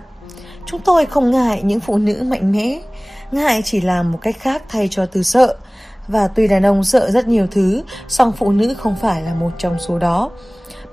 chúng tôi không ngại những phụ nữ mạnh mẽ. Ngại chỉ là một cách khác thay cho từ sợ. Và tuy đàn ông sợ rất nhiều thứ, song phụ nữ không phải là một trong số đó.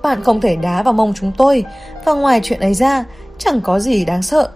Bạn không thể đá vào mông chúng tôi, và ngoài chuyện ấy ra, chẳng có gì đáng sợ.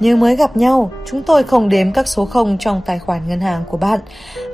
Như mới gặp nhau, chúng tôi không đếm các số không trong tài khoản ngân hàng của bạn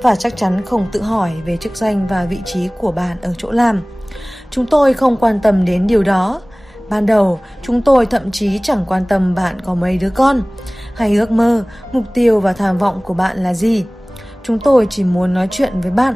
và chắc chắn không tự hỏi về chức danh và vị trí của bạn ở chỗ làm. Chúng tôi không quan tâm đến điều đó. Ban đầu, chúng tôi thậm chí chẳng quan tâm bạn có mấy đứa con, hay ước mơ, mục tiêu và tham vọng của bạn là gì. Chúng tôi chỉ muốn nói chuyện với bạn.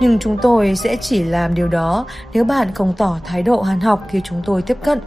Nhưng chúng tôi sẽ chỉ làm điều đó nếu bạn không tỏ thái độ hàn học khi chúng tôi tiếp cận.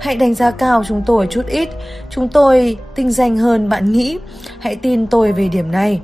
Hãy đánh giá cao chúng tôi chút ít. Chúng tôi tinh danh hơn bạn nghĩ. Hãy tin tôi về điểm này.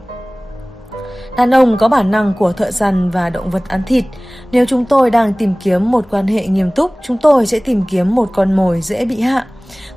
Đàn ông có bản năng của thợ săn và động vật ăn thịt. Nếu chúng tôi đang tìm kiếm một quan hệ nghiêm túc, chúng tôi sẽ tìm kiếm một con mồi dễ bị hạ.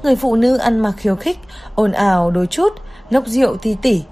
Người phụ nữ ăn mặc khiêu khích, ồn ào đôi chút, nốc rượu ti tỉ,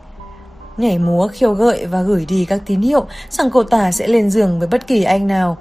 nhảy múa, khiêu gợi và gửi đi các tín hiệu, rằng cô ta sẽ lên giường với bất kỳ anh nào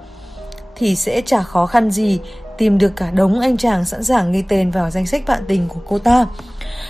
thì sẽ chả khó khăn gì tìm được cả đống anh chàng sẵn sàng ghi tên vào danh sách bạn tình của cô ta.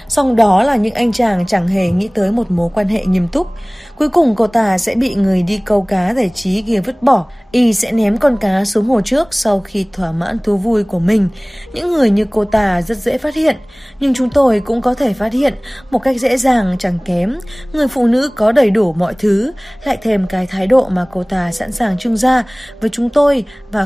Song đó là những anh chàng chẳng hề nghĩ tới một mối quan hệ nghiêm túc. Cuối cùng cô ta sẽ bị người đi câu cá giải trí kia vứt bỏ. Y sẽ ném con cá xuống hồ trước sau khi thỏa mãn thú vui của mình. Những người như cô ta rất dễ phát hiện. Nhưng chúng tôi cũng có thể phát hiện một cách dễ dàng chẳng kém. Người phụ nữ có đầy đủ mọi thứ, lại thêm cái thái độ mà cô ta sẵn sàng trưng ra với chúng tôi và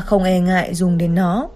không e ngại dùng đến nó.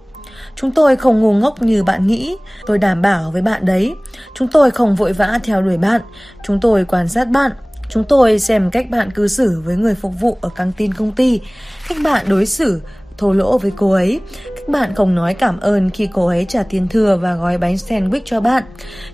Chúng tôi không ngu ngốc như bạn nghĩ, tôi đảm bảo với bạn đấy. Chúng tôi không vội vã theo đuổi bạn, chúng tôi quan sát bạn. Chúng tôi xem cách bạn cư xử với người phục vụ ở căng tin công ty, cách bạn đối xử thô lỗ với cô ấy. Các bạn không nói cảm ơn khi cô ấy trả tiền thừa và gói bánh sandwich cho bạn.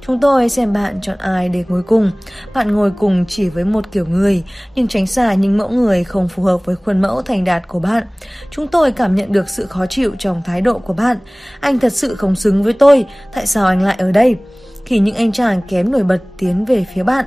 Chúng tôi xem bạn chọn ai để ngồi cùng. Bạn ngồi cùng chỉ với một kiểu người, nhưng tránh xa những mẫu người không phù hợp với khuôn mẫu thành đạt của bạn. Chúng tôi cảm nhận được sự khó chịu trong thái độ của bạn. Anh thật sự không xứng với tôi, tại sao anh lại ở đây? Khi những anh chàng kém nổi bật tiến về phía bạn,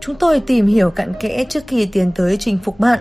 chúng tôi tìm hiểu cặn kẽ trước khi tiến tới chinh phục bạn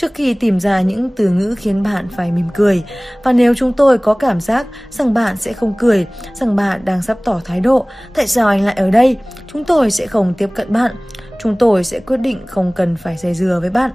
trước khi tìm ra những từ ngữ khiến bạn phải mỉm cười. Và nếu chúng tôi có cảm giác rằng bạn sẽ không cười, rằng bạn đang sắp tỏ thái độ, tại sao anh lại ở đây? Chúng tôi sẽ không tiếp cận bạn. Chúng tôi sẽ quyết định không cần phải dây dừa với bạn.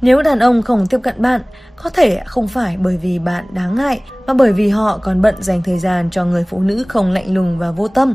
Nếu đàn ông không tiếp cận bạn, có thể không phải bởi vì bạn đáng ngại, mà bởi vì họ còn bận dành thời gian cho người phụ nữ không lạnh lùng và vô tâm.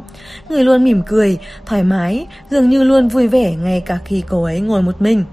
Người luôn mỉm cười, thoải mái, dường như luôn vui vẻ ngay cả khi cô ấy ngồi một mình.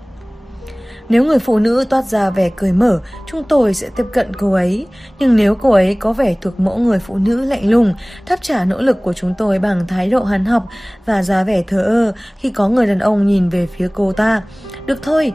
Nếu người phụ nữ toát ra vẻ cười mở, chúng tôi sẽ tiếp cận cô ấy. Nhưng nếu cô ấy có vẻ thuộc mẫu người phụ nữ lạnh lùng, đáp trả nỗ lực của chúng tôi bằng thái độ hàn học và ra vẻ thờ ơ khi có người đàn ông nhìn về phía cô ta. Được thôi,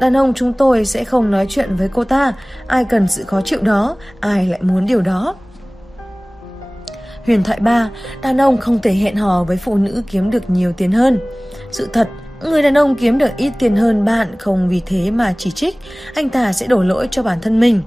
đàn ông chúng tôi sẽ không nói chuyện với cô ta. Ai cần sự khó chịu đó, ai lại muốn điều đó. Huyền thoại 3, đàn ông không thể hẹn hò với phụ nữ kiếm được nhiều tiền hơn. Sự thật, Người đàn ông kiếm được ít tiền hơn bạn không vì thế mà chỉ trích, anh ta sẽ đổ lỗi cho bản thân mình.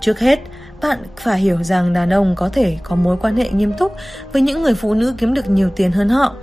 Trước hết, bạn phải hiểu rằng đàn ông có thể có mối quan hệ nghiêm túc với những người phụ nữ kiếm được nhiều tiền hơn họ.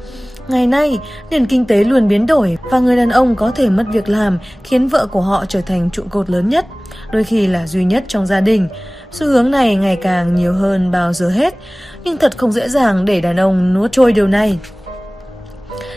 Ngày nay, nền kinh tế luôn biến đổi và người đàn ông có thể mất việc làm khiến vợ của họ trở thành trụ cột lớn nhất, đôi khi là duy nhất trong gia đình. Xu hướng này ngày càng nhiều hơn bao giờ hết, nhưng thật không dễ dàng để đàn ông nuốt trôi điều này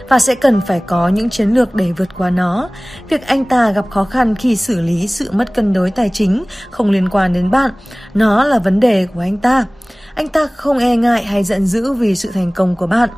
và sẽ cần phải có những chiến lược để vượt qua nó. Việc anh ta gặp khó khăn khi xử lý sự mất cân đối tài chính không liên quan đến bạn, nó là vấn đề của anh ta. Anh ta không e ngại hay giận dữ vì sự thành công của bạn.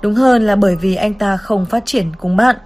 Đúng hơn là bởi vì anh ta không phát triển cùng bạn.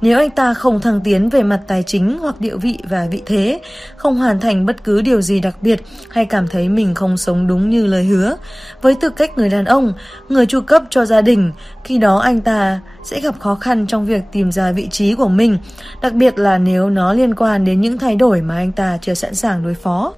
Nếu anh ta không thăng tiến về mặt tài chính hoặc địa vị và vị thế, không hoàn thành bất cứ điều gì đặc biệt hay cảm thấy mình không sống đúng như lời hứa, với tư cách người đàn ông, người chu cấp cho gia đình, khi đó anh ta sẽ gặp khó khăn trong việc tìm ra vị trí của mình, đặc biệt là nếu nó liên quan đến những thay đổi mà anh ta chưa sẵn sàng đối phó.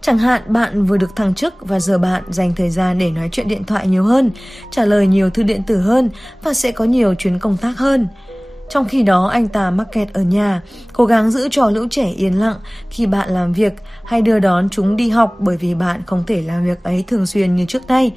Chẳng hạn bạn vừa được thăng chức và giờ bạn dành thời gian để nói chuyện điện thoại nhiều hơn, trả lời nhiều thư điện tử hơn và sẽ có nhiều chuyến công tác hơn. Trong khi đó anh ta mắc kẹt ở nhà, cố gắng giữ cho lũ trẻ yên lặng khi bạn làm việc hay đưa đón chúng đi học bởi vì bạn không thể làm việc ấy thường xuyên như trước đây.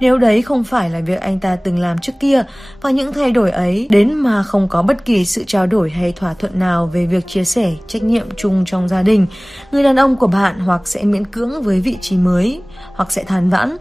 Nếu đấy không phải là việc anh ta từng làm trước kia và những thay đổi ấy đến mà không có bất kỳ sự trao đổi hay thỏa thuận nào về việc chia sẻ trách nhiệm chung trong gia đình, người đàn ông của bạn hoặc sẽ miễn cưỡng với vị trí mới hoặc sẽ than vãn.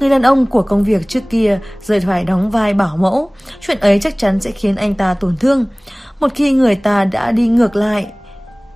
Người đàn ông của công việc trước kia rời phải đóng vai bảo mẫu, chuyện ấy chắc chắn sẽ khiến anh ta tổn thương. Một khi người ta đã đi ngược lại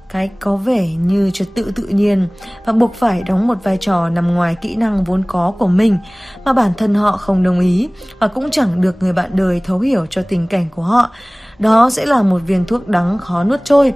cái có vẻ như trật tự tự nhiên và buộc phải đóng một vai trò nằm ngoài kỹ năng vốn có của mình mà bản thân họ không đồng ý và cũng chẳng được người bạn đời thấu hiểu cho tình cảnh của họ. Đó sẽ là một viên thuốc đắng khó nuốt trôi.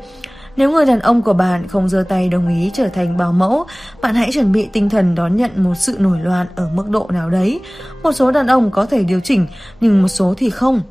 Nếu người đàn ông của bạn không giơ tay đồng ý trở thành bảo mẫu, bạn hãy chuẩn bị tinh thần đón nhận một sự nổi loạn ở mức độ nào đấy. Một số đàn ông có thể điều chỉnh, nhưng một số thì không.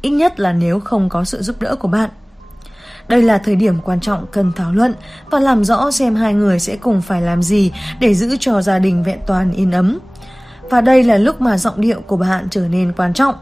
Ít nhất là nếu không có sự giúp đỡ của bạn. Đây là thời điểm quan trọng cần thảo luận và làm rõ xem hai người sẽ cùng phải làm gì để giữ cho gia đình vẹn toàn yên ấm. Và đây là lúc mà giọng điệu của bạn trở nên quan trọng.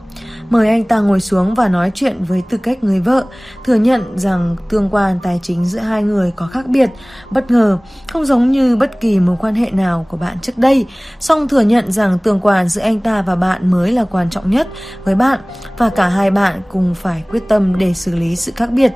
Mời anh ta ngồi xuống và nói chuyện với tư cách người vợ, thừa nhận rằng tương quan tài chính giữa hai người có khác biệt, bất ngờ, không giống như bất kỳ mối quan hệ nào của bạn trước đây. Song thừa nhận rằng tương quan giữa anh ta và bạn mới là quan trọng nhất với bạn và cả hai bạn cùng phải quyết tâm để xử lý sự khác biệt.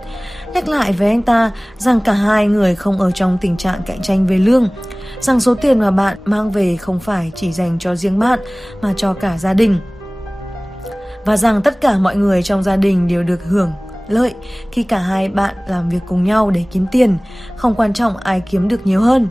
Nhắc lại với anh ta rằng cả hai người không ở trong tình trạng cạnh tranh về lương, rằng số tiền mà bạn mang về không phải chỉ dành cho riêng bạn mà cho cả gia đình và rằng tất cả mọi người trong gia đình đều được hưởng lợi khi cả hai bạn làm việc cùng nhau để kiếm tiền, không quan trọng ai kiếm được nhiều hơn.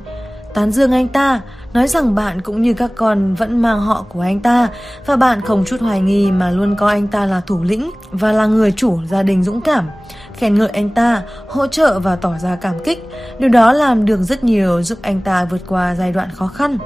Tán dương anh ta, nói rằng bạn cũng như các con vẫn mang họ của anh ta và bạn không chút hoài nghi mà luôn coi anh ta là thủ lĩnh và là người chủ gia đình dũng cảm. Khen ngợi anh ta, hỗ trợ và tỏ ra cảm kích. Điều đó làm được rất nhiều giúp anh ta vượt qua giai đoạn khó khăn.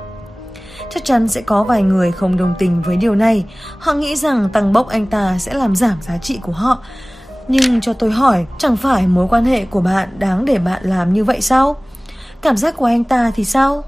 Chắc chắn sẽ có vài người không đồng tình với điều này. Họ nghĩ rằng tăng bốc anh ta sẽ làm giảm giá trị của họ. Nhưng cho tôi hỏi, chẳng phải mối quan hệ của bạn đáng để bạn làm như vậy sao? Cảm giác của anh ta thì sao?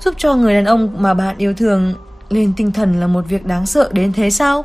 Giúp cho người đàn ông mà bạn yêu thương lên tinh thần là một việc đáng sợ đến thế sao?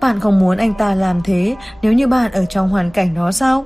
Bạn không muốn anh ta làm thế nếu như bạn ở trong hoàn cảnh đó sao?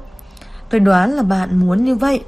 Tôi đoán là bạn muốn như vậy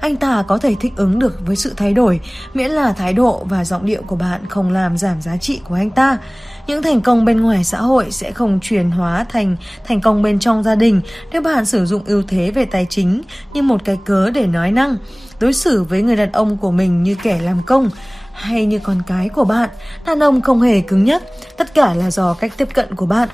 anh ta có thể thích ứng được với sự thay đổi, miễn là thái độ và giọng điệu của bạn không làm giảm giá trị của anh ta. Những thành công bên ngoài xã hội sẽ không chuyển hóa thành thành công bên trong gia đình nếu bạn sử dụng ưu thế về tài chính như một cái cớ để nói năng, đối xử với người đàn ông của mình như kẻ làm công hay như con cái của bạn, đàn ông không hề cứng nhắc, tất cả là do cách tiếp cận của bạn.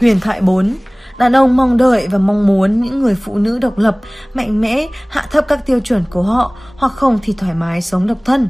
Huyền thoại 4 Đàn ông mong đợi và mong muốn những người phụ nữ độc lập, mạnh mẽ, hạ thấp các tiêu chuẩn của họ hoặc không thì thoải mái sống độc thân.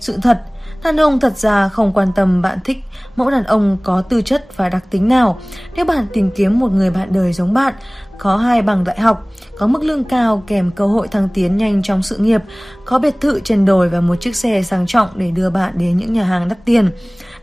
Sự thật, đàn ông thật ra không quan tâm bạn thích mẫu đàn ông có tư chất và đặc tính nào. Nếu bạn tìm kiếm một người bạn đời giống bạn, có hai bằng đại học, có mức lương cao kèm cơ hội thăng tiến nhanh trong sự nghiệp, có biệt thự trên đồi và một chiếc xe sang trọng để đưa bạn đến những nhà hàng đắt tiền.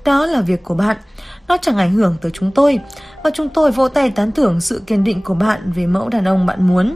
Đó là việc của bạn. Nó chẳng ảnh hưởng tới chúng tôi Và chúng tôi vỗ tay tán thưởng sự kiên định của bạn Về mẫu đàn ông bạn muốn.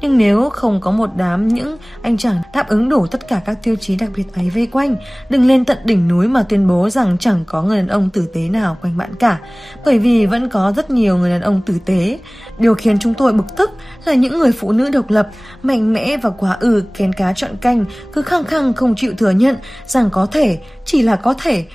Nhưng nếu không có một đám những anh chàng đáp ứng đủ tất cả các tiêu chí đặc biệt ấy vây quanh Đừng lên tận đỉnh núi mà tuyên bố rằng chẳng có người đàn ông tử tế nào quanh bạn cả. Bởi vì vẫn có rất nhiều người đàn ông tử tế. Điều khiến chúng tôi bực tức là những người phụ nữ độc lập, mạnh mẽ và quá ư kén cá chọn canh Cứ khăng khăng không chịu thừa nhận rằng có thể, chỉ là có thể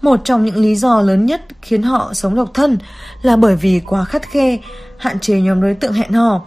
một trong những lý do lớn nhất khiến họ sống độc thân là bởi vì quá khắt khe, hạn chế nhóm đối tượng hẹn hò.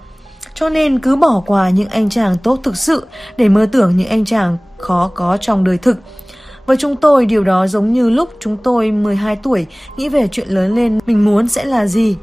Cho nên cứ bỏ qua những anh chàng tốt thực sự để mơ tưởng những anh chàng khó có trong đời thực. Với chúng tôi, điều đó giống như lúc chúng tôi 12 tuổi nghĩ về chuyện lớn lên mình muốn sẽ là gì.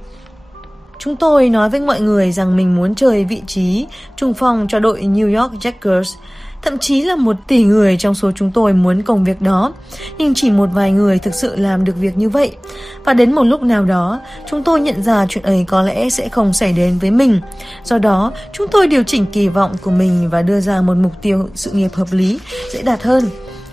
Chúng tôi nói với mọi người rằng mình muốn chơi vị trí trung phong cho đội New York Jackers. Thậm chí là một tỷ người trong số chúng tôi muốn công việc đó, nhưng chỉ một vài người thực sự làm được việc như vậy. Và đến một lúc nào đó, chúng tôi nhận ra chuyện ấy có lẽ sẽ không xảy đến với mình. Do đó, chúng tôi điều chỉnh kỳ vọng của mình và đưa ra một mục tiêu sự nghiệp hợp lý, dễ đạt hơn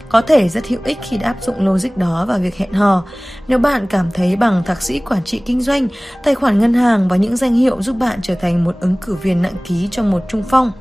có thể rất hữu ích khi áp dụng logic đó vào việc hẹn hò. Nếu bạn cảm thấy bằng thạc sĩ quản trị kinh doanh, tài khoản ngân hàng và những danh hiệu giúp bạn trở thành một ứng cử viên nặng ký trong một trung phong,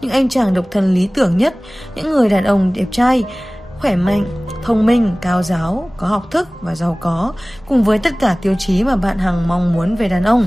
những anh chàng độc thân lý tưởng nhất, những người đàn ông đẹp trai, khỏe mạnh, thông minh, cao giáo, có học thức và giàu có, cùng với tất cả tiêu chí mà bạn hằng mong muốn về đàn ông.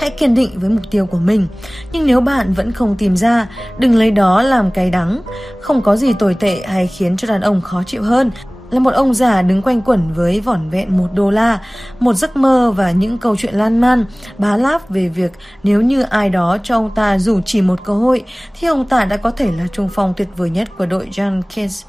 Hãy kiên định với mục tiêu của mình. Nhưng nếu bạn vẫn không tìm ra, đừng lấy đó làm cái đắng. Không có gì tồi tệ hay khiến cho đàn ông khó chịu hơn là một ông già đứng quanh quẩn với vỏn vẹn một đô la, một giấc mơ và những câu chuyện lan man, bá láp về việc nếu như ai đó cho ông ta dù chỉ một cơ hội thì ông ta đã có thể là trung phong tuyệt vời nhất của đội John Kiss.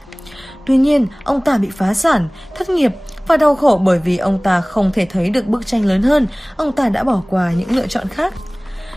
Tuy nhiên, ông ta bị phá sản, thất nghiệp và đau khổ bởi vì ông ta không thể thấy được bức tranh lớn hơn, ông ta đã bỏ qua những lựa chọn khác.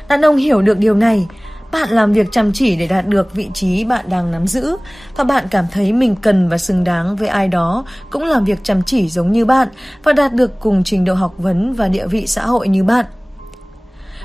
Đàn ông hiểu được điều này, bạn làm việc chăm chỉ để đạt được vị trí bạn đang nắm giữ và bạn cảm thấy mình cần và xứng đáng với ai đó cũng làm việc chăm chỉ giống như bạn và đạt được cùng trình độ học vấn và địa vị xã hội như bạn.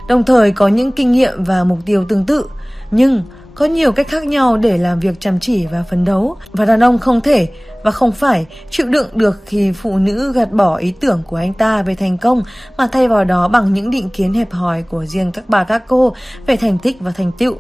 Đồng thời có những kinh nghiệm và mục tiêu tương tự, nhưng có nhiều cách khác nhau để làm việc chăm chỉ và phấn đấu và đàn ông không thể và không phải chịu đựng được khi phụ nữ gạt bỏ ý tưởng của anh ta về thành công, mà thay vào đó bằng những định kiến hẹp hòi của riêng các bà các cô về thành tích và thành tựu.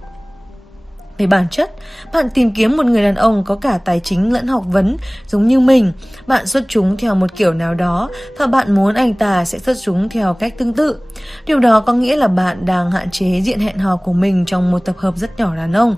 Về bản chất, bạn tìm kiếm một người đàn ông có cả tài chính lẫn học vấn giống như mình. Bạn xuất chúng theo một kiểu nào đó và bạn muốn anh ta sẽ xuất chúng theo cách tương tự. Điều đó có nghĩa là bạn đang hạn chế diện hẹn hò của mình trong một tập hợp rất nhỏ đàn ông.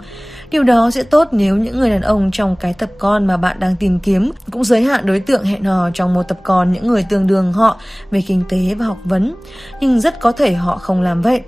Điều đó sẽ tốt nếu những người đàn ông trong cái tập con mà bạn đang tìm kiếm cũng giới hạn đối tượng hẹn hò trong một tập con những người tương đương họ về kinh tế và học vấn. Nhưng rất có thể họ không làm vậy,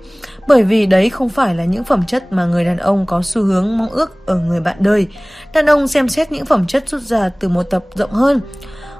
bởi vì đấy không phải là những phẩm chất mà người đàn ông có xu hướng mong ước ở người bạn đời. Đàn ông xem xét những phẩm chất rút ra từ một tập rộng hơn.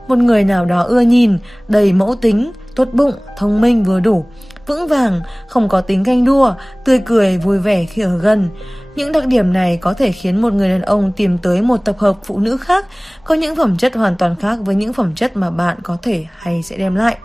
Một người nào đó ưa nhìn, đầy mẫu tính, tốt bụng, thông minh vừa đủ, vững vàng, không có tính ganh đua, tươi cười, vui vẻ khi ở gần. Những đặc điểm này có thể khiến một người đàn ông tìm tới một tập hợp phụ nữ khác có những phẩm chất hoàn toàn khác với những phẩm chất mà bạn có thể hay sẽ đem lại.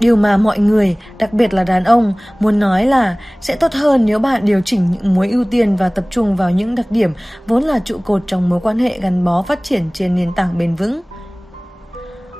Điều mà mọi người, đặc biệt là đàn ông, muốn nói là sẽ tốt hơn nếu bạn điều chỉnh những mối ưu tiên và tập trung vào những đặc điểm vốn là trụ cột trong mối quan hệ gắn bó phát triển trên nền tảng bền vững.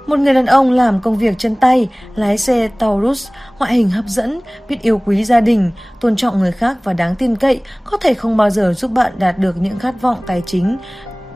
Một người đàn ông làm công việc chân tay, lái xe Taurus, ngoại hình hấp dẫn, biết yêu quý gia đình, tôn trọng người khác và đáng tin cậy có thể không bao giờ giúp bạn đạt được những khát vọng tài chính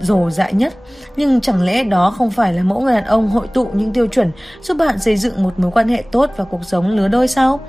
rồ dại nhất. Nhưng chẳng lẽ đó không phải là mẫu người đàn ông hội tụ những tiêu chuẩn giúp bạn xây dựng một mối quan hệ tốt và cuộc sống lứa đôi sao?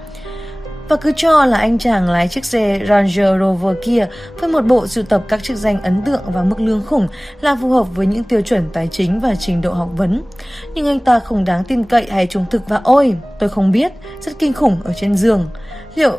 Và cứ cho là anh chàng lái chiếc xe Range Rover kia với một bộ sưu tập các chức danh ấn tượng và mức lương khủng là phù hợp với những tiêu chuẩn tài chính và trình độ học vấn. Nhưng anh ta không đáng tin cậy hay trung thực và ôi, tôi không biết, rất kinh khủng ở trên giường. Liệu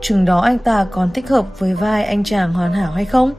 chừng đó anh ta còn thích hợp với vai anh chàng hoàn hảo hay không?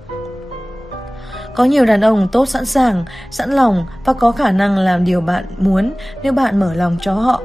Có nhiều đàn ông tốt sẵn sàng, sẵn lòng và có khả năng làm điều bạn muốn nếu bạn mở lòng cho họ.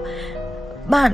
Bạn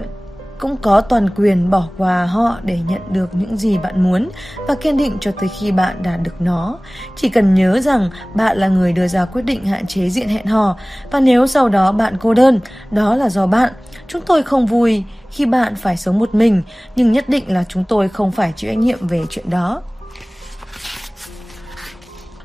cũng có toàn quyền bỏ qua họ để nhận được những gì bạn muốn và kiên định cho tới khi bạn đạt được nó. Chỉ cần nhớ rằng bạn là người đưa ra quyết định hạn chế diện hẹn hò và nếu sau đó bạn cô đơn, đó là do bạn. Chúng tôi không vui khi bạn phải sống một mình, nhưng nhất định là chúng tôi không phải chịu trách nhiệm về chuyện đó.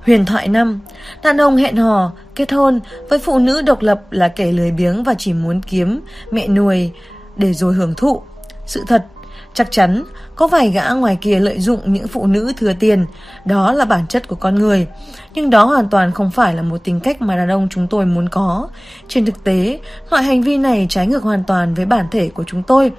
Huyền thoại 5 Đàn ông hẹn hò, kết hôn với phụ nữ độc lập là kẻ lười biếng và chỉ muốn kiếm mẹ nuôi để rồi hưởng thụ. Sự thật, chắc chắn có vài gã ngoài kia lợi dụng những phụ nữ thừa tiền, đó là bản chất của con người. Nhưng đó hoàn toàn không phải là một tính cách mà đàn ông chúng tôi muốn có. Trên thực tế, loại hành vi này trái ngược hoàn toàn với bản thể của chúng tôi.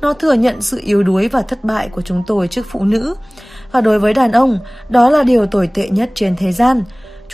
Nó thừa nhận sự yếu đuối và thất bại của chúng tôi trước phụ nữ. Và đối với đàn ông, đó là điều tồi tệ nhất trên thế gian.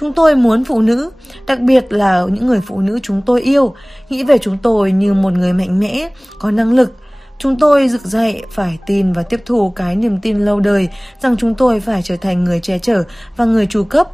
Chúng tôi muốn phụ nữ, đặc biệt là những người phụ nữ chúng tôi yêu, nghĩ về chúng tôi như một người mạnh mẽ, có năng lực. Chúng tôi dựng dậy phải tin và tiếp thu cái niềm tin lâu đời rằng chúng tôi phải trở thành người che chở và người chủ cấp.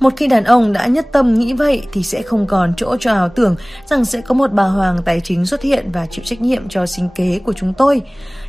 Một khi đàn ông đã nhất tâm nghĩ vậy thì sẽ không còn chỗ cho ảo tưởng rằng sẽ có một bà hoàng tài chính xuất hiện và chịu trách nhiệm cho sinh kế của chúng tôi.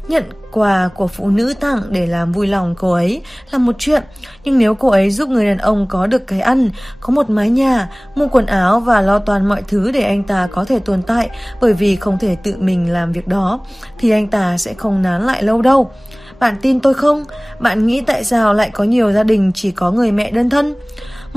Nhận quà của phụ nữ tặng để làm vui lòng cô ấy là một chuyện, nhưng nếu cô ấy giúp người đàn ông có được cái ăn, có một mái nhà, mua quần áo và lo toàn mọi thứ để anh ta có thể tồn tại bởi vì không thể tự mình làm việc đó, thì anh ta sẽ không nán lại lâu đâu. Bạn tin tôi không? Bạn nghĩ tại sao lại có nhiều gia đình chỉ có người mẹ đơn thân?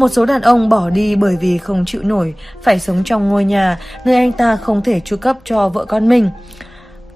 Một số đàn ông bỏ đi bởi vì không chịu nổi, phải sống trong ngôi nhà nơi anh ta không thể chu cấp cho vợ con mình.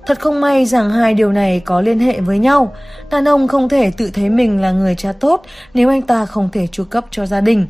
Thật không may rằng hai điều này có liên hệ với nhau. Đàn ông không thể tự thấy mình là người cha tốt nếu anh ta không thể chu cấp cho gia đình.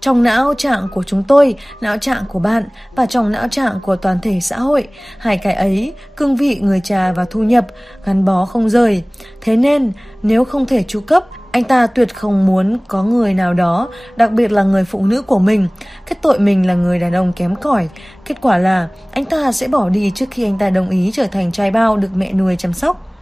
Trong não trạng của chúng tôi, não trạng của bạn và trong não trạng của toàn thể xã hội, hai cái ấy, cương vị người cha và thu nhập, gắn bó không rời. Thế nên, nếu không thể chu cấp, anh ta tuyệt không muốn có người nào đó, đặc biệt là người phụ nữ của mình, kết tội mình là người đàn ông kém cỏi. Kết quả là anh ta sẽ bỏ đi trước khi anh ta đồng ý trở thành trai bao được mẹ nuôi chăm sóc.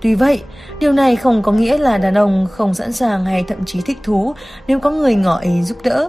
Tuy vậy, điều này không có nghĩa là đàn ông không sẵn sàng hay thậm chí thích thú nếu có người ngỏ ý giúp đỡ.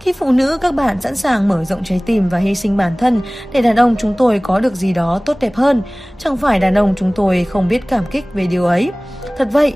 Khi phụ nữ các bạn sẵn sàng mở rộng trái tim và hy sinh bản thân để đàn ông chúng tôi có được gì đó tốt đẹp hơn, chẳng phải đàn ông chúng tôi không biết cảm kích về điều ấy. Thật vậy,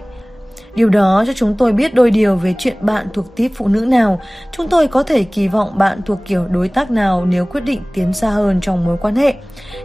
Điều đó cho chúng tôi biết đôi điều về chuyện bạn thuộc tiếp phụ nữ nào. Chúng tôi có thể kỳ vọng bạn thuộc kiểu đối tác nào nếu quyết định tiến xa hơn trong mối quan hệ.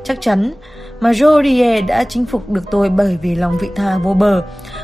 Chắc chắn, mà Jodie đã chinh phục được tôi bởi vì lòng vị tha vô bờ.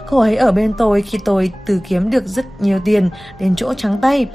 Cô ấy ở bên tôi khi tôi từ kiếm được rất nhiều tiền đến chỗ trắng tay.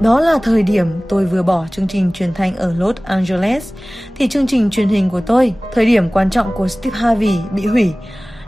Đó là thời điểm tôi vừa bỏ chương trình truyền thanh ở Los Angeles thì chương trình truyền hình của tôi, thời điểm quan trọng của Steve Harvey bị hủy.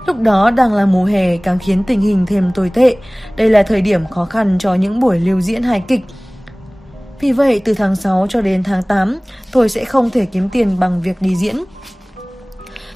Lúc đó đang là mùa hè càng khiến tình hình thêm tồi tệ. Đây là thời điểm khó khăn cho những buổi lưu diễn hài kịch. Vì vậy, từ tháng 6 cho đến tháng 8, tôi sẽ không thể kiếm tiền bằng việc đi diễn.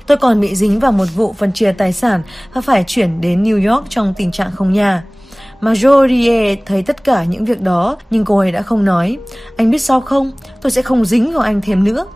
Tôi còn bị dính vào một vụ phân chia tài sản và phải chuyển đến New York trong tình trạng không nhà. Majorie thấy tất cả những việc đó nhưng cô ấy đã không nói. Anh biết sao không? Tôi sẽ không dính vào anh thêm nữa.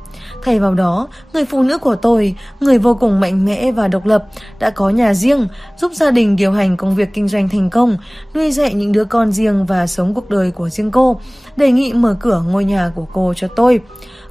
Thay vào đó, người phụ nữ của tôi, người vô cùng mạnh mẽ và độc lập, đã có nhà riêng, giúp gia đình điều hành công việc kinh doanh thành công, nuôi dạy những đứa con riêng và sống cuộc đời của riêng cô, đề nghị mở cửa ngôi nhà của cô cho tôi.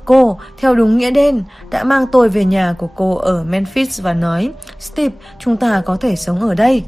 Cô, theo đúng nghĩa đen, đã mang tôi về nhà của cô ở Memphis và nói, Steve, chúng ta có thể sống ở đây.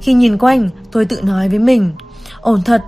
Khi nhìn quanh, tôi tự nói với mình, ổn thật,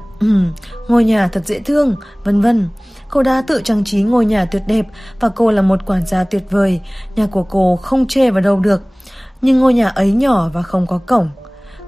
ngôi nhà thật dễ thương, vân vân. Cô đã tự trang trí ngôi nhà tuyệt đẹp và cô là một quản gia tuyệt vời. Nhà của cô không chê vào đâu được. Nhưng ngôi nhà ấy nhỏ và không có cổng.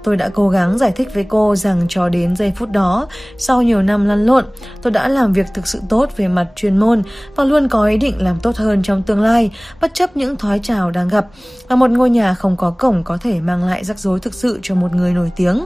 Tôi đã cố gắng giải thích với cô rằng cho đến giây phút đó, sau nhiều năm lăn lộn, tôi đã làm việc thực sự tốt về mặt chuyên môn và luôn có ý định làm tốt hơn trong tương lai, bất chấp những thoái trào đang gặp. Và một ngôi nhà không có cổng có thể mang lại rắc rối thực sự cho một người nổi tiếng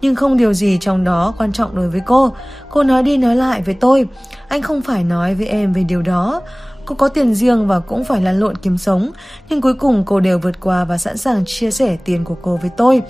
nhưng không điều gì trong đó quan trọng đối với cô. Cô nói đi nói lại với tôi, anh không phải nói với em về điều đó. Cô có tiền riêng và cũng phải lăn lộn kiếm sống, nhưng cuối cùng cô đều vượt qua và sẵn sàng chia sẻ tiền của cô với tôi.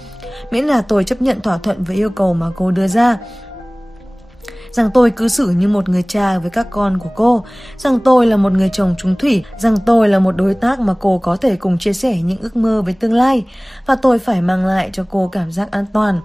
Miễn là tôi chấp nhận thỏa thuận với yêu cầu mà cô đưa ra rằng tôi cứ xử như một người cha với các con của cô, rằng tôi là một người chồng trúng thủy, rằng tôi là một đối tác mà cô có thể cùng chia sẻ những ước mơ với tương lai và tôi phải mang lại cho cô cảm giác an toàn.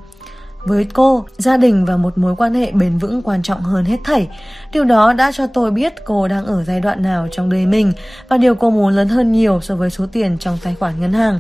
Với cô, gia đình và một mối quan hệ bền vững quan trọng hơn hết thảy. Điều đó đã cho tôi biết cô đang ở giai đoạn nào trong đời mình và điều cô muốn lớn hơn nhiều so với số tiền trong tài khoản ngân hàng.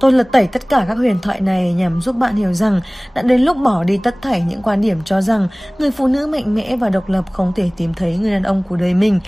Tôi lật tẩy tất cả các huyền thoại này nhằm giúp bạn hiểu rằng đã đến lúc bỏ đi tất thảy những quan điểm cho rằng người phụ nữ mạnh mẽ và độc lập không thể tìm thấy người đàn ông của đời mình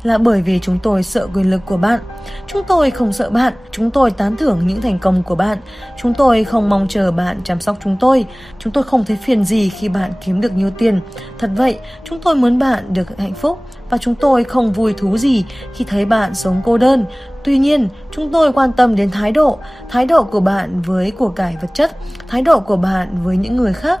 là bởi vì chúng tôi sợ quyền lực của bạn. Chúng tôi không sợ bạn, chúng tôi tán thưởng những thành công của bạn. Chúng tôi không mong chờ bạn chăm sóc chúng tôi. Chúng tôi không thấy phiền gì khi bạn kiếm được nhiều tiền. Thật vậy, chúng tôi muốn bạn được hạnh phúc và chúng tôi không vui thú gì khi thấy bạn sống cô đơn. Tuy nhiên, chúng tôi quan tâm đến thái độ, thái độ của bạn với của cải vật chất, thái độ của bạn với những người khác,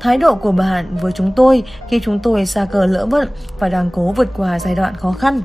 thái độ của bạn với chúng tôi khi chúng tôi xa cờ lỡ vận và đang cố vượt qua giai đoạn khó khăn.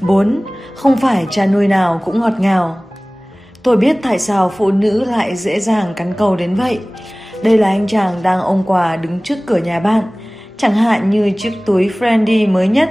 4. Không phải cha nuôi nào cũng ngọt ngào. Tôi biết tại sao phụ nữ lại dễ dàng cắn cầu đến vậy. Đây là anh chàng đang ôm quà đứng trước cửa nhà bạn, chẳng hạn như chiếc túi Fendi mới nhất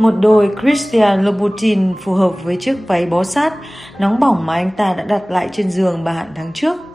một đôi Christian Louboutin phù hợp với chiếc váy bó sát nóng bỏng mà anh ta đã đặt lại trên giường bà Hạn tháng trước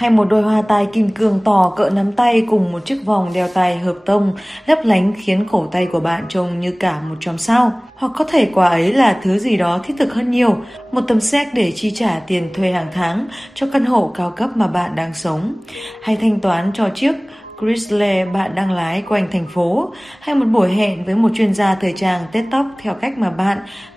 hay một đôi hoa tai kim cương to cỡ nắm tay cùng một chiếc vòng đeo tay hợp tông lấp lánh khiến cổ tay của bạn trông như cả một chòm sao. Hoặc có thể quà ấy là thứ gì đó thiết thực hơn nhiều, một tấm séc để chi trả tiền thuê hàng tháng cho căn hộ cao cấp mà bạn đang sống, hay thanh toán cho chiếc Chrysler bạn đang lái quanh thành phố hay một buổi hẹn với một chuyên gia thời trang tết tóc theo cách mà bạn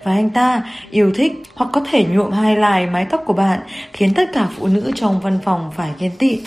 và anh ta yêu thích hoặc có thể nhuộm hai lại mái tóc của bạn khiến tất cả phụ nữ trong văn phòng phải ghen tị.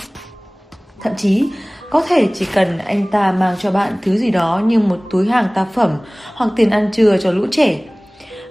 Thậm chí, có thể chỉ cần anh ta mang cho bạn thứ gì đó như một túi hàng tác phẩm hoặc tiền ăn trưa cho lũ trẻ.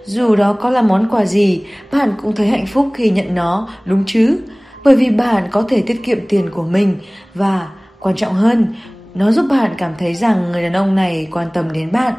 Dù đó có là món quà gì, bạn cũng thấy hạnh phúc khi nhận nó, đúng chứ? Bởi vì bạn có thể tiết kiệm tiền của mình và Quan trọng hơn, nó giúp bạn cảm thấy rằng người đàn ông này quan tâm đến bạn,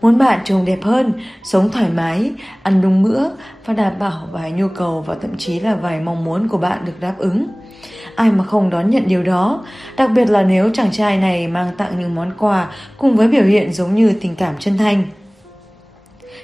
muốn bạn trông đẹp hơn, sống thoải mái, ăn đúng bữa và đảm bảo vài nhu cầu và thậm chí là vài mong muốn của bạn được đáp ứng. Ai mà không đón nhận điều đó, đặc biệt là nếu chàng trai này mang tặng những món quà cùng với biểu hiện giống như tình cảm chân thành.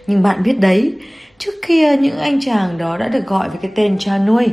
Nhưng bạn biết đấy, trước kia những anh chàng đó đã được gọi với cái tên cha nuôi.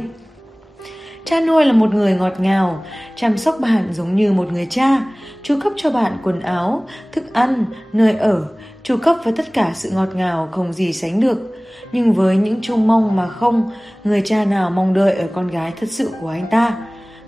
Cha nuôi là một người ngọt ngào, chăm sóc bạn giống như một người cha, chu cấp cho bạn quần áo, thức ăn, nơi ở, chu cấp với tất cả sự ngọt ngào không gì sánh được. Nhưng với những trông mong mà không, người cha nào mong đợi ở con gái thật sự của anh ta.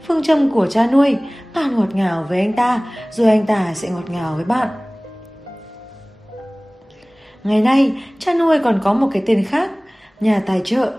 Phương châm của cha nuôi, bạn ngọt ngào với anh ta, rồi anh ta sẽ ngọt ngào với bạn. Ngày nay, cha nuôi còn có một cái tên khác, nhà tài trợ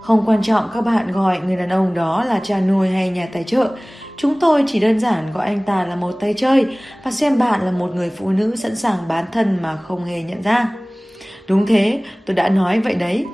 không quan trọng các bạn gọi người đàn ông đó là cha nuôi hay nhà tài trợ. Chúng tôi chỉ đơn giản gọi anh ta là một tay chơi và xem bạn là một người phụ nữ sẵn sàng bán thân mà không hề nhận ra. Đúng thế, tôi đã nói vậy đấy.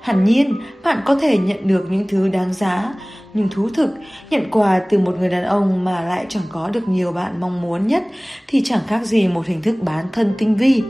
Hẳn nhiên, bạn có thể nhận được những thứ đáng giá, nhưng thú thực, nhận quà từ một người đàn ông mà lại chẳng có được nhiều bạn mong muốn nhất thì chẳng khác gì một hình thức bán thân tinh vi.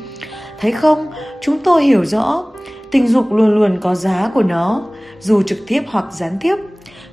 Thấy không, chúng tôi hiểu rõ, tình dục luôn luôn có giá của nó dù trực tiếp hoặc gián tiếp.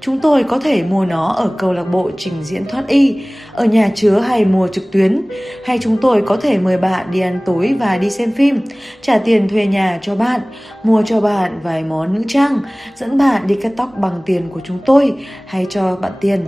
Chúng tôi có thể mua nó ở câu lạc bộ trình diễn thoát y, ở nhà chứa hay mua trực tuyến, hay chúng tôi có thể mời bạn đi ăn tối và đi xem phim, trả tiền thuê nhà cho bạn, mua cho bạn vài món nữ trang, dẫn bạn đi cắt tóc bằng tiền của chúng tôi hay cho bạn tiền.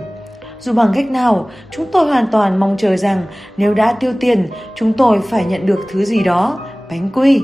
Dù bằng cách nào, chúng tôi hoàn toàn mong chờ rằng nếu đã tiêu tiền, chúng tôi phải nhận được thứ gì đó, bánh quy.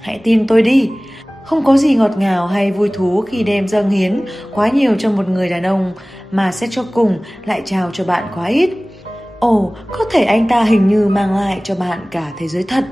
Hãy tin tôi đi, không có gì ngọt ngào hay vui thú khi đem dâng hiến quá nhiều cho một người đàn ông mà xét cho cùng lại trao cho bạn quá ít. Ồ, có thể anh ta hình như mang lại cho bạn cả thế giới thật.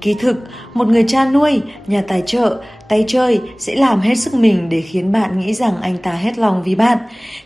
ký thực, một người cha nuôi, nhà tài trợ, tay chơi sẽ làm hết sức mình để khiến bạn nghĩ rằng anh ta hết lòng vì bạn,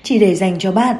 chỉ để dành cho bạn.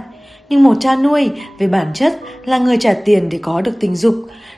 Nhưng một cha nuôi, về bản chất, là người trả tiền để có được tình dục,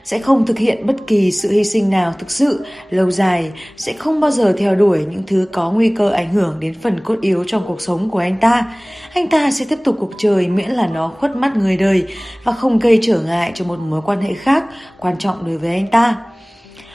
sẽ không thực hiện bất kỳ sự hy sinh nào thực sự, lâu dài, sẽ không bao giờ theo đuổi những thứ có nguy cơ ảnh hưởng đến phần cốt yếu trong cuộc sống của anh ta. Anh ta sẽ tiếp tục cuộc chơi miễn là nó khuất mắt người đời và không gây trở ngại cho một mối quan hệ khác quan trọng đối với anh ta.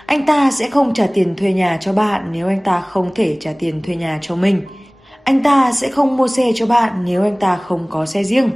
Anh ta sẽ không trả tiền thuê nhà cho bạn nếu anh ta không thể trả tiền thuê nhà cho mình. Anh ta sẽ không mua xe cho bạn nếu anh ta không có xe riêng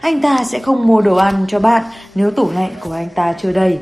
anh ta sẽ không mua đồ ăn cho bạn nếu tủ lạnh của anh ta chưa đầy.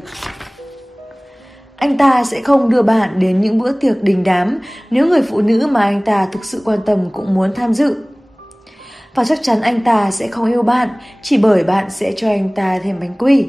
Anh ta sẽ không đưa bạn đến những bữa tiệc đình đám nếu người phụ nữ mà anh ta thực sự quan tâm cũng muốn tham dự. Và chắc chắn anh ta sẽ không yêu bạn chỉ bởi bạn sẽ cho anh ta thêm bánh quy.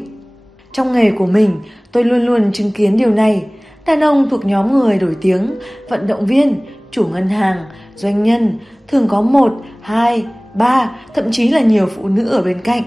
Trong nghề của mình, tôi luôn luôn chứng kiến điều này. Đàn ông thuộc nhóm người nổi tiếng, vận động viên, chủ ngân hàng, doanh nhân thường có một, hai, ba, thậm chí là nhiều phụ nữ ở bên cạnh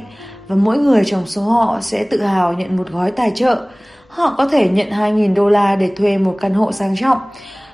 và mỗi người trong số họ sẽ tự hào nhận một gói tài trợ. Họ có thể nhận 2.000 đô la để thuê một căn hộ sang trọng,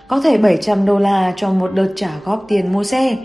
có thể 700 đô la cho một đợt trả góp tiền mua xe,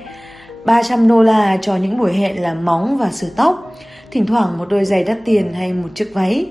300 đô la cho những buổi hẹn làm móng và sửa tóc, thỉnh thoảng một đôi giày đắt tiền hay một chiếc váy.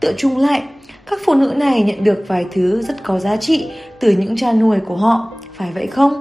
Tựa chung lại, các phụ nữ này nhận được vài thứ rất có giá trị từ những cha nuôi của họ, phải vậy không?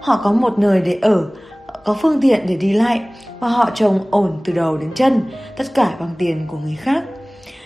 Họ có một nơi để ở, có phương tiện để đi lại và họ trồng ổn từ đầu đến chân, tất cả bằng tiền của người khác.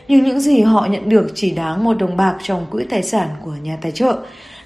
Nhưng những gì họ nhận được chỉ đáng một đồng bạc trong quỹ tài sản của nhà tài trợ.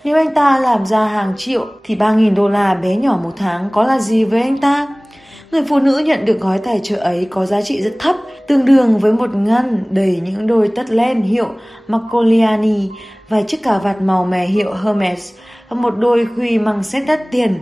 Nếu anh ta làm ra hàng triệu thì 3.000 đô la bé nhỏ một tháng có là gì với anh ta? Người phụ nữ nhận được gói tài trợ ấy có giá trị rất thấp, tương đương với một ngăn đầy những đôi tất len hiệu Macoliani và chiếc cà vạt màu mè hiệu Hermes và một đôi khuy măng xét đắt tiền.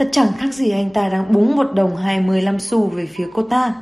Thật chẳng khác gì anh ta đang búng một đồng 25 xu về phía cô ta.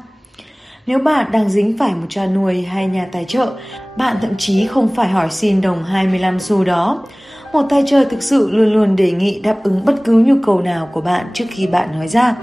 Nếu bạn đang dính phải một cha nuôi hay nhà tài trợ, bạn thậm chí không phải hỏi xin đồng 25 xu đó. Một tài trợ thực sự luôn luôn đề nghị đáp ứng bất cứ nhu cầu nào của bạn trước khi bạn nói ra.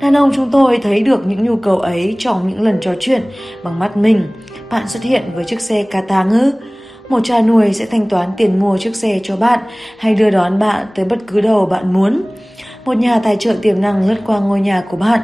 Đàn ông chúng tôi thấy được những nhu cầu ấy trong những lần trò chuyện bằng mắt mình. Bạn xuất hiện với chiếc xe Kata ngư. Một cha nuôi sẽ thanh toán tiền mua chiếc xe cho bạn hay đưa đón bạn tới bất cứ đâu bạn muốn. Một nhà tài trợ tiềm năng lướt qua ngôi nhà của bạn.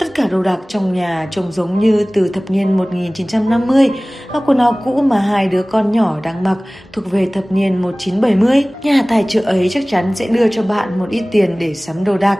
Tất cả đồ đạc trong nhà trông giống như từ thập niên 1950 và quần áo cũ mà hai đứa con nhỏ đang mặc thuộc về thập niên 1970. Nhà tài trợ ấy chắc chắn sẽ đưa cho bạn một ít tiền để sắm đồ đạc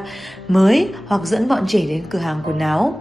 mới hoặc dẫn bọn trẻ đến cửa hàng quần áo.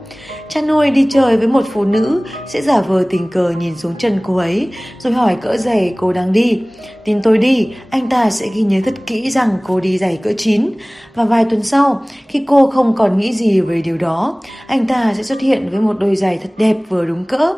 Cha nuôi đi chơi với một phụ nữ sẽ giả vờ tình cờ nhìn xuống chân cô ấy rồi hỏi cỡ giày cô đang đi. Tin tôi đi, anh ta sẽ ghi nhớ thật kỹ rằng cô đi giày cỡ 9 và vài tuần sau, khi cô không còn nghĩ gì về điều đó, anh ta sẽ xuất hiện với một đôi giày thật đẹp vừa đúng cỡ.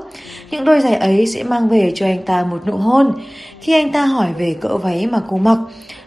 Những đôi giày ấy sẽ mang về cho anh ta một nụ hôn. Khi anh ta hỏi về cỡ váy mà cô mặc,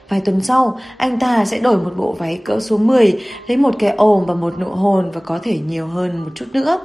Vài tuần sau, anh ta sẽ đổi một bộ váy cỡ số 10, lấy một cái ôm và một nụ hôn và có thể nhiều hơn một chút nữa.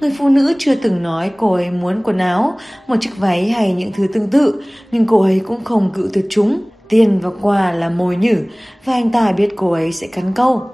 Người phụ nữ chưa từng nói cô ấy muốn quần áo, một chiếc váy hay những thứ tương tự, nhưng cô ấy cũng không cự tuyệt chúng. Tiền và quà là mồi nhử và anh ta biết cô ấy sẽ cắn câu.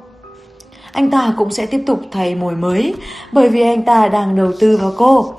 Anh ta cũng sẽ tiếp tục thay mồi mới bởi vì anh ta đang đầu tư vào cô.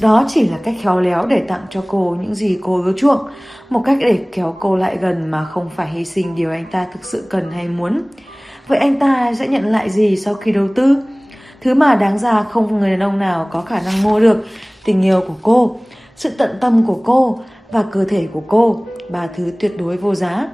Đó chỉ là cách khéo léo để tặng cho cô những gì cô ưa chuộng, một cách để kéo cô lại gần mà không phải hy sinh điều anh ta thực sự cần hay muốn. Vậy anh ta sẽ nhận lại gì sau khi đầu tư? Thứ mà đáng ra không người đàn ông nào có khả năng mua được, tình yêu của cô, sự tận tâm của cô và cơ thể của cô, ba thứ tuyệt đối vô giá.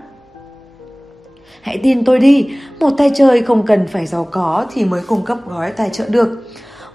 Hãy tin tôi đi, một tay chơi không cần phải giàu có thì mới cung cấp gói tài trợ được.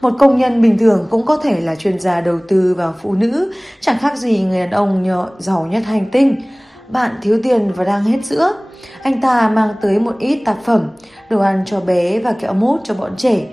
Một công nhân bình thường cũng có thể là chuyên gia đầu tư vào phụ nữ, chẳng khác gì người đàn ông nhỏ, giàu nhất hành tinh. Bạn thiếu tiền và đang hết sữa. Anh ta mang tới một ít tạp phẩm, đồ ăn cho bé và kẹo mút cho bọn trẻ.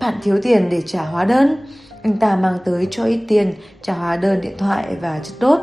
Bạn thiếu tiền để trả hóa đơn. Anh ta mang tới cho ít tiền, trả hóa đơn điện thoại và chất đốt.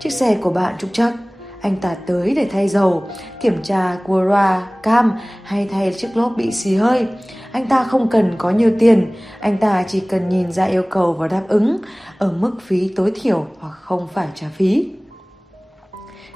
Chiếc xe của bạn trục trặc. Anh ta tới để thay dầu, kiểm tra Quora, cam hay thay chiếc lốp bị xì hơi. Anh ta không cần có nhiều tiền, anh ta chỉ cần nhìn ra yêu cầu và đáp ứng ở mức phí tối thiểu hoặc không phải trả phí.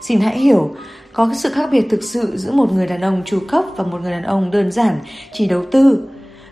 Xin hãy hiểu, có sự khác biệt thực sự giữa một người đàn ông chu cấp và một người đàn ông đơn giản chỉ đầu tư.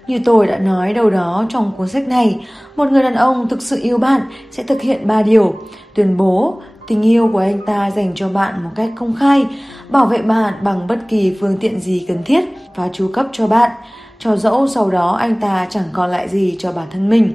Như tôi đã nói đâu đó trong cuốn sách này, một người đàn ông thực sự yêu bạn sẽ thực hiện ba điều: tuyên bố tình yêu của anh ta dành cho bạn một cách công khai, bảo vệ bạn bằng bất kỳ phương tiện gì cần thiết và chu cấp cho bạn, cho dẫu sau đó anh ta chẳng còn lại gì cho bản thân mình.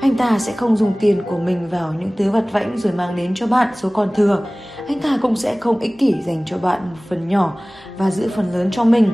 Anh ta sẽ không dùng tiền của mình vào những thứ vật vãnh rồi mang đến cho bạn số còn thừa. Anh ta cũng sẽ không ích kỷ dành cho bạn một phần nhỏ và giữ phần lớn cho mình.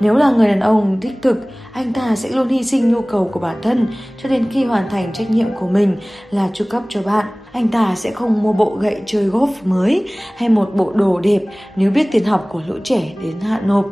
Nếu là người đàn ông tích cực, anh ta sẽ luôn hy sinh nhu cầu của bản thân cho đến khi hoàn thành trách nhiệm của mình là chu cấp cho bạn. Anh ta sẽ không mua bộ gậy chơi golf mới hay một bộ đồ đẹp nếu biết tiền học của lũ trẻ đến hạn nộp.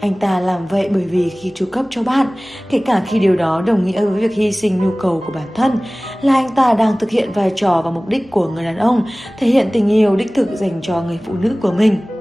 Anh ta làm vậy bởi vì khi chu cấp cho bạn, kể cả khi điều đó đồng nghĩa với việc hy sinh nhu cầu của bản thân, là anh ta đang thực hiện vai trò và mục đích của người đàn ông, thể hiện tình yêu đích thực dành cho người phụ nữ của mình.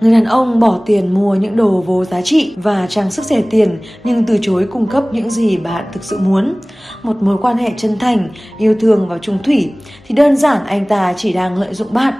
Người đàn ông bỏ tiền mua những đồ vô giá trị và trang sức rẻ tiền nhưng từ chối cung cấp những gì bạn thực sự muốn. Một mối quan hệ chân thành, yêu thương và trung thủy thì đơn giản anh ta chỉ đang lợi dụng bạn.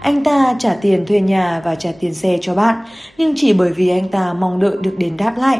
Anh ta trả tiền thuê nhà và trả tiền xe cho bạn, nhưng chỉ bởi vì anh ta mong đợi được đền đáp lại.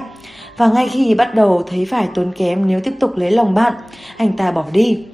Và ngay khi bắt đầu thấy phải tốn kém nếu tiếp tục lấy lòng bạn, anh ta bỏ đi.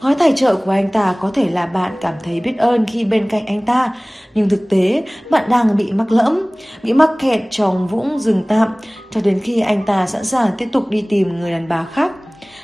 Gói tài trợ của anh ta có thể là bạn cảm thấy biết ơn khi bên cạnh anh ta, nhưng thực tế bạn đang bị mắc lẫm, bị mắc kẹt trong vũng rừng tạm cho đến khi anh ta sẵn sàng tiếp tục đi tìm người đàn bà khác.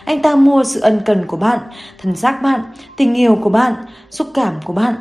Anh ta mua sự ân cần của bạn, thần giác bạn, tình yêu của bạn, xúc cảm của bạn,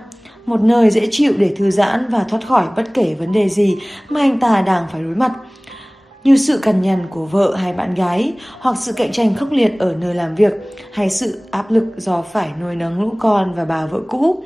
một nơi dễ chịu để thư giãn và thoát khỏi bất kể vấn đề gì mà anh ta đang phải đối mặt như sự cằn nhằn của vợ hay bạn gái hoặc sự cạnh tranh khốc liệt ở nơi làm việc hay sự áp lực do phải nuôi nấng lũ con và bà vợ cũ.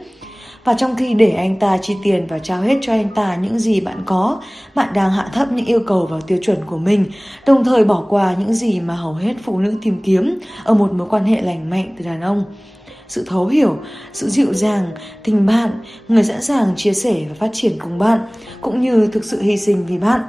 Và trong khi để anh ta chi tiền và trao hết cho anh ta những gì bạn có, bạn đang hạ thấp những yêu cầu và tiêu chuẩn của mình, đồng thời bỏ qua những gì mà hầu hết phụ nữ tìm kiếm ở một mối quan hệ lành mạnh từ đàn ông. sự thấu hiểu, sự dịu dàng, tình bạn, người sẵn sàng chia sẻ và phát triển cùng bạn, cũng như thực sự hy sinh vì bạn.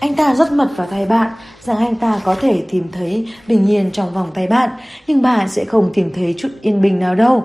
Anh ta rất mật vào tay bạn rằng anh ta có thể tìm thấy bình yên trong vòng tay bạn, nhưng bạn sẽ không tìm thấy chút yên bình nào đâu.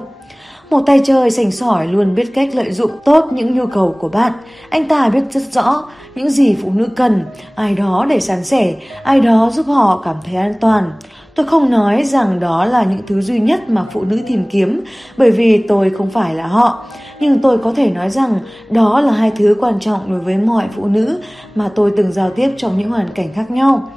Một tay chơi sành sỏi luôn biết cách lợi dụng tốt những nhu cầu của bạn. Anh ta biết rất rõ những gì phụ nữ cần, ai đó để san sẻ, ai đó giúp họ cảm thấy an toàn. Tôi không nói rằng đó là những thứ duy nhất mà phụ nữ tìm kiếm, bởi vì tôi không phải là họ. Nhưng tôi có thể nói rằng đó là hai thứ quan trọng đối với mọi phụ nữ mà tôi từng giao tiếp trong những hoàn cảnh khác nhau.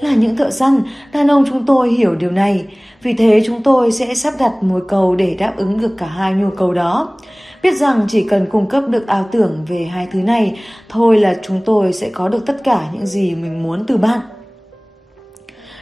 Là những thợ săn, đàn ông chúng tôi hiểu điều này. Vì thế chúng tôi sẽ sắp đặt mối cầu để đáp ứng được cả hai nhu cầu đó. Biết rằng chỉ cần cung cấp được ảo tưởng về hai thứ này, thôi là chúng tôi sẽ có được tất cả những gì mình muốn từ bạn.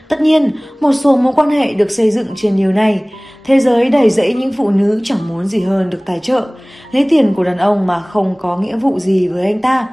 Tất nhiên, một số mối quan hệ được xây dựng trên điều này. Thế giới đầy rẫy những phụ nữ chẳng muốn gì hơn được tài trợ, lấy tiền của đàn ông mà không có nghĩa vụ gì với anh ta.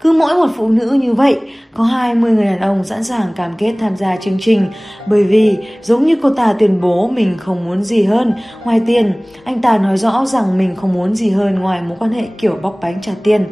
Cứ mỗi một phụ nữ như vậy, có 20 người đàn ông sẵn sàng cam kết tham gia chương trình bởi vì giống như cô ta tuyên bố mình không muốn gì hơn ngoài tiền, anh ta nói rõ rằng mình không muốn gì hơn ngoài mối quan hệ kiểu bóc bánh trả tiền.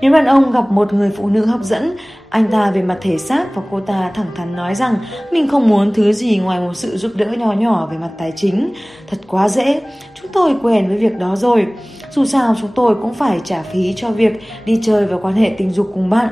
Nếu đàn ông gặp một người phụ nữ hấp dẫn, anh ta về mặt thể xác và cô ta thẳng thắn nói rằng mình không muốn thứ gì ngoài một sự giúp đỡ nhỏ nhỏ về mặt tài chính. Thật quá dễ, chúng tôi quen với việc đó rồi. Dù sao chúng tôi cũng phải trả phí cho việc đi chơi và quan hệ tình dục cùng bạn.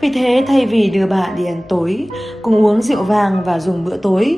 Vì thế thay vì đưa bạn đi ăn tối, cùng uống rượu vàng và dùng bữa tối,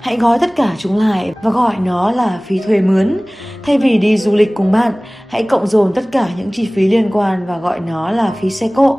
Hãy gói tất cả chúng lại và gọi nó là phí thuê mướn. Thay vì đi du lịch cùng bạn, hãy cộng dồn tất cả những chi phí liên quan và gọi nó là phí xe cộ.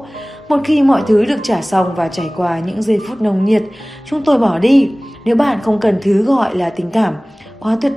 Một khi mọi thứ được trả xong và trải qua những giây phút nồng nhiệt, chúng tôi bỏ đi. Nếu bạn không cần thứ gọi là tình cảm, quá tuyệt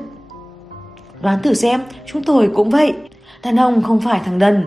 Đoán thử xem, chúng tôi cũng vậy. Đàn ông không phải thằng đần.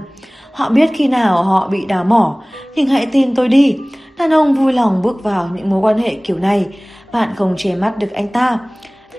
Họ biết khi nào họ bị đào mỏ, nhưng hãy tin tôi đi. Đàn ông vui lòng bước vào những mối quan hệ kiểu này. Bạn không che mắt được anh ta.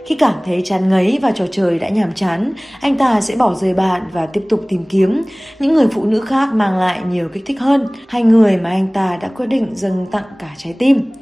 Khi cảm thấy chán ngấy và trò chơi đã nhàm chán, anh ta sẽ bỏ rơi bạn và tiếp tục tìm kiếm những người phụ nữ khác mang lại nhiều kích thích hơn, hay người mà anh ta đã quyết định dâng tặng cả trái tim.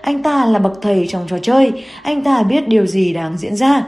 Anh ta là bậc thầy trong trò chơi, anh ta biết điều gì đang diễn ra.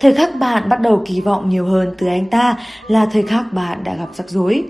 Thời khắc bạn bắt đầu kỳ vọng nhiều hơn từ anh ta là thời khắc bạn đã gặp rắc rối.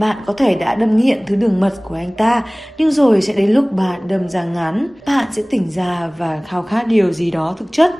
Bạn có thể đã đâm nghiện thứ đường mật của anh ta, nhưng rồi sẽ đến lúc bạn đâm ra ngắn, bạn sẽ tỉnh ra và khao khát điều gì đó thực chất.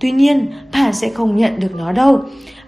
Tuy nhiên, bạn sẽ không nhận được nó đâu.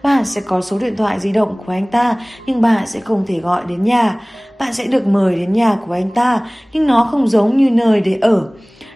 Bạn sẽ có số điện thoại di động của anh ta, nhưng bạn sẽ không thể gọi đến nhà. Bạn sẽ được mời đến nhà của anh ta, nhưng nó không giống như nơi để ở.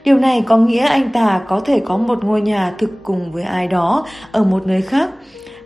Điều này có nghĩa anh ta có thể có một ngôi nhà thực cùng với ai đó ở một nơi khác.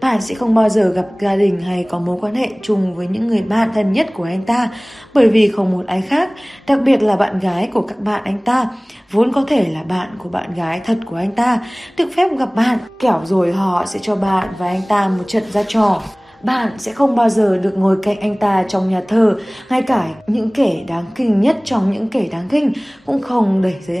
Bạn sẽ không bao giờ gặp gia đình hay có mối quan hệ chung với những người bạn thân nhất của anh ta bởi vì không một ai khác, đặc biệt là bạn gái của các bạn anh ta, vốn có thể là bạn của bạn gái thật của anh ta, được phép gặp bạn, kẻo rồi họ sẽ cho bạn và anh ta một trận ra trò bạn sẽ không bao giờ được ngồi cạnh anh ta trong nhà thờ, ngay cả những kẻ đáng kinh nhất trong những kẻ đáng kinh cũng không đẩy giới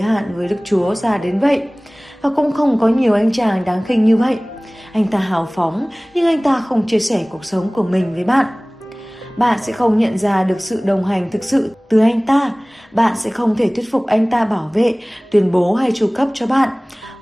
hạn với Đức Chúa ra đến vậy. Và cũng không có nhiều anh chàng đáng khinh như vậy. Anh ta hào phóng, nhưng anh ta không chia sẻ cuộc sống của mình với bạn. Bạn sẽ không nhận ra được sự đồng hành thực sự từ anh ta. Bạn sẽ không thể thuyết phục anh ta bảo vệ, tuyên bố hay tru cấp cho bạn.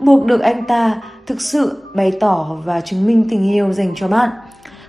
Buộc được anh ta thực sự bày tỏ và chứng minh tình yêu dành cho bạn.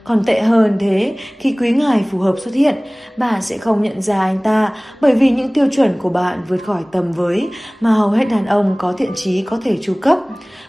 Còn tệ hơn thế, khi quý ngài phù hợp xuất hiện, bạn sẽ không nhận ra anh ta bởi vì những tiêu chuẩn của bạn vượt khỏi tầm với mà hầu hết đàn ông có thiện trí có thể tru cấp.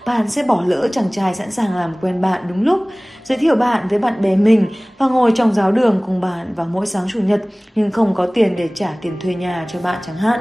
Bạn sẽ bỏ lỡ chàng trai sẵn sàng làm quen bạn đúng lúc, giới thiệu bạn với bạn bè mình và ngồi trong giáo đường cùng bạn vào mỗi sáng chủ nhật nhưng không có tiền để trả tiền thuê nhà cho bạn chẳng hạn.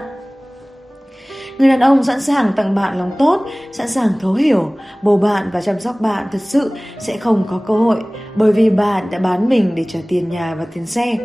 Người đàn ông sẵn sàng tặng bạn lòng tốt, sẵn sàng thấu hiểu, bầu bạn và chăm sóc bạn thật sự sẽ không có cơ hội bởi vì bạn đã bán mình để trả tiền nhà và tiền xe.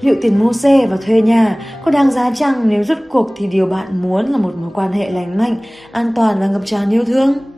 Liệu tiền mua xe và thuê nhà có đáng giá chăng nếu rút cuộc thì điều bạn muốn là một mối quan hệ lành mạnh, an toàn và ngập tràn yêu thương?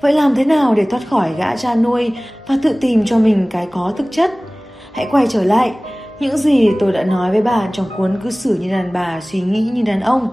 Vậy làm thế nào để thoát khỏi gã cha nuôi và tự tìm cho mình cái có thực chất? Hãy quay trở lại, những gì tôi đã nói với bà trong cuốn cư xử như đàn bà, suy nghĩ như đàn ông,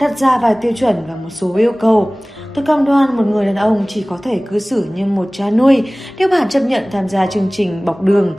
đặt ra vài tiêu chuẩn và một số yêu cầu. Tôi cam đoan một người đàn ông chỉ có thể cư xử như một cha nuôi nếu bạn chấp nhận tham gia chương trình bọc đường.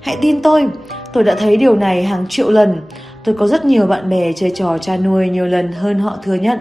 Hãy tin tôi, tôi đã thấy điều này hàng triệu lần. Tôi có rất nhiều bạn bè chơi trò cha nuôi nhiều lần hơn họ thừa nhận.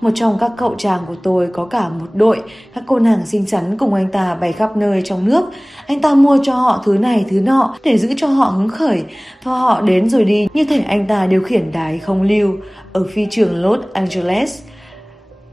Một trong các cậu chàng của tôi có cả một đội Các cô nàng xinh xắn cùng anh ta bày khắp nơi trong nước Anh ta mua cho họ thứ này thứ nọ Để giữ cho họ hứng khởi Và họ đến rồi đi Như thể anh ta điều khiển đài không lưu Ở phi trường Los Angeles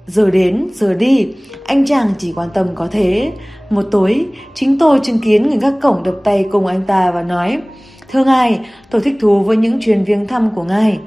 Giờ đến, giờ đi, anh chàng chỉ quan tâm có thế. Một tối, chính tôi chứng kiến người các cổng đập tay cùng anh ta và nói Thưa ngài, tôi thích thú với những chuyến viếng thăm của ngài.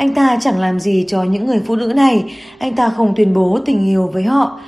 Anh ta chẳng làm gì cho những người phụ nữ này, anh ta không tuyên bố tình yêu với họ,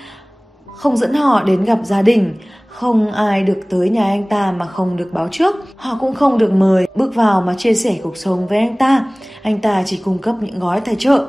không dẫn họ đến gặp gia đình, không ai được tới nhà anh ta mà không được báo trước. Họ cũng không được mời bước vào mà chia sẻ cuộc sống với anh ta. Anh ta chỉ cung cấp những gói tài trợ.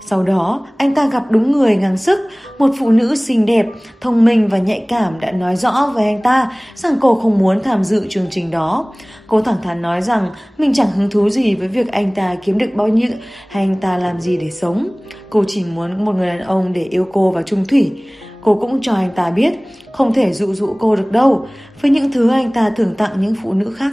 Sau đó, anh ta gặp đúng người ngang sức, một phụ nữ xinh đẹp, thông minh và nhạy cảm đã nói rõ với anh ta rằng cô không muốn tham dự chương trình đó. Cô thẳng thắn nói rằng mình chẳng hứng thú gì với việc anh ta kiếm được bao nhiêu hay anh ta làm gì để sống. Cô chỉ muốn một người đàn ông để yêu cô và trung thủy. Cô cũng cho anh ta biết không thể dụ dụ cô được đâu. Với những thứ anh ta thường tặng những phụ nữ khác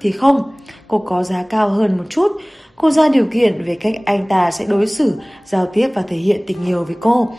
thì không. Cô có giá cao hơn một chút Cô ra điều kiện về cách anh ta sẽ đối xử, giao tiếp và thể hiện tình yêu với cô.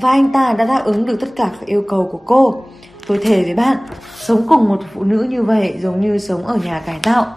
Và anh ta đã đáp ứng được tất cả các yêu cầu của cô. Tôi thề với bạn, sống cùng một phụ nữ như vậy giống như sống ở nhà cải tạo.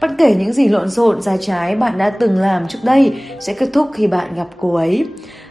Bất kể những gì lộn xộn sai trái bạn đã từng làm trước đây sẽ kết thúc khi bạn gặp cô ấy.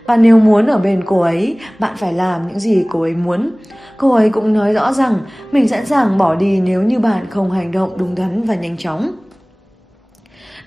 Và nếu muốn ở bên cô ấy, bạn phải làm những gì cô ấy muốn. Cô ấy cũng nói rõ rằng mình sẵn sàng bỏ đi nếu như bạn không hành động đúng đắn và nhanh chóng.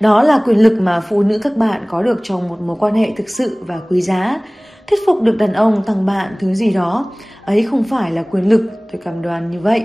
Đó là quyền lực mà phụ nữ các bạn có được trong một mối quan hệ thực sự và quý giá. Thuyết phục được đàn ông tặng bạn thứ gì đó, ấy không phải là quyền lực, tôi cảm đoan như vậy.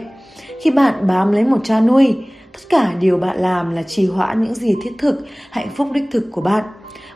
Khi bạn bám lấy một cha nuôi, tất cả điều bạn làm là trì hoãn những gì thiết thực, hạnh phúc đích thực của bạn.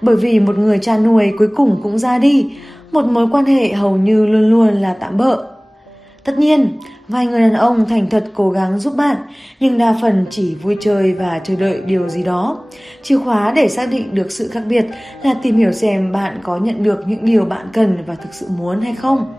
Bởi vì một người cha nuôi cuối cùng cũng ra đi, một mối quan hệ hầu như luôn luôn là tạm bỡ. Tất nhiên, vài người đàn ông thành thật cố gắng giúp bạn, nhưng đa phần chỉ vui chơi và chờ đợi điều gì đó. Chìa khóa để xác định được sự khác biệt là tìm hiểu xem bạn có nhận được những điều bạn cần và thực sự muốn hay không.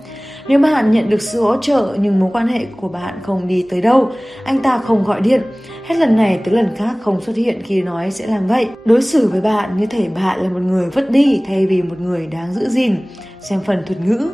Nếu bạn nhận được sự hỗ trợ nhưng mối quan hệ của bạn không đi tới đâu, anh ta không gọi điện, hết lần này tới lần khác không xuất hiện khi nói sẽ làm vậy. Đối xử với bạn như thể bạn là một người vứt đi thay vì một người đáng giữ gìn. Xem phần thuật ngữ.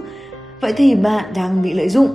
Vậy thì bạn đang bị lợi dụng.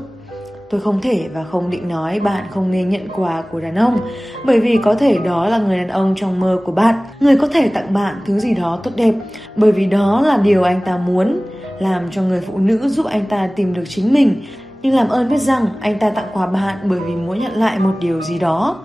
Tôi không thể và không định nói bạn không nên nhận quà của đàn ông, Bởi vì có thể đó là người đàn ông trong mơ của bạn. Người có thể tặng bạn thứ gì đó tốt đẹp, Bởi vì đó là điều anh ta muốn, Làm cho người phụ nữ giúp anh ta tìm được chính mình. Nhưng làm ơn biết rằng anh ta tặng quà bạn bởi vì muốn nhận lại một điều gì đó.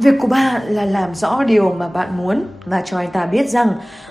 Việc của bạn là làm rõ điều mà bạn muốn và cho anh ta biết rằng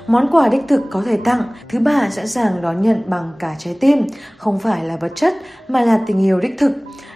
món quà đích thực có thể tặng, thứ ba sẵn sàng đón nhận bằng cả trái tim, không phải là vật chất mà là tình yêu đích thực.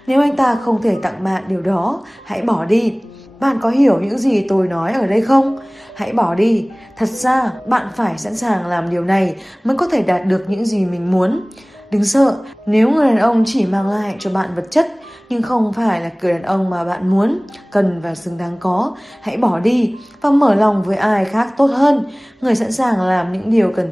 Nếu anh ta không thể tặng bạn điều đó, hãy bỏ đi. Bạn có hiểu những gì tôi nói ở đây không? Hãy bỏ đi. Thật ra, bạn phải sẵn sàng làm điều này mới có thể đạt được những gì mình muốn. Đừng sợ, nếu người đàn ông chỉ mang lại cho bạn vật chất nhưng không phải là người đàn ông mà bạn muốn, cần và xứng đáng có. Hãy bỏ đi và mở lòng với ai khác tốt hơn, người sẵn sàng làm những điều cần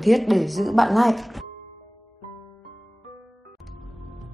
thiết để giữ bạn lại.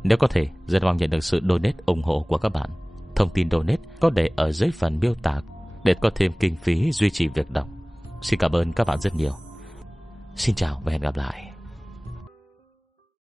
Nếu có thể, rất mong nhận được sự donate ủng hộ của các bạn. Thông tin donate có để ở dưới phần miêu tả để có thêm kinh phí duy trì việc đọc. Xin cảm ơn các bạn rất nhiều. Xin chào và hẹn gặp lại.